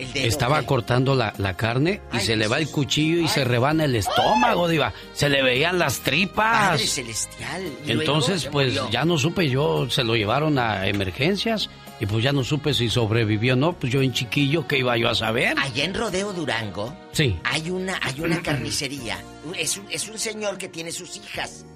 El dedo, Estaba cortando la, la carne y se le va el cuchillo y se rebana el estómago, Diva. Se le veían las tripas. Padre celestial. Entonces, pues murió. ya no supe yo, se lo llevaron a emergencias y pues ya no supe si sobrevivió o no, pues yo en chiquillo, ¿qué iba yo a saber? Allá en Rodeo Durango Sí. hay una, hay una carnicería. Es un, es un señor que tiene sus hijas.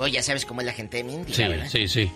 Oye, ya sabes cómo es la gente de Mindy, Sí, ¿verdad? sí, sí.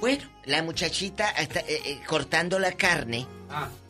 Bueno, la muchachita está, eh, eh, cortando la carne,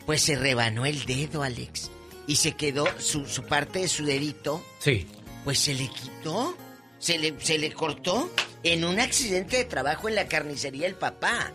pues se rebanó el dedo, Alex. Y se quedó su, su parte de su dedito, Sí. pues se le quitó. Se le, se le cortó en un accidente de trabajo en la carnicería el papá.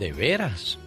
De veras.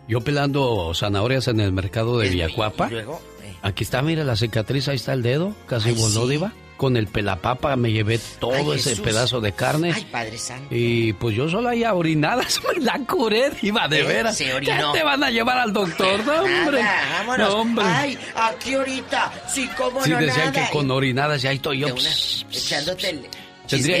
Yo pelando zanahorias en el mercado de Villacuapa. Luego, eh, Aquí está, mira la cicatriz, ahí está el dedo, casi voló, sí. Diva. Con el pelapapa me llevé todo Ay, ese Jesús. pedazo de carne. Ay, Padre Santo. Y pues yo solo ahí a orinadas me la curé, Diva, de veras. se ¿Qué te van a llevar al doctor? No, hombre. Nada, vámonos. No, hombre. Ay, aquí ahorita. Sí, cómo Sí, no decían nada. que con orinadas ya estoy yo. Una- pss, echándote el Tendría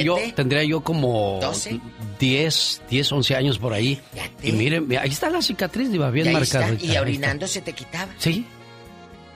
yo, tendría yo como 12. 10, 10, 11 años por ahí. Y miren, ahí está la cicatriz, Diva, bien marcada. y orinando se te quitaba. Sí.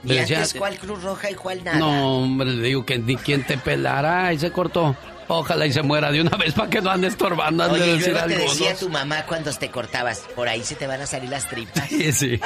Y decía- antes, ¿cuál Cruz Roja y cuál nada? No, hombre, le digo que ni quien te pelara y se cortó. Ojalá y se muera de una vez para que no ande estorbando, han de Oye, y decir luego te decía tu mamá cuando te cortabas, por ahí se te van a salir las tripas. Sí, sí.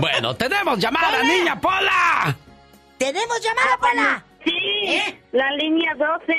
Bueno, tenemos llamada, niña Pola. ¡Tenemos llamada, Pola! Sí, la línea 12.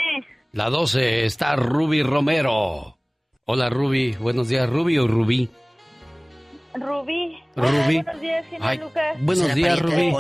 La 12 está Ruby Romero. Hola, Ruby. Buenos días, Ruby o Rubí. Rubí. Rubí. Hola, buenos días, Ay, Lucas. buenos ¿Será días, Rubí.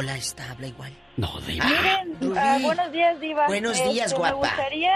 Habla igual? No, Diva. Miren, ah, buenos días, Diva. Este, Buenos días, Me guapa. gustaría,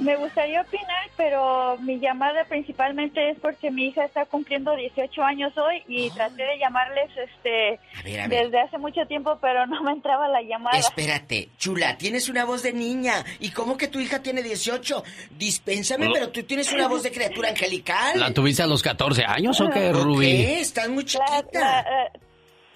me gustaría opinar, pero mi llamada principalmente es porque mi hija está cumpliendo 18 años hoy y traté de llamarles este A ver, a ver. desde hace mucho tiempo, pero no me entraba la llamada. Espérate, chula, tienes una voz de niña. ¿Y cómo que tu hija tiene 18? Dispénsame, No. pero tú tienes una voz de criatura angelical. ¿La tuviste a los 14 años o qué, ¿O Ruby? qué? Estás muy La- chiquita. la,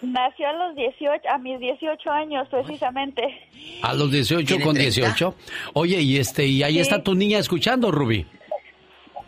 nació a los 18, a mis 18 años precisamente. A los 18 ¿Tiene con 30? 18. Oye, y este, y ahí Sí. está tu niña escuchando, Ruby.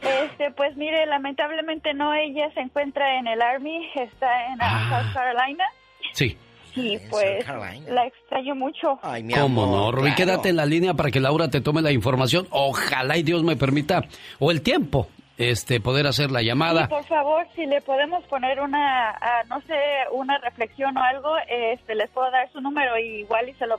Este, pues mire, lamentablemente no, ella se encuentra en el Army, está en Ah. South Carolina Sí. y pues la extraño mucho. Ay, mi ¿Cómo amor, no, Ruby? claro. Quédate en la línea para que Laura te tome la información. Ojalá y Dios me permita, o el tiempo, este, poder hacer la Y llamada. por favor, si le podemos poner una, ah, no sé, una reflexión o algo, este, les puedo dar su número y igual y se lo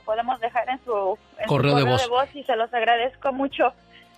podemos dejar en su, en su Correo de voz. y se los agradezco mucho.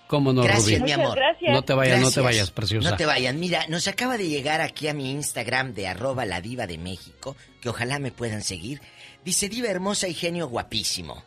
¿Cómo no, Gracias, mi amor. gracias. No te vayas, no te vayas, preciosa. No te vayan. Mira, nos acaba de llegar aquí a mi Instagram de arroba la diva de México, que ojalá me puedan seguir. Dice diva hermosa y genio guapísimo.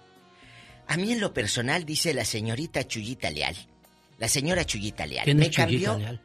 A mí en lo personal, dice la señorita Chuyita Leal. La señora Chuyita Leal. ¿Quién me es cambió. Leal?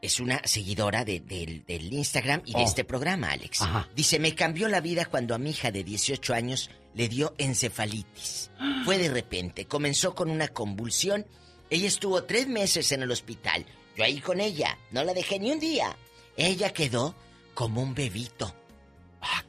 Es una seguidora de- del- del Instagram y de Oh. este programa, Alex. Ajá. Dice, me cambió la vida cuando a mi hija de 18 años le dio encefalitis. Fue de repente, comenzó con una convulsión. Ella estuvo tres meses en el hospital. Yo ahí con ella, no la dejé ni un día. Ella quedó como un bebito.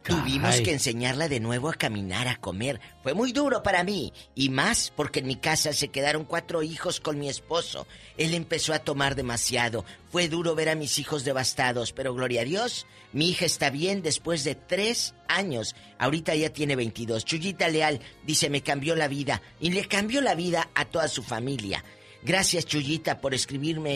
Tuvimos Caray. que enseñarla de nuevo a caminar, a comer. Fue muy duro para mí. Y más porque en mi casa se quedaron cuatro hijos con mi esposo. Él empezó a tomar demasiado. Fue duro ver a mis hijos devastados. Pero gloria a Dios, mi hija está bien después de tres años. Ahorita ya tiene 22. Chuyita Leal dice, me cambió la vida. Y le cambió la vida a toda su familia. Gracias, Chuyita, por escribirme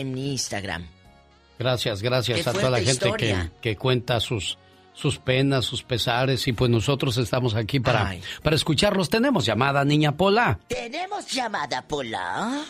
en mi Instagram. Gracias, gracias Qué a toda la gente que, que cuenta sus, sus penas, sus pesares y pues nosotros estamos aquí para, Ay. para escucharlos. Tenemos llamada, niña Pola. ¿Tenemos llamada, Pola?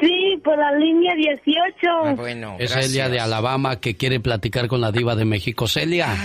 Sí, por la línea 18. Ah, bueno, Es gracias. Celia de Alabama que quiere platicar con la diva de México. Celia.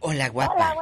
Hola, guapa.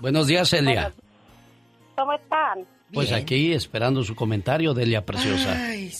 Buenos días, Celia. ¿Cómo están? Pues aquí esperando su comentario, Delia Preciosa. Ay,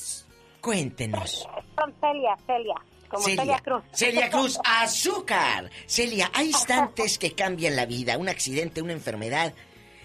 cuéntenos. Con Celia, Celia. Como Celia, Cruz. Celia Cruz, azúcar. Celia, hay instantes que cambian la vida. Un accidente, una enfermedad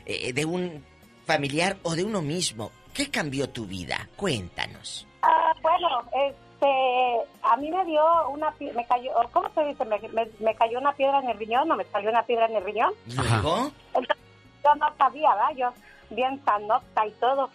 eh, de un familiar o de uno mismo. ¿Qué cambió tu vida? Cuéntanos. Ah, bueno, este, a mí me dio una, me cayó, ¿cómo se dice? Me, me- me cayó una piedra en el riñón, o me salió una piedra en el riñón. ¿Luego? Entonces, yo no sabía, ¿verdad? Yo bien sanota y todo.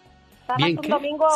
Nada más ¿Bien un qué? domingo.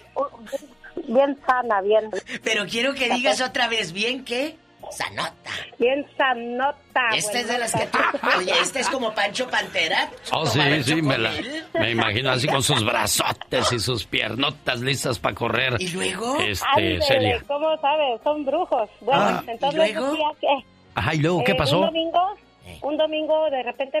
Un- bien, sana, bien. Pero quiero que digas otra vez bien que sanota. Bien sanota. Esta es de las que tú... Oye, esta es como Pancho Pantera. Oh, sí, sí, me, la, me imagino así con sus brazotes y sus piernotas listas para correr. ¿Y luego? Este, Celia. ¿Cómo sabes? Son brujos. Bueno, Ah, ¿y entonces luego? decía que... Ajá, ¿y luego qué Eh, pasó? Un domingo, un domingo de repente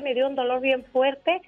me dio un dolor bien fuerte.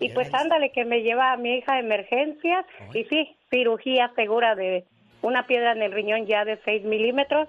y pues ándale, que me lleva a mi hija a emergencias. Y sí, cirugía segura de una piedra en el riñón ya de 6 milímetros.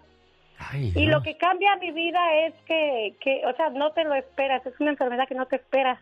y lo que cambia mi vida es que, que, o sea, no te lo esperas. Es una enfermedad que no te esperas.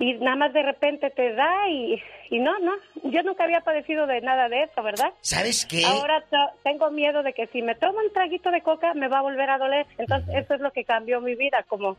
Y nada más de repente te da y, y no, no. Yo nunca había padecido de nada de eso, ¿verdad? ¿Sabes qué? Ahora tengo miedo de que si me tomo un traguito de coca me va a volver a doler. Entonces eso es lo que cambió mi vida, como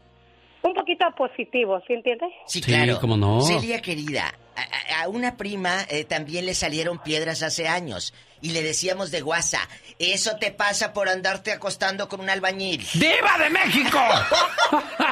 un poquito a positivo, ¿sí entiendes? Sí, Sí, claro. cómo no. Celia, querida, a, a- a una prima eh, también le salieron piedras hace años. Y le decíamos de guasa, eso te pasa por andarte acostando con un albañil. ¡Diva de México!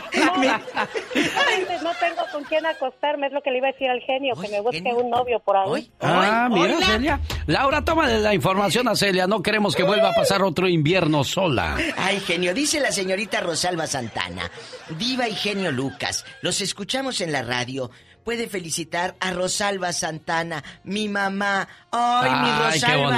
Realmente no tengo con quién acostarme, es lo que le iba a decir al genio, que me busque un novio por ahí. Ah, mira, Celia. Laura, tómale la información a Celia. No queremos que vuelva a pasar otro invierno sola. Ay, genio, dice la señorita Rosalba Santana. Diva y genio Lucas, los escuchamos en la radio. Puede felicitar a Rosalba Santana, mi mamá. Ay, mi Ay, qué Rosalba.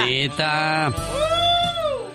bonita.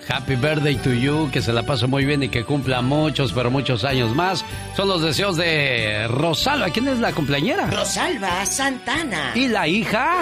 Happy birthday to you, que se la pase muy bien y que cumpla muchos, pero muchos años más. Son los deseos de Rosalba. ¿Quién es la cumpleañera? Rosalba Santana. ¿Y la hija?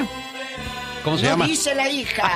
¿Cómo se no llama? dice la hija.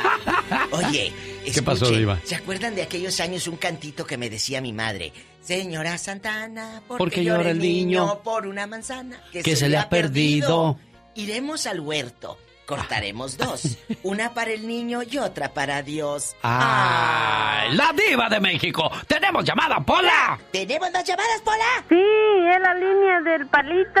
Oye, ¿Qué pasó, Diva? ¿Se acuerdan de aquellos años un cantito que me decía mi madre? Señora Santana, ¿por Porque qué llora el niño? niño? Por una manzana Que se le ha perdido. Iremos al huerto. Cortaremos dos. Una para el niño y otra para Dios. ¡Ay! ¡La diva de México! ¡Tenemos llamada, Pola! ¿Tenemos más llamadas, Pola? Sí, es la línea del palito.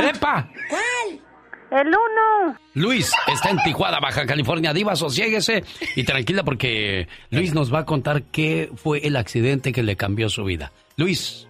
¡Epa! ¿Cuál? El uno. Luis está en Tijuana, Baja California. Diva, sosiéguese y tranquila porque Luis nos va a contar qué fue el accidente que le cambió su vida. Luis,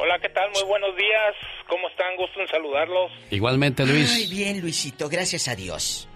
Hola, ¿qué tal? Muy buenos días. ¿Cómo están? Gusto en saludarlos. igualmente Luis. Ay, bien, Luisito, gracias a Dios.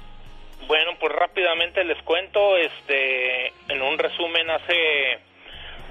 Bueno, pues rápidamente les cuento, este, en un resumen, hace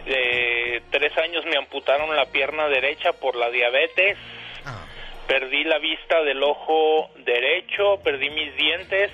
eh, tres años me amputaron la pierna derecha por la diabetes, perdí la vista del ojo derecho, perdí mis dientes,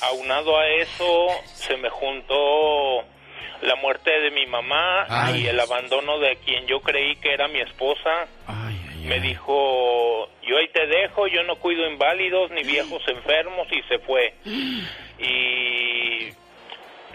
aunado a eso se me juntó la muerte de mi mamá Ay. y el abandono de quien yo creí que era mi esposa. Me dijo, yo ahí te dejo, yo no cuido inválidos ni viejos enfermos y se fue. Y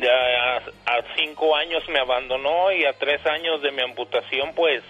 a cinco años me abandonó y a tres años de mi amputación pues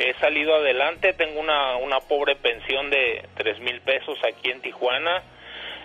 he salido adelante, tengo una, una pobre pensión de tres mil pesos aquí en Tijuana.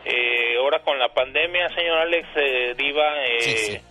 Eh, ahora con la pandemia, señor Alex eh, Diva, eh,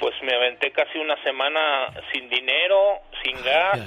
pues me aventé casi una semana sin dinero, sin gas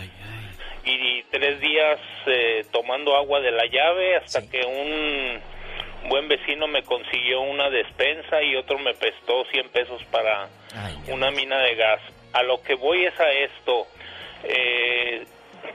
y tres días eh, tomando agua de la llave hasta que un buen vecino me consiguió una despensa y otro me prestó 100 pesos para una mina de gas. A lo que voy es a esto. Eh,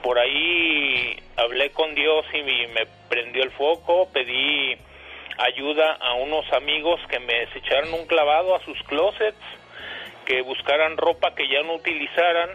por ahí hablé con Dios y me prendió el foco, pedí ayuda a unos amigos que me echaran un clavado a sus closets, que buscaran ropa que ya no utilizaran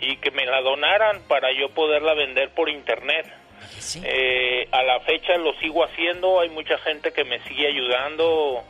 y que me la donaran para yo poderla vender por internet. Eh, a la fecha lo sigo haciendo, hay mucha gente que me sigue ayudando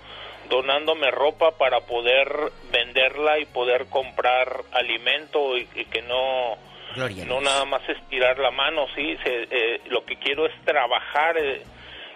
donándome ropa para poder venderla y poder comprar alimento y, y que no Gloria no nada más estirar la mano, sí, se- eh, lo que quiero es trabajar eh,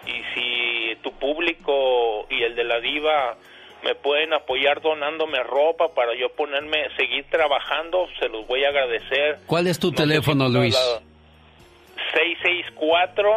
y si tu público y el de la diva me pueden apoyar donándome ropa para yo ponerme, seguir trabajando, se los voy a agradecer. ¿Cuál es tu No teléfono, Luis? la- 664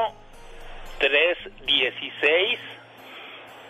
316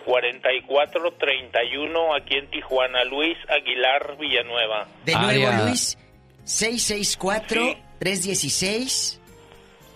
4431 aquí en Tijuana, Luis Aguilar Villanueva. De nuevo, Luis, 664-316.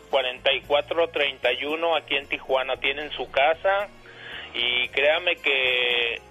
4431 aquí en Tijuana tienen su casa y créame que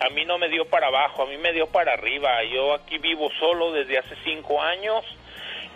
a mí no me dio para abajo, a mí me dio para arriba. Yo aquí vivo solo desde hace cinco años.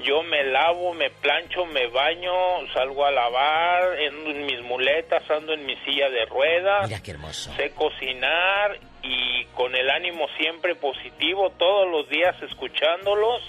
Yo me lavo, me plancho, me baño, salgo a lavar, ando en mis muletas, ando en mi silla de ruedas. Mira qué hermoso. Sé cocinar y con el ánimo siempre positivo, todos los días escuchándolos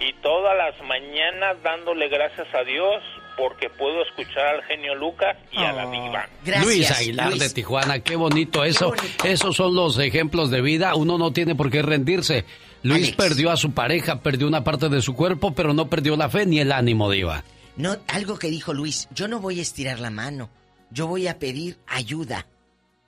y todas las mañanas dándole gracias a Dios porque puedo escuchar al genio Lucas y a la diva. Luis Aguilar de Tijuana, qué bonito eso. Esos son los ejemplos de vida. Uno no tiene por qué rendirse. Luis perdió a su pareja, perdió una parte de su cuerpo, pero no perdió la fe ni el ánimo, Diva. No, algo que dijo Luis, yo no voy a estirar la mano, yo voy a pedir ayuda.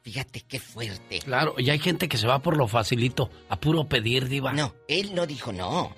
Fíjate qué fuerte. Claro, y hay gente que se va por lo facilito, a puro pedir, Diva. No, él no dijo no.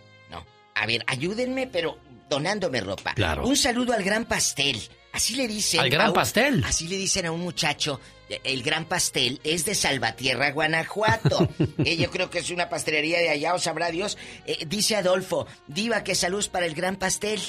A ver, ayúdenme, pero donándome ropa. Claro. Un saludo al gran pastel. Así le dicen. ¿Al Gran un- Pastel? Así le dicen a un muchacho. El gran pastel es de Salvatierra, Guanajuato. Eh, yo creo que es una pastelería de allá, o sabrá Dios. Eh, dice Adolfo, Diva, que salud para el gran pastel.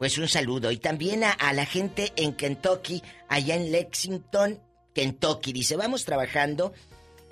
Pues un saludo. Y también a, a la gente en Kentucky, allá en Lexington, Kentucky. Dice, vamos trabajando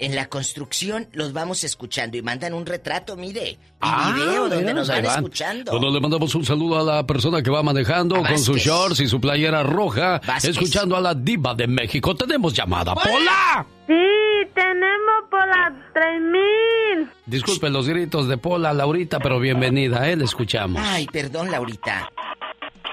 en la construcción, los vamos escuchando. Y mandan un retrato, mire, y Ah, video donde mira, nos van van. escuchando. Bueno, le mandamos un saludo a la persona que va manejando con sus shorts y su playera roja, Vázquez. escuchando a la diva de México. Tenemos llamada. ¡Pola! Sí, tenemos por las 3000. Disculpe los gritos de Pola, Laurita, pero bienvenida, ¿eh? Le escuchamos. Ay, perdón, Laurita.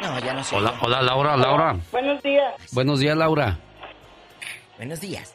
No, ya no sé. Hola, hola, Laura, Laura. Buenos días. Buenos días, Laura. Buenos días.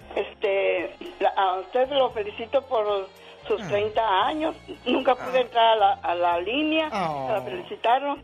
A usted lo felicito por sus Ah. 30 años. Nunca pude entrar a la, a la línea para felicitarlo.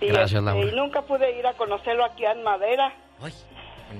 Y, Gracias, este, Laura. y nunca pude ir a conocerlo aquí en Madera.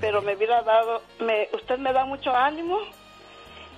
Pero me hubiera dado, me, usted me da mucho ánimo.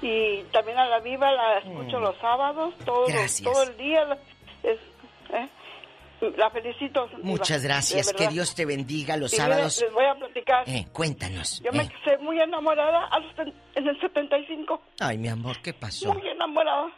Y también a la viva la escucho los sábados, todo, Mm. Gracias. todo el día. es- ¿eh? La felicito. Muchas gracias. Que. Dios te bendiga los Y sábados. les voy a platicar. Eh, cuéntanos. Yo me eh. quedé muy enamorada en el 75. Ay, mi amor, ¿qué pasó? Muy enamorada.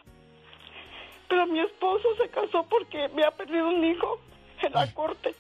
Pero mi esposo se casó porque me ha perdido un hijo en la corte.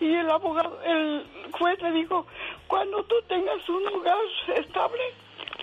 Y el abogado, el juez le dijo, cuando tú tengas un hogar estable,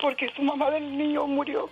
porque su mamá del niño murió.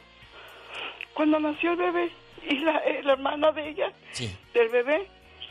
Cuando nació el bebé y la, eh, la hermana de ella, Sí, del bebé,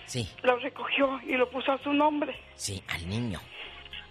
sí, lo recogió y lo puso a su nombre. sí, al niño.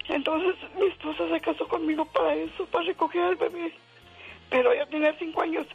Entonces mi esposa se casó conmigo para eso, para recoger al bebé. Pero ella tenía cinco años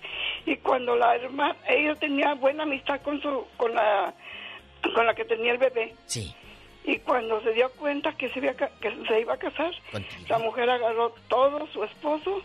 y cuando la hermana, ella tenía buena amistad con su, con la, con la que tenía el bebé. Sí. Y cuando se dio cuenta que se, había ca- que se iba a casar, la mujer agarró todo, su esposo,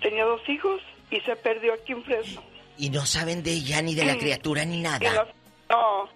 tenía dos hijos y se perdió aquí en Fresno. Y no saben de ella ni de la criatura ni nada. no, no,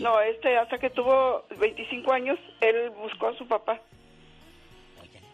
no, este, hasta que tuvo 25 años, él buscó a su papá.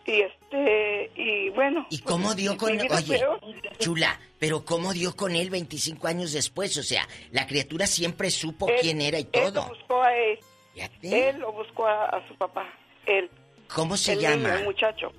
Y este, y bueno. ¿Y cómo dio con vida Oye, peor. chula, pero cómo dio con él 25 años después? O sea, la criatura siempre supo Él- quién era y Él lo todo. buscó a él. Fíjate. Él lo buscó a, a su papá. Él. ¿Cómo se el llama? niño, el muchacho.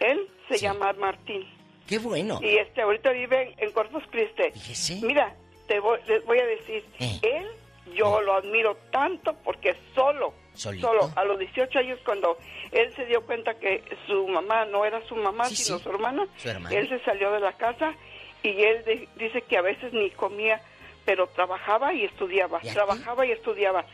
Él se llama Martín. Qué bueno. Y este ahorita vive en Corpus Christi. Mira, te voy, les voy a decir, Eh. él yo lo admiro tanto porque solo, Solito. solo a los 18 años cuando él se dio cuenta que su mamá no era su mamá Sí, sino sí. su hermana, Su hermana. él se salió de la casa y él de- dice que a veces ni comía, pero trabajaba y estudiaba, trabajaba y estudiaba.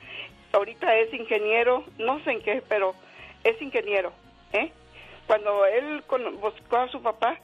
Ahorita es ingeniero, no sé en qué, pero es ingeniero, ¿eh? Cuando él con- buscó a su papá,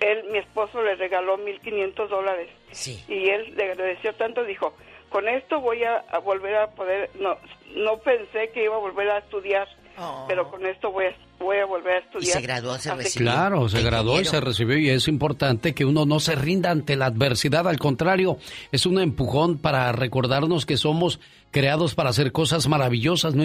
él, mi esposo le regaló 1.500 dólares. Sí. Y él le agradeció tanto, dijo, con esto voy a, a volver a poder, no, no pensé que iba a volver a estudiar, Oh. pero con esto voy a, voy a volver a Y estudiar. se graduó, se recibió. Claro, se graduó y se recibió y es importante que uno no se rinda ante la adversidad, al contrario, es un empujón para recordarnos que somos creados para hacer cosas maravillosas, no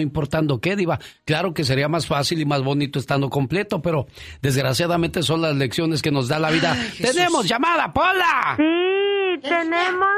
importando qué, diva. Claro que sería más fácil y más bonito estando completo, pero desgraciadamente son las lecciones que nos da la vida. ¡Tenemos llamada, Pola! Sí, tenemos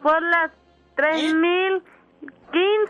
por las 3015.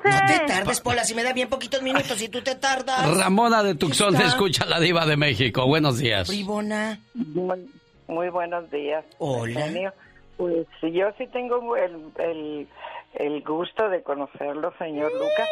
No te tardes, Pola, si me da bien poquitos minutos y tú te tardas. Ramona de Tucson, Está. escucha la diva de México. Buenos días. Bribona. Muy, muy buenos días. Hola. Pues yo sí tengo el, el, el gusto de conocerlo, señor Lucas.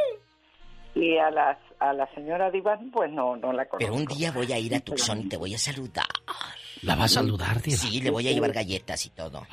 Y a las a la señora Diva, pues no, no la conozco. Pero un día voy a ir a Tucson y te voy a saludar. ¿La va a saludar, diva? Sí, le voy a llevar galletas y todo.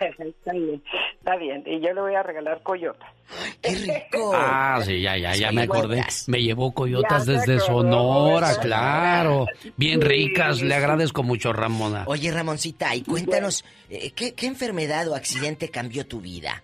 está bien, está bien. Y yo le voy a regalar coyota. ¡Qué rico! Ah, sí, ya, ya, ya me acordé. Coyotas. Me llevó coyotas Ya desde acordó, Sonora, Sonora. claro. Bien Sí. ricas, le agradezco mucho, Ramona. Oye, Ramoncita, y cuéntanos, eh, ¿qué, qué enfermedad o accidente cambió tu vida?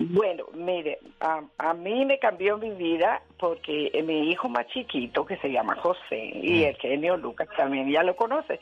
Bueno, mire, a, a mí me cambió mi vida porque eh, mi hijo más chiquito, que se llama José, y el genio Lucas también ya lo conoce,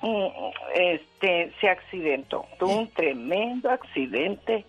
mm, este, se accidentó, tuvo un tremendo accidente,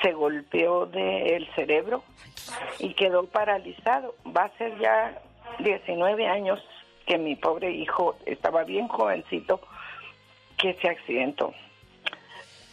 se golpeó del cerebro y quedó paralizado. Va a ser ya 19 años que mi pobre hijo estaba bien jovencito que se accidentó.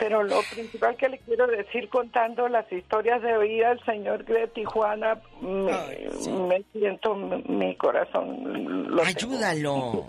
Pero lo principal que le quiero decir contando las historias de vida del señor de Tijuana, me, me siento mi, mi corazón lo Ayúdalo,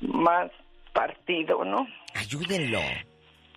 más partido, ¿no? ayúdenlo.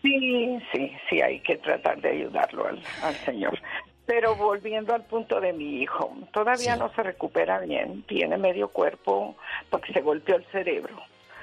Sí, sí, sí, hay que tratar de ayudarlo al, al señor. Pero volviendo al punto de mi hijo, todavía Sí. no se recupera bien, tiene medio cuerpo porque se golpeó el cerebro.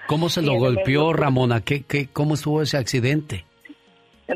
¿Cómo se lo Tiene golpeó, medio- Ramona? ¿Qué, qué, ¿Cómo estuvo ese accidente?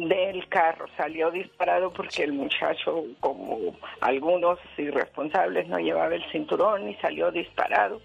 Del carro salió disparado porque el muchacho, como algunos irresponsables, no llevaba el cinturón y salió disparado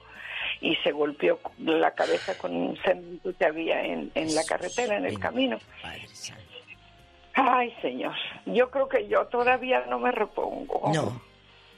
y se golpeó la cabeza con un cemento que había en, en la carretera, en el camino. Ay, señor, yo creo que yo todavía no me repongo. No,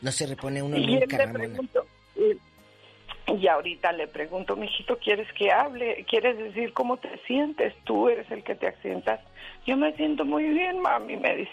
no se repone uno Y él nunca, le Ramona. Pregunto, y- ahorita le pregunto, mijito, ¿quieres que hable? ¿Quieres decir cómo te sientes? Tú eres el que te accidentas. Yo me siento muy bien, mami, me dice.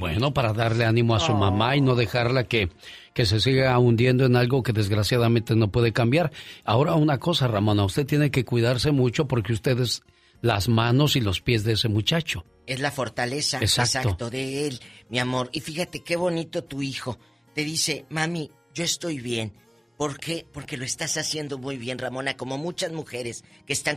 Bueno, para darle ánimo a su Oh. mamá y no dejarla que, que se siga hundiendo en algo que desgraciadamente no puede cambiar. Ahora una cosa, Ramona, usted tiene que cuidarse mucho porque usted es las manos y los pies de ese muchacho. Es la fortaleza Exacto. exacto. de él, mi amor. Y fíjate qué bonito tu hijo. Te dice, mami, yo estoy bien. ¿Por qué? Porque lo estás haciendo muy bien, Ramona, como muchas mujeres que están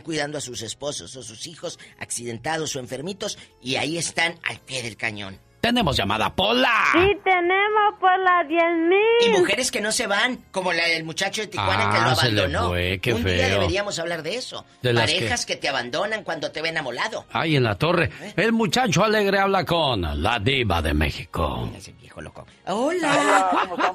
cuidando a sus esposos o sus hijos accidentados o enfermitos y ahí están al pie del cañón. Tenemos llamada Pola. Sí, tenemos por las 10.000. Y mujeres que no se van, como la del muchacho de Tijuana que Ah, lo se le abandonó. fue, qué Un día deberíamos hablar de eso. De las Parejas que... te abandonan cuando te ven amolado. Ay, en la torre. El muchacho alegre habla con la diva de México. Ese viejo loco. Hola. ¿Cómo están?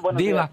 Buenos Diva.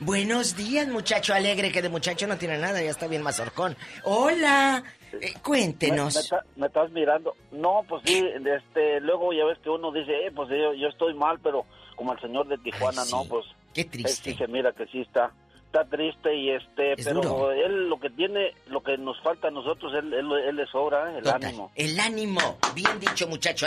Buenos días, muchacho alegre, que de muchacho no tiene nada, ya está bien mazorcón. Hola. Eh, Me, me cuéntenos. está- me estás mirando. No, pues sí, este, luego ya ves que uno dice, eh, pues yo, yo estoy mal, pero como el señor de Tijuana, Ay, sí. no, pues Qué triste. se mira que sí está, está triste y este, Es pero duro. él lo que tiene, lo que nos falta a nosotros, él, él, él le sobra, ¿eh? el Total. ánimo. El ánimo. Bien dicho, muchacho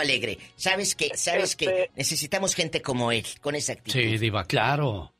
alegre. ¿Sabes qué? ¿Sabes qué? Este- Necesitamos gente como él, con esa actitud. Sí, diva, claro.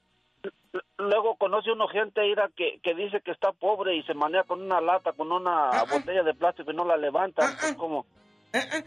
Luego conoce uno gente ira que, que dice que está pobre y se maneja con una lata, con una Ah, botella de plástico y no la levanta. pues, como,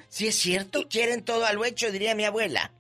Sí, es cierto. Quieren todo a lo hecho, diría mi abuela.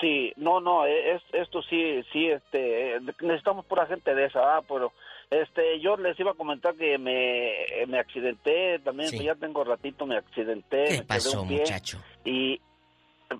Sí, no, no, e, es, esto sí, sí, este, necesitamos pura gente de esa, ah, pero, este, yo les iba a comentar que me, me accidenté también, Sí. pues ya tengo ratito, me accidenté, ¿Qué me pasó, un pie, muchacho? y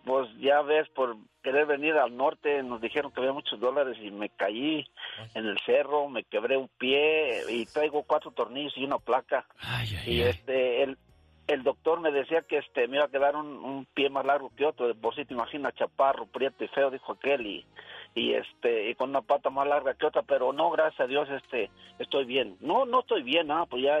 pues ya ves, por querer venir al norte, nos dijeron que había muchos dólares y me caí en el cerro, me quebré un pie y traigo cuatro tornillos y una placa. Ay, ay, y este, el, el doctor me decía que este me iba a quedar un, un pie más largo que otro, de por sí te imaginas, chaparro, prieto y feo, dijo aquel, y, y este, y con una pata más larga que otra, pero no, gracias a Dios, este, estoy bien. No, no estoy bien, ah, pues ya,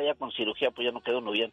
ya con cirugía, pues ya no quedó uno bien,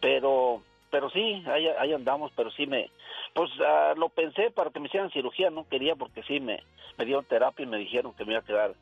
pero, pero sí, ahí, ahí andamos, pero sí me, pues ah, lo pensé para que me hicieran cirugía, no quería porque sí me, me dieron terapia y me dijeron que me iba a quedar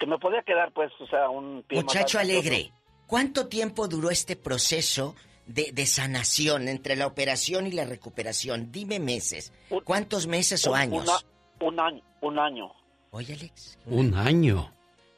que me podía quedar, pues, o sea, un pie Muchacho alegre, ¿cuánto tiempo duró este proceso de, de sanación entre la operación y la recuperación? Dime meses. ¿Cuántos meses o años? una- un año, un año. Oye, Alex. Un año.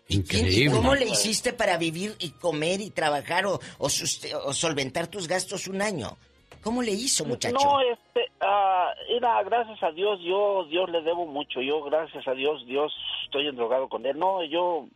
¿Y Increíble. cómo le hiciste para vivir y comer y trabajar o, o o solventar tus gastos un año? ¿Cómo le hizo, muchacho? No, este, ah, era, gracias a Dios, yo, Dios le debo mucho, yo, gracias a Dios, Dios, estoy endrogado con él. No, yo,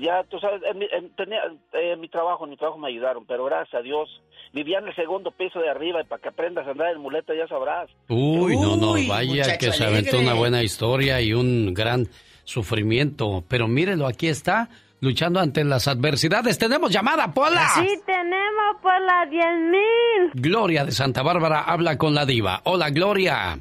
ya, tú sabes, en mi, en- tenía, en mi trabajo, en mi trabajo me ayudaron, pero gracias a Dios, vivía en el segundo piso de arriba y para que aprendas a andar en muleta ya sabrás. Uy, no, no, vaya que se alegre. aventó una buena historia y un gran sufrimiento. Pero mírelo, aquí está, luchando ante las adversidades. ¡Tenemos llamada, Pola! Sí, tenemos por las 10 mil. Gloria de Santa Bárbara habla con la diva. Hola, Gloria.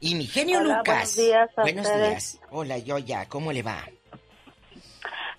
Y mi genio Hola, Lucas. buenos días a Buenos ustedes. días. Hola, Yoya, ¿cómo le va?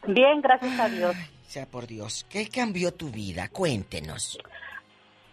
Bien, gracias a Dios. Sea por Dios, ¿qué cambió tu vida? Cuéntenos.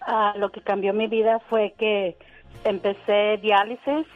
Ah, lo que cambió mi vida fue que empecé diálisis.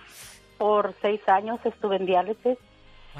Por seis años estuve en diálisis.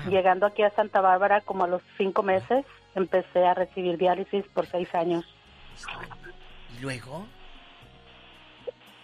Llegando aquí a Santa Bárbara como a los cinco meses, empecé a recibir diálisis por seis años. ¿Y luego?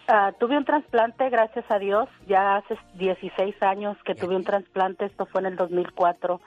Ah, tuve un trasplante, gracias a Dios. Ya hace 16 años que tuve un trasplante. Esto fue en el 2004.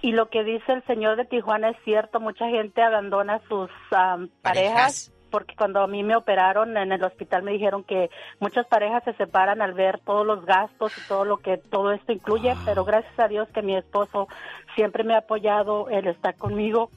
Y lo que dice el señor de Tijuana es cierto. Mucha gente abandona sus am, parejas. Porque cuando a mí me operaron en el hospital me dijeron que muchas parejas se separan al ver todos los gastos y todo lo que todo esto incluye, pero gracias a Dios que mi esposo siempre me ha apoyado, él está conmigo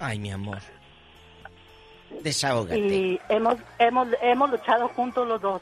Ay, mi amor. Desahógate. y hemos hemos hemos luchado juntos los dos.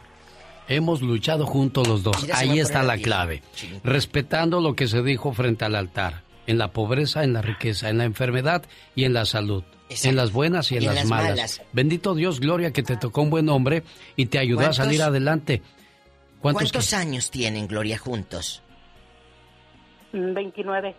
Hemos luchado juntos los dos. Ahí está la clave. Respetando lo que se dijo frente al altar. En la pobreza, en la riqueza, en la enfermedad y en la salud. Exacto. En las buenas y en, Y en las, las malas. malas. Bendito Dios, Gloria, que te tocó un buen hombre y te ayudó a salir adelante. ¿Cuántos? ¿Cuántos años tienen, Gloria, juntos? Mm, 29.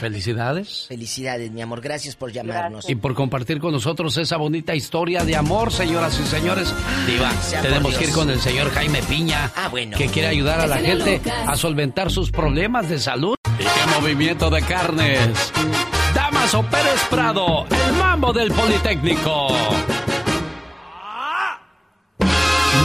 Felicidades. Felicidades, mi amor. Gracias por llamarnos. Y por compartir con nosotros esa bonita historia de amor, señoras y señores. Diva, tenemos que ir con el señor Jaime Piña, Ah, bueno. que quiere ayudar a la gente a solventar sus problemas de salud. ¿Y qué movimiento de carnes? Damaso Pérez Prado, el mambo del Politécnico.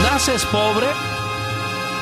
Naces pobre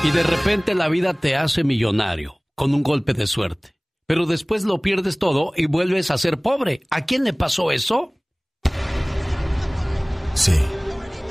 y de repente la vida te hace millonario con un golpe de suerte. Pero después lo pierdes todo y vuelves a ser pobre. ¿A quién le pasó eso? Sí,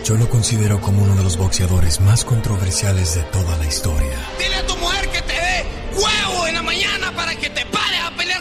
yo lo considero como uno de los boxeadores más controversiales de toda la historia. Dile a tu mujer que te dé huevo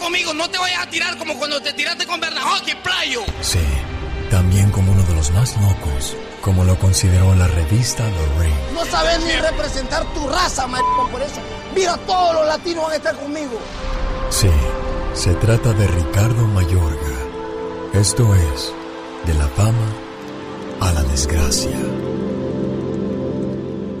conmigo. No te vayas a tirar como cuando te tiraste con Bernajoki, playo. Sí, también como uno de los más locos, como lo consideró la revista The Ring. No sabes ni representar tu raza, maricón, por eso. Mira, todos los latinos van a estar conmigo. Sí, se trata de Ricardo Mayorga. Esto es, de la fama a la desgracia.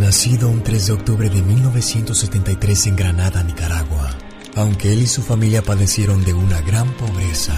Nacido un 3 de octubre de 1973 en Granada, Nicaragua, aunque él y su familia padecieron de una gran pobreza,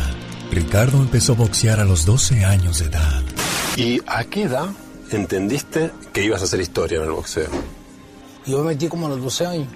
Ricardo empezó a boxear a los 12 años de edad. ¿Y a qué edad entendiste que ibas a hacer historia en el boxeo? Yo me metí como a los 12 años.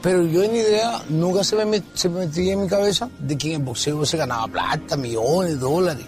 Pero yo en idea nunca se me, met- se me metía en mi cabeza de que en el boxeo se ganaba plata, millones, dólares.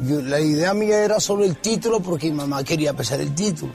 Yo- la idea mía era solo el título porque mi mamá quería pesar el título.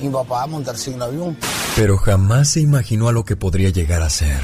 Y mi papá montarse en un avión. Pero jamás se imaginó a lo que podría llegar a ser.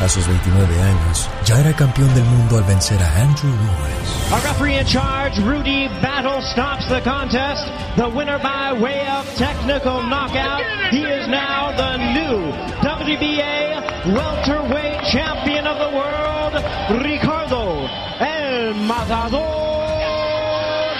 A sus 29 años, ya era campeón del mundo al vencer a Andrew Lewis. A referee in charge, Rudy Battle, stops the contest. The winner by way of technical knockout. He is now the new WBA welterweight champion of the world, Ricardo El Matador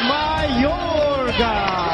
Mayorga.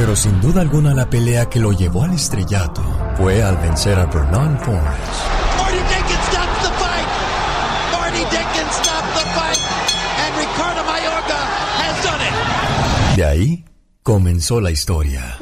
Pero sin duda alguna la pelea que lo llevó al estrellato fue al vencer a Vernon Forrest. Marty Dinkins stops the fight. Marty Dinkins stopped the fight. And Ricardo Mayorga has done it. De ahí comenzó la historia.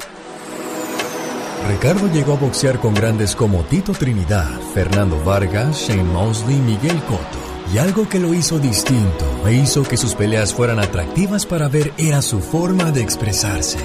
Ricardo llegó a boxear con grandes como Tito Trinidad, Fernando Vargas, Shane Mosley y Miguel Cotto. Y algo que lo hizo distinto e hizo que sus peleas fueran atractivas para ver era su forma de expresarse.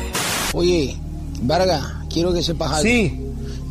Oye, Varga, quiero que sepas algo. Sí.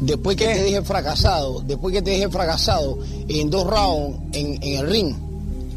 Después que te dije fracasado, después que te dije fracasado en dos rounds en, en el ring,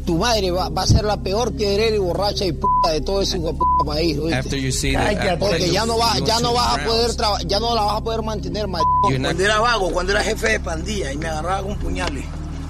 tu madre va, va a ser la peor piedrera y borracha y puta de todo ese hijo de puta país. ¿oíste? After you see that- Ay, que- after porque ya no va, you ya no vas a poder traba- ya no la vas a poder mantener, maldito. not- Cuando era vago, cuando era jefe de pandilla y me agarraba con puñales.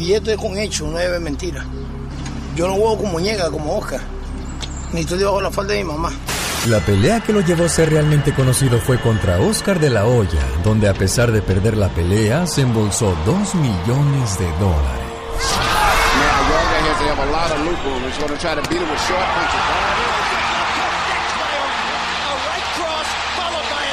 Y esto es con hecho, no es mentira. Yo no juego con muñeca como Oscar. Ni estoy debajo de la falda de mi mamá. La pelea que lo llevó a ser realmente conocido fue contra Oscar de la Hoya, donde a pesar de perder la pelea, se embolsó 2 millones de dólares.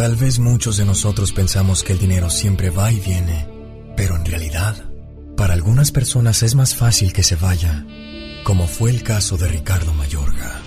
Tal vez muchos de nosotros pensamos que el dinero siempre va y viene, pero en realidad, para algunas personas es más fácil que se vaya, como fue el caso de Ricardo Mayorga,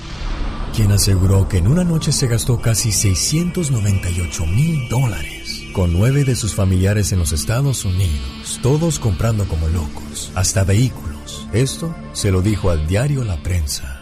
quien aseguró que en una noche se gastó casi 698 mil dólares, con nueve de sus familiares en los Estados Unidos, todos comprando como locos, hasta vehículos. Esto se lo dijo al diario La Prensa.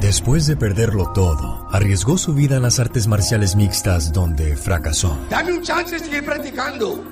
Después de perderlo todo, arriesgó su vida en las artes marciales mixtas donde fracasó. Dame un chance de seguir practicando.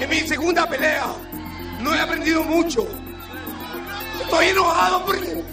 En mi segunda pelea no he aprendido mucho. Estoy enojado porque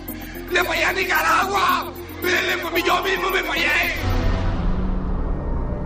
le fallé a Nicaragua. Le- Yo mismo me fallé.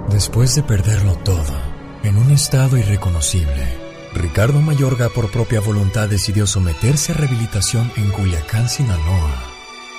Después de perderlo todo, en un estado irreconocible, Ricardo Mayorga por propia voluntad decidió someterse a rehabilitación en Culiacán, Sinaloa,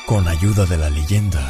con ayuda de la leyenda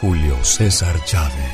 Julio César Chávez.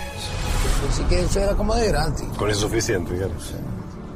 Pensé que eso era como de gratis. Con eso es suficiente,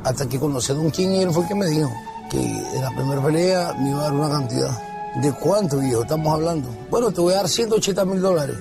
Hasta que conocí a Don King y él fue el que me dijo que en la primera pelea me iba a dar una cantidad. ¿De cuánto, viejo? Estamos hablando. Bueno, te voy a dar 180 mil dólares.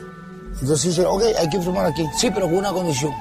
Entonces dice, ok, hay que firmar aquí. Sí, pero con una condición.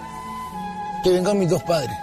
Que vengan mis dos padres.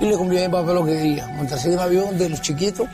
Y le cumplí a mi papá lo que quería. Montarse en un avión de los chiquitos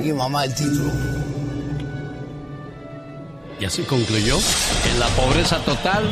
y mi mamá el título. Y así concluyó, en la pobreza total,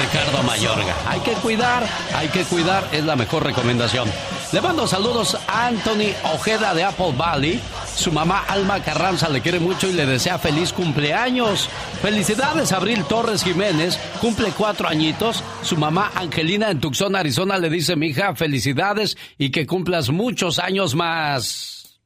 Ricardo Mayorga. Hay que cuidar, hay que cuidar, es la mejor recomendación. Le mando saludos a Anthony Ojeda de Apple Valley. Su mamá Alma Carranza le quiere mucho y le desea feliz cumpleaños. Felicidades, Abril Torres Jiménez, cumple cuatro añitos. Su mamá Angelina en Tucson, Arizona, le dice, mi hija, felicidades y que cumplas muchos años más.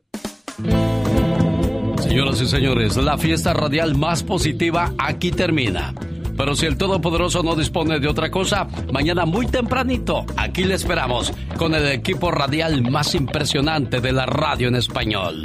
Señoras y señores, la fiesta radial más positiva aquí termina. Pero si el Todopoderoso no dispone de otra cosa, mañana muy tempranito, aquí le esperamos con el equipo radial más impresionante de la radio en español.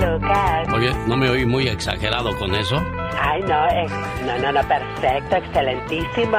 Lucas. Oye, ¿no me oí muy exagerado con eso? Ay, no, no, no, no, perfecto, excelentísimo.